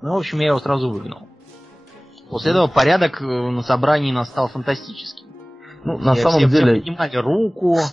Ну, в общем, я его сразу выгнал. После этого порядок э, на собрании настал фантастический. Ну, на самом деле... поднимали руку.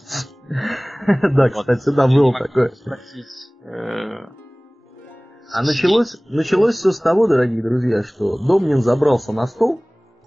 Да, кстати, да, было такое. Э, а началось, началось все с того, дорогие друзья, что Домнин забрался на стол,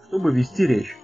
чтобы вести речь.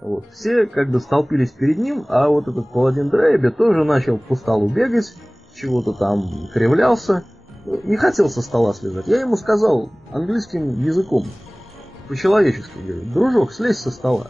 Вот. Все как бы столпились перед ним, а вот этот паладин Дрейбе тоже начал по столу бегать, чего-то там кривлялся, не хотел со стола слезать. Я ему сказал английским языком, по-человечески говорю, дружок, слезь со стола.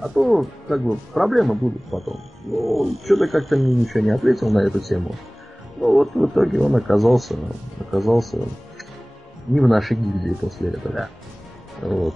А то, как бы, проблемы будут потом. Ну, что-то как-то мне ничего не ответил на эту тему. Ну вот в итоге он оказался, оказался не в нашей гильдии после этого. Да. Вот.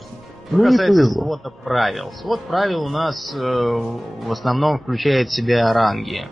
Ну, не повезло. свода правил. Свод правил у нас э, в основном включает в себя ранги.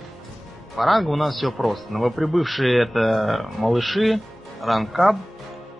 По рангу у нас все просто. Новоприбывшие это малыши, ранг каб.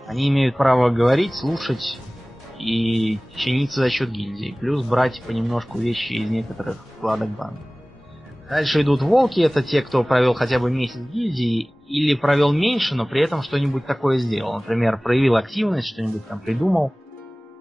Они имеют право говорить, слушать, и чиниться за счет гильдии, плюс брать понемножку вещи из некоторых вкладок банка. Дальше идут волки, это те, кто провел хотя бы месяц гильдии, или провел меньше, но при этом что-нибудь такое сделал. Например, проявил активность, что-нибудь там придумал.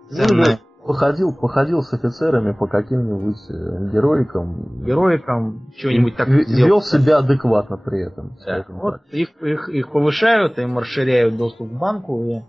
Ценное. Ну, походил, походил с офицерами по каким-нибудь э, героикам. Героикам, что-нибудь такое сделал. Вел себя адекватно при этом. Да. Вот их, их, их повышают, им расширяют доступ к банку, и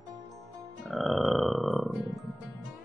э,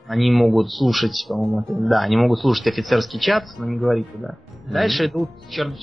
они могут слушать, по-моему, да, они могут слушать офицерский чат, но не говорить туда. Mm-hmm. Дальше идут чер...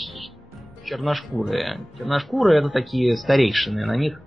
черношкурые. Черношкурые это такие старейшины, на них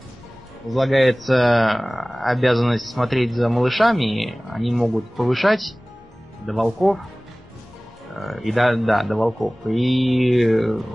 возлагается обязанность смотреть за малышами, они могут повышать до волков, э, и да, да, до волков, и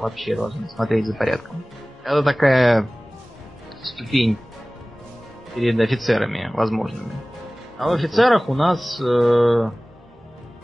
вообще должны смотреть за порядком. Это такая ступень перед офицерами возможными. А в офицерах у нас... Э,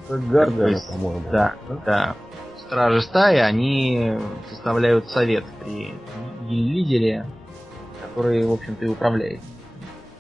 Гардианы, по-моему. Да, да. Стражи стаи, они составляют совет при лидере, который, в общем-то, и управляет.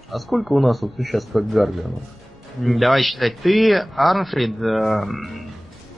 А сколько у нас вот сейчас как Гардианов? Давай считать. Ты, Арнфрид, э,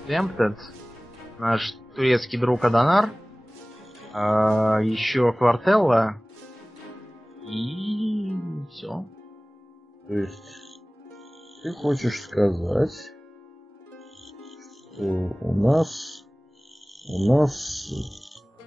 Темптед, наш турецкий друг Аданар, э, еще Квартелла и все. То есть ты хочешь сказать, что у нас у нас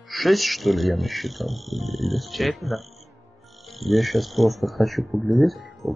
шесть, что ли, я насчитал? Или сколько? да. Я сейчас просто хочу поглядеть.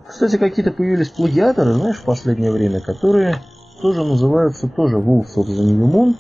Кстати, какие-то появились плагиаторы, знаешь, в последнее время, которые тоже называются тоже Wolves of the New Moon.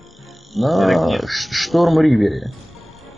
На Шторм-Ривере.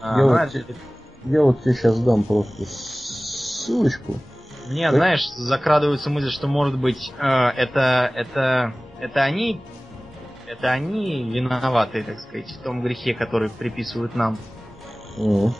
А, я, ну, вот, я вот тебе сейчас дам просто ссылочку. Мне, знаешь, закрадывается мысль, что может быть э, это это это они это они виноваты, так сказать, в том грехе, который приписывают нам. О.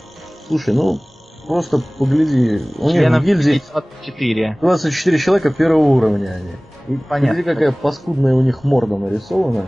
Слушай, ну просто погляди. У них в гильдии 24. 24 человека первого уровня они. И Понятно. Погляди, какая паскудная у них морда нарисована.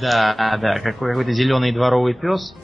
Да, да, какой, какой-то зеленый дворовый пес.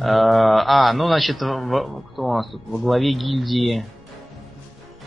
А, ну, значит, в- кто у нас тут? Во главе гильдии...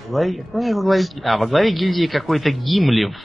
Главе- кто них во главе? А, во главе гильдии какой-то Гимлев.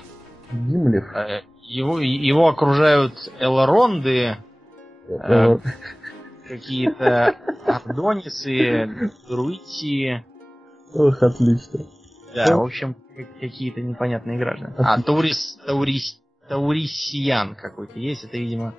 Гимлев. Э, Его, его окружают Элронды, Э, какие-то Ардонисы, Друити. Ох, отлично. Да, в общем, как- какие-то непонятные граждане. А, Таурис, Таурис, Таурисиян какой-то есть. Это, видимо,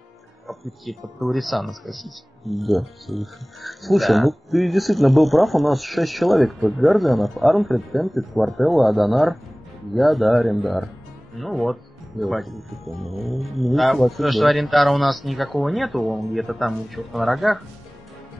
попытки под Таурисана скосить. Да, совершенно. Слушай, Да. ну ты действительно был прав, у нас шесть человек под Гардианов. Арнфред, Темпит, Квартелла, Адонар, я, да, Арендар. Ну вот. Я Хватит. ну, ну, А хватит, то, что да. Арентара у нас никакого нету, он где-то там учился на рогах,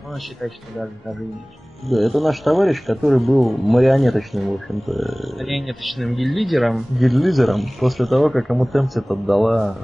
можно считать, что даже, даже и меньше. Да, это наш товарищ, который был марионеточным, в общем-то, Марионеточным гильдлидером. гильдлизером после того, как ему Темптит отдала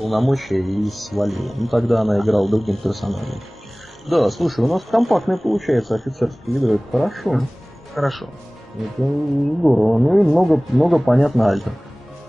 полномочия и свалила. Ну, тогда она играла другим персонажем. Да, слушай, у нас компактное получается офицерское ядро, это хорошо. Хорошо. Это здорово. Ну и много, много понятно альтов.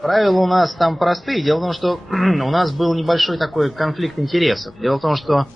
Правила у нас там простые. Дело в том, что у нас был небольшой такой конфликт интересов. Дело в том, что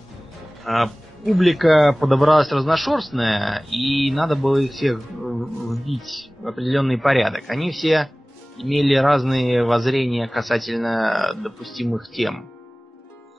а, публика подобралась разношерстная, и надо было их всех вбить в определенный порядок. Они все имели разные воззрения касательно допустимых тем.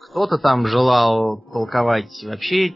Кто-то там желал толковать вообще,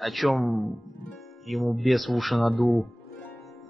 о чем ему бес в уши надул.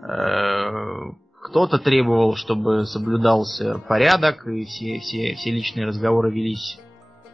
Э, Кто-то требовал, чтобы соблюдался порядок, и все, все, все личные разговоры велись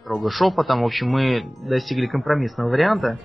строго шепотом. В общем, мы достигли компромиссного варианта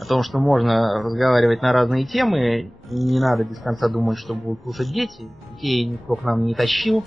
о том, что можно разговаривать на разные темы, и не надо без конца думать, что будут слушать дети. Детей никто к нам не тащил,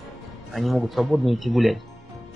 они могут свободно идти гулять.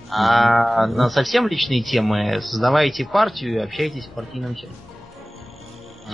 А на совсем личные темы создавайте партию и общайтесь в партийном чате.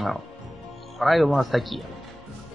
А, Правила у нас такие.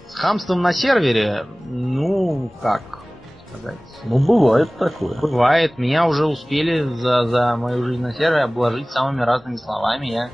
С хамством на сервере, ну, как сказать, Ну, бывает такое. бывает. Меня уже успели за, за мою жизнь на сервере обложить самыми разными словами. Я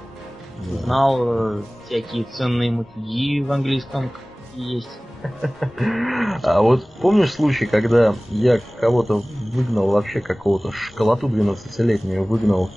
Да. знал э, всякие ценные матюги в английском есть. А вот помнишь случай, когда я кого-то выгнал, вообще какого-то школоту 12-летнюю выгнал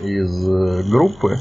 из э, группы,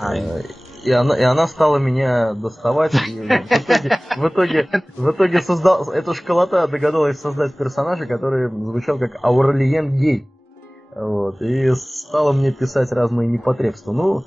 А, э, и она, и она стала меня доставать, и в итоге, в итоге, в итоге создал, эта школота догадалась создать персонажа, который звучал как Аурлиен Гей. Вот, и стала мне писать разные непотребства. Ну,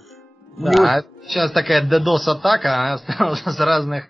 мне вот- Да, сейчас такая DDoS-атака, она стала с разных,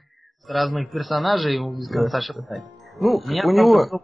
с разных персонажей ему без конца шептать. ну, меня у него был-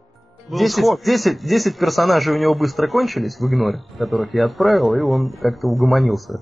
был 10, сход. 10, 10 персонажей у него быстро кончились в игноре, которых я отправил, и он как-то угомонился.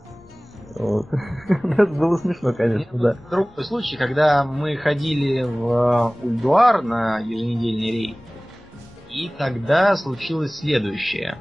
Вот. Это было смешно, конечно, да. Другой случай, когда мы ходили в Ульдуар на еженедельный рейд, и тогда случилось следующее.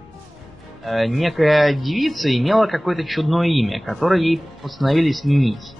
Э, Некая девица имела какое-то чудное имя, которое ей постановили сменить.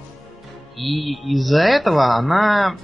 И из-за этого она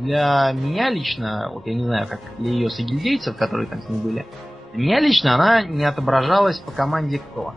для меня лично, вот я не знаю, как для ее сагильдейцев, которые там с ней были, для меня лично она не отображалась по команде кто.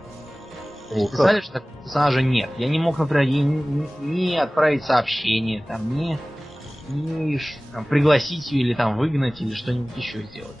О, писали, что такого персонажа нет. Я не мог, например, ей ни отправить сообщение, там, ни ш- там, пригласить ее или там выгнать или что-нибудь еще сделать.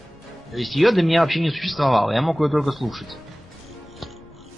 То есть ее для меня вообще не существовало, я мог ее только слушать.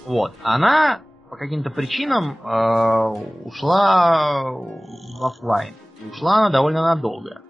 Вот. Она по каким-то причинам э, ушла в офлайн. И ушла она довольно надолго.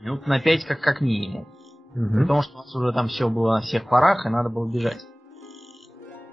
Минут на пять как, как минимум. Мгм. Потому что у нас уже там все было на всех парах, и надо было бежать.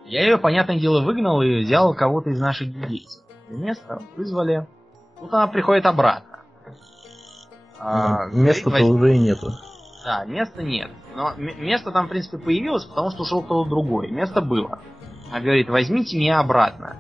Я ее, понятное дело, выгнал и взял кого-то из наших гильдейцев. Место вызвали. Тут она приходит обратно. А, Ну, Места-то уже и нету. Да, места нет. Но место там, в принципе, появилось, потому что ушел кто-то другой. Место было. Она говорит, возьмите меня обратно.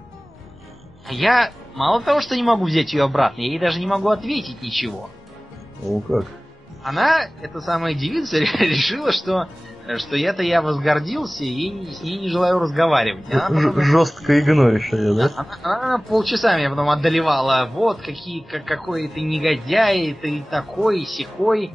А я мало того, что не могу взять ее обратно, я ей даже не могу ответить ничего. О, как. она, эта самая девица, решила, что что я-то я возгордился и с ней не желаю разговаривать. Она потом... Жестко игноришь ее, да? Она, она полчаса меня потом одолевала. Вот, какие, как, какой ты негодяй, ты такой, секой.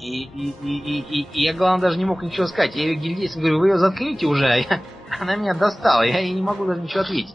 И, и, и, и, и, я, главное, даже не мог ничего сказать. Я ее гильдейцам говорю, вы ее заткните уже, а я, она меня достала, я ей не могу даже ничего ответить.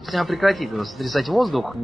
Пусть она прекратит его сотрясать воздух,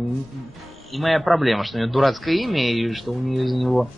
и моя проблема, что у нее дурацкое имя, и что у нее из-за него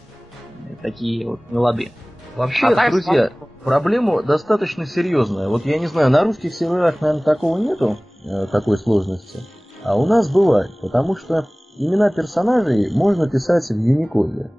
такие вот нелады. Вообще, а друзья, так, проблема достаточно серьезная. Вот я не знаю, на русских серверах, наверное, такого нету, э, такой сложности. А у нас бывает, потому что имена персонажей можно писать в Unicode.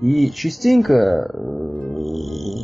И частенько э,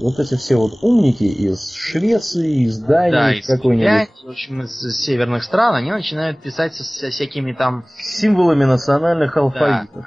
вот эти все вот умники из Швеции, из Дании, да, из какой-нибудь. В общем, из северных стран, они начинают писать со всякими там... Символами национальных алфавитов.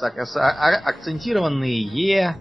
Да, а, акцентированные Е,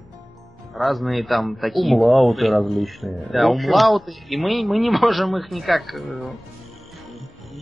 разные там такие... Умлауты различные. Да, общем... умлауты, и мы, мы не можем их никак, э,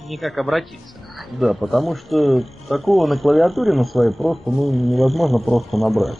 никак обратиться. Да, потому что такого на клавиатуре на своей просто ну, невозможно просто набрать.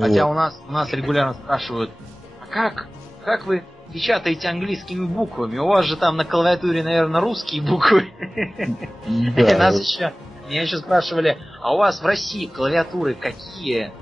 Хотя у нас у нас регулярно спрашивают, а как, как вы печатаете английскими буквами? У вас же там на клавиатуре, наверное, русские буквы. Да. Нас еще, меня еще спрашивали, а у вас в России клавиатуры какие?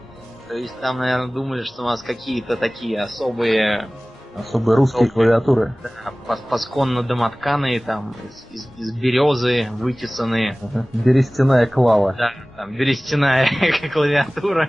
То есть там, наверное, думали, что у нас какие-то такие особые... Особые русские особые, клавиатуры. Да, пасконно-домотканые, там, из, из, из березы вытесанные. Берестяная клава. Да, там, берестяная клавиатура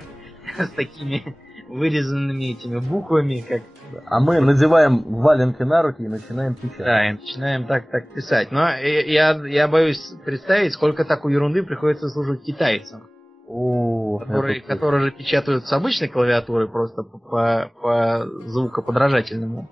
с такими вырезанными этими буквами, как... А мы надеваем валенки на руки и начинаем писать. Да, и начинаем так, так писать. Но я, я боюсь представить, сколько такой ерунды приходится служить китайцам. О, которые, которые же печатают с обычной клавиатуры просто по, по, по звукоподражательному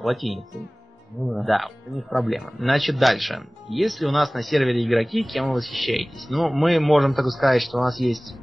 латинице. Ну, да. да, у них проблема. Значит, дальше. Если у нас на сервере игроки, кем вы восхищаетесь? Ну, мы можем так сказать, что у нас есть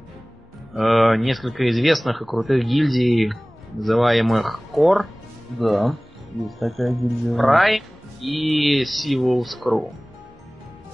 э, несколько известных и крутых гильдий, называемых Core. Да, есть такая гильдия. Prime и Civil Screw.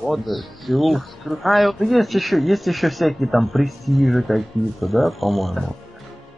Вот, да, Сеул. А, вот есть еще, есть еще всякие там престижи какие-то, да, по-моему.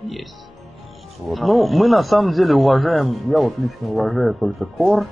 Есть. Вот. Ну, мы на самом деле уважаем, я вот лично уважаю только Кор.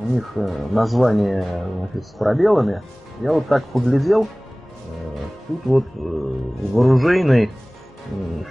У них э, название значит, с пробелами. Я вот так поглядел. Э, тут вот э, вооружейный,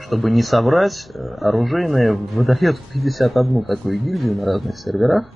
чтобы не соврать, оружейное выдает 51 такую гильдию на разных серверах.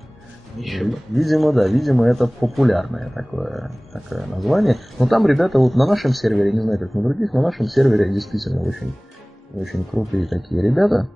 Еще бы. Видимо, да, видимо, это популярное такое, такое название. Но там ребята вот на нашем сервере, не знаю, как на других, на нашем сервере действительно очень, очень крутые такие ребята.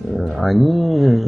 Э, они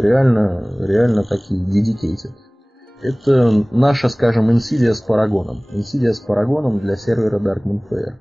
реально, реально такие dedicated. Это наша, скажем, Insidia с Парагоном. Insidia с Парагоном для сервера Dark Moonfire.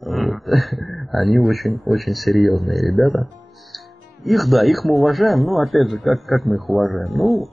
Вот. Они очень, очень серьезные ребята. Их, да, их мы уважаем, но опять же, как, как мы их уважаем? Ну,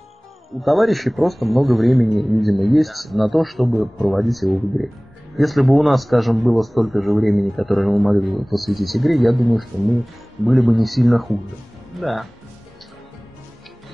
у товарищей просто много времени, видимо, есть на то, чтобы проводить его в игре. Если бы у нас, скажем, было столько же времени, которое мы могли бы посвятить игре, я думаю, что мы были бы не сильно хуже. Да.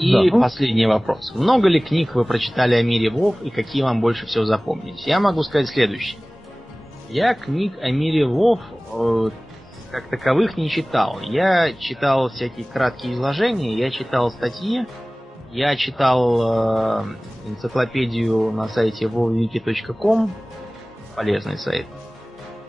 И да, ну... последний вопрос. Много ли книг вы прочитали о мире Вов и какие вам больше всего запомнились? Я могу сказать следующее. Я книг о мире Вов э, как таковых не читал. Я читал всякие краткие изложения, я читал статьи, я читал э, энциклопедию на сайте www.wiki.com, полезный сайт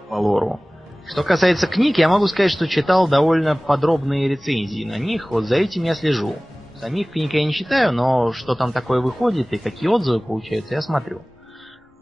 по лору. Что касается книг, я могу сказать, что читал довольно подробные рецензии на них, вот за этим я слежу. Самих книг я не читаю, но что там такое выходит и какие отзывы получаются, я смотрю.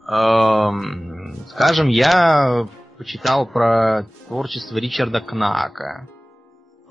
Эм, скажем, я почитал про творчество Ричарда Кнака.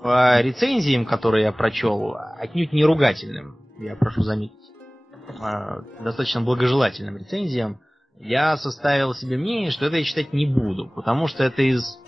По рецензиям, которые я прочел, отнюдь не ругательным я прошу заметить, а, достаточно благожелательным рецензиям, я составил себе мнение, что это я читать не буду, потому что это из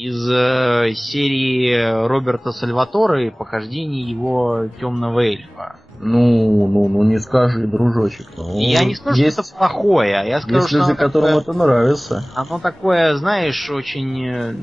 из э, серии Роберта Сальватора и похождений его темного эльфа. Ну, ну, ну не скажи, дружочек. Ну, я не скажу, есть, что это плохое, а я скажу, есть что люди, которым такое, это нравится. Оно такое, знаешь, очень э,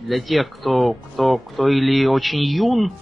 для тех, кто, кто, кто или очень юн,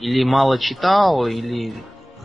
или мало читал, или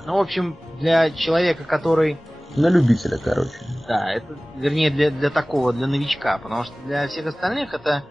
ну, в общем, для человека, который... На любителя, короче. Да, это, вернее, для, для такого, для новичка, потому что для всех остальных это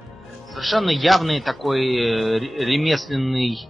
совершенно явный такой э, ремесленный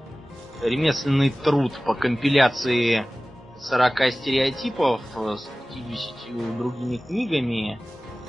ремесленный труд по компиляции 40 стереотипов с 50 другими книгами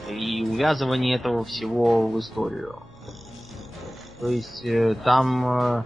и увязывание этого всего в историю. То есть э, там э,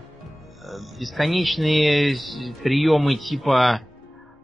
бесконечные приемы типа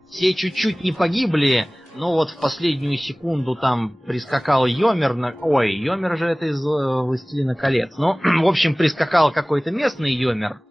все чуть-чуть не погибли, но вот в последнюю секунду там прискакал Йомер на... Ой, Йомер же это из э, Властелина колец. Ну, в общем, прискакал какой-то местный Йомер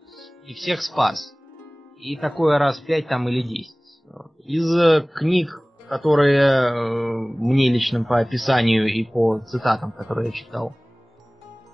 и всех спас. И такое раз пять там или десять. Из книг которые э, мне лично по описанию и по цитатам, которые я читал,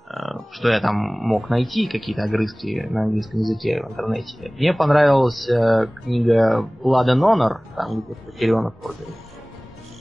э, что я там мог найти, какие-то огрызки на английском языке в интернете. Мне понравилась э, книга Blood and Honor, там где Потеренок вроде.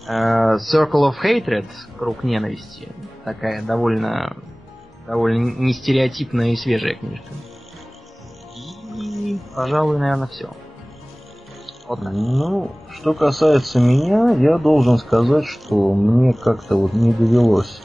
Circle of Hatred, Круг ненависти. Такая довольно довольно нестереотипная и свежая книжка. И, пожалуй, наверное, все. Вот Ну, что касается меня, я должен сказать, что мне как-то вот не довелось,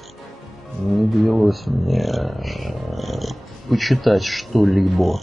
не довелось мне э, почитать что-либо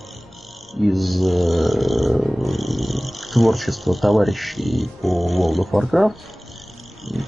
из э, творчества товарищей по World of Warcraft.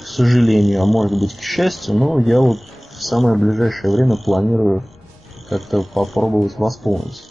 К сожалению, а может быть к счастью, но я вот в самое ближайшее время планирую как-то попробовать восполнить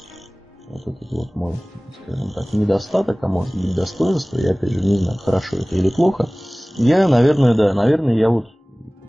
вот этот вот мой, скажем так, недостаток, а может быть достоинство, я опять же не знаю, хорошо это или плохо. Я, наверное, да, наверное, я вот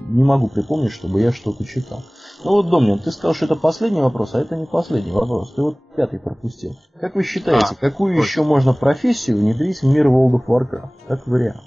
не могу припомнить, чтобы я что-то читал. Ну вот, Домнин, ты сказал, что это последний вопрос, а это не последний вопрос. Ты вот пятый пропустил. Как вы считаете, а, какую вот. еще можно профессию внедрить в мир World of Warcraft? Как вариант.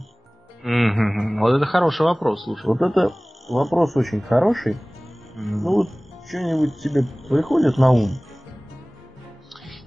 Mm-hmm. Вот это хороший вопрос, слушай. Вот это вопрос очень хороший. Mm-hmm. Ну вот что-нибудь тебе приходит на ум?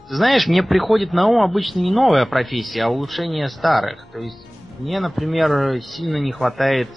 Ты знаешь, мне приходит на ум обычно не новая профессия, а улучшение старых. То есть мне, например, сильно не хватает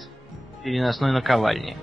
переносной наковальни.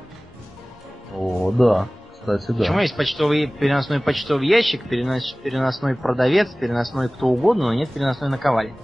О, да. Кстати, да. Почему есть почтовый, переносной почтовый ящик, перенос, переносной продавец, переносной кто угодно, но нет переносной наковальни?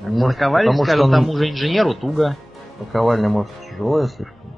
Может, наковальня, скажем, он... тому же инженеру туго. Наковальня, может, тяжелая слишком?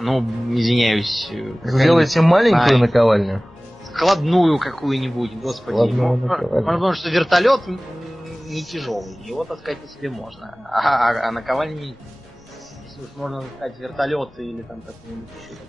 Ну, извиняюсь. Сделайте маленькую а, наковальню складную какую-нибудь, господи. Потому что вертолет не тяжелый, его таскать на себе можно. А, а, а наковальни, если уж можно таскать вертолет или там какую-нибудь еще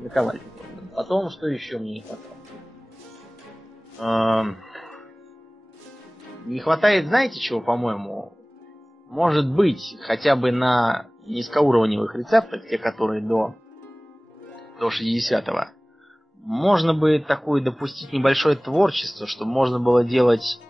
наковальню. Потом, что еще мне не хватает? Не хватает, знаете чего, по-моему? Может быть, хотя бы на низкоуровневых рецептах, те, которые до, до 60-го, можно бы такое допустить небольшое творчество, чтобы можно было делать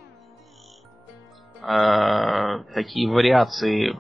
э, такие вариации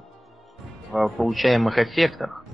в получаемых эффектах,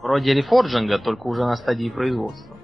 вроде рефорджинга, только уже на стадии производства.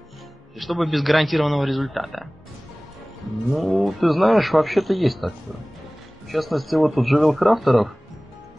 И чтобы без гарантированного результата. Ну, ты знаешь, вообще-то есть такое. В частности, вот у Джевел Крафтеров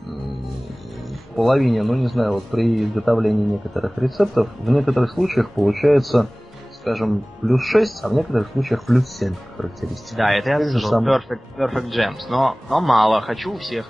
в половине, ну не знаю, вот при изготовлении некоторых рецептов, в некоторых случаях получается скажем, плюс 6, а в некоторых случаях плюс 7 характеристик. Да, это я слышал, сам... Perfect, Perfect Gems, но, но мало, хочу у всех.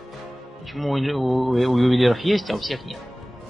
Почему у, у, у ювелиров есть, а у всех нет?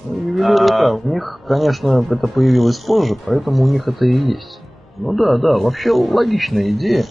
Ну, ювелиры, а... да, у них, конечно, это появилось позже, поэтому у них это и есть. Ну да, да, вообще логичная идея.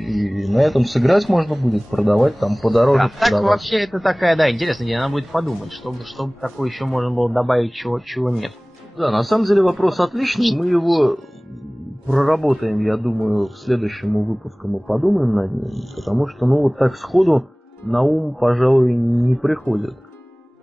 И на этом сыграть можно будет, продавать там подороже. А так вообще это такая, да, интересная идея. Надо будет подумать, чтобы, чтобы такое еще можно было добавить, чего, чего нет. Да, на самом деле вопрос отличный. Мы его проработаем, я думаю, в следующем выпуске мы подумаем над ним, потому что, ну, вот так сходу на ум, пожалуй, не приходит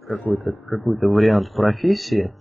какой-то какой вариант профессии,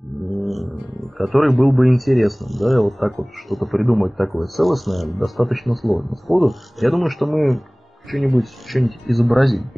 который был бы интересным, да, вот так вот что-то придумать такое целостное достаточно сложно. Сходу, я думаю, что мы что-нибудь что-нибудь изобразим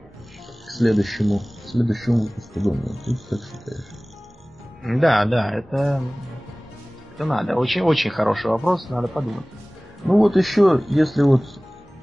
к следующему, к следующему выпуску, думаю. Ты как считаешь? Да, да, это, это надо. Очень, очень хороший вопрос, надо подумать. Ну вот еще, если вот,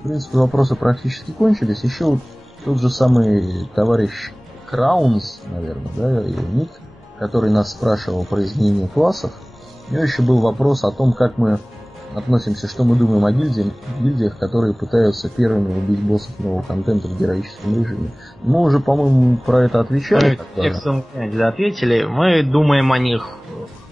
в принципе, вопросы практически кончились, еще вот тот же самый товарищ Краунс, наверное, да, или ник, который нас спрашивал про изменение классов, у него еще был вопрос о том, как мы относимся, что мы думаем о гильдиях, гильдиях, которые пытаются первыми убить боссов нового контента в героическом режиме. Мы уже, по-моему, про это отвечали. Мы текстом ответили. Мы думаем о них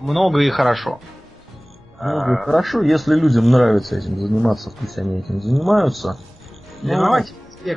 много и хорошо. Ну, а... хорошо, если людям нравится этим заниматься, пусть они этим занимаются. Тренировать но...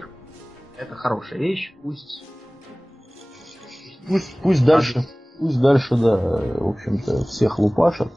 это хорошая вещь, пусть... Пусть, пусть дальше, пусть дальше, да, в общем-то, всех лупашат.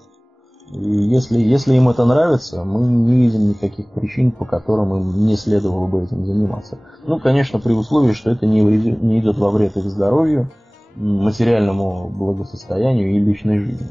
И если, если им это нравится, мы не видим никаких причин, по которым им не следовало бы этим заниматься. Ну, конечно, при условии, что это не, вредит, не идет во вред их здоровью, материальному благосостоянию и личной жизни.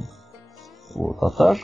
Вот. А так,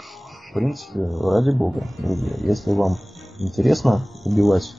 в принципе, ради бога, друзья, если вам интересно убивать,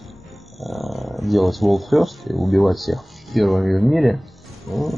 э, делать World First и убивать всех первыми в мире, ну,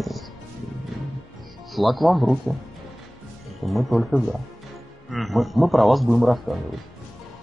флаг вам в руки. Мы только за. Мы, мы про вас будем рассказывать,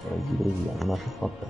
дорогие друзья, в наших подкастах.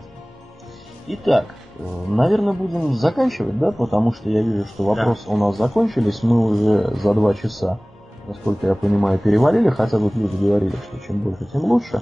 Итак, э, наверное, будем заканчивать, да, потому что я вижу, что вопросы да. у нас закончились, мы уже за два часа, насколько я понимаю, перевалили, хотя вот люди говорили, что чем больше, тем лучше.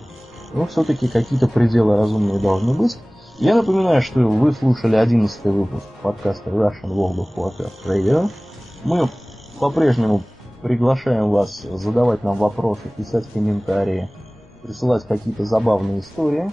Но все-таки какие-то пределы разумные должны быть. Я напоминаю, что вы слушали 11 выпуск подкаста Russian World of Warcraft Radio. Мы по-прежнему Приглашаем вас задавать нам вопросы, писать комментарии, присылать какие-то забавные истории.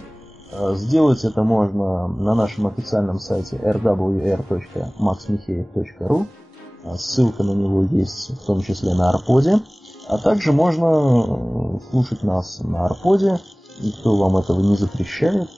Э, сделать это можно на нашем официальном сайте rwr.maxmicheev.ru. Э, ссылка на него есть в том числе на Арподе. А также можно э, слушать нас на Арподе. Никто вам этого не запрещает.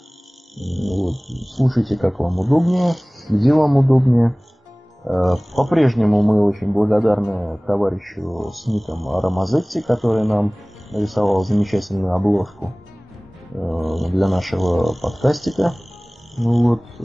Вот. Слушайте, как вам удобнее, где вам удобнее. Э, по-прежнему мы очень благодарны товарищу с ником Рамазетти, который нам нарисовал замечательную обложку э, для нашего подкастика. Ну вот, э,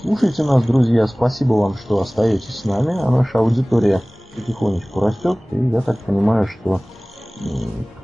слушайте нас, друзья, спасибо вам, что остаетесь с нами, а наша аудитория потихонечку растет, и я так понимаю, что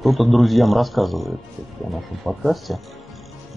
кто-то друзьям рассказывает о нашем подкасте.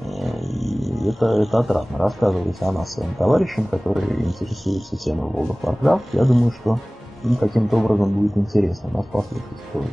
И это, это отрадно. Рассказывайте о нас своим товарищам, которые интересуются темой World of Warcraft. Я думаю, что им каким-то образом будет интересно нас послушать тоже.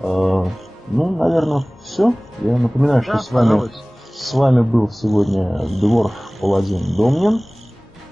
Э, ну, наверное, все. Я напоминаю, да, что с вами, с вами был сегодня Дворф Паладин Домнин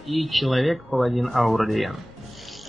и Человек Паладин Аурлиен.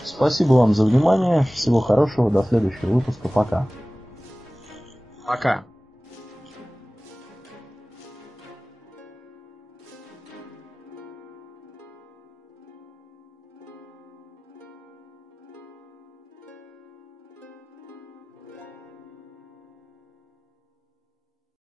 Спасибо вам за внимание. Всего хорошего. До следующего выпуска. Пока. Пока.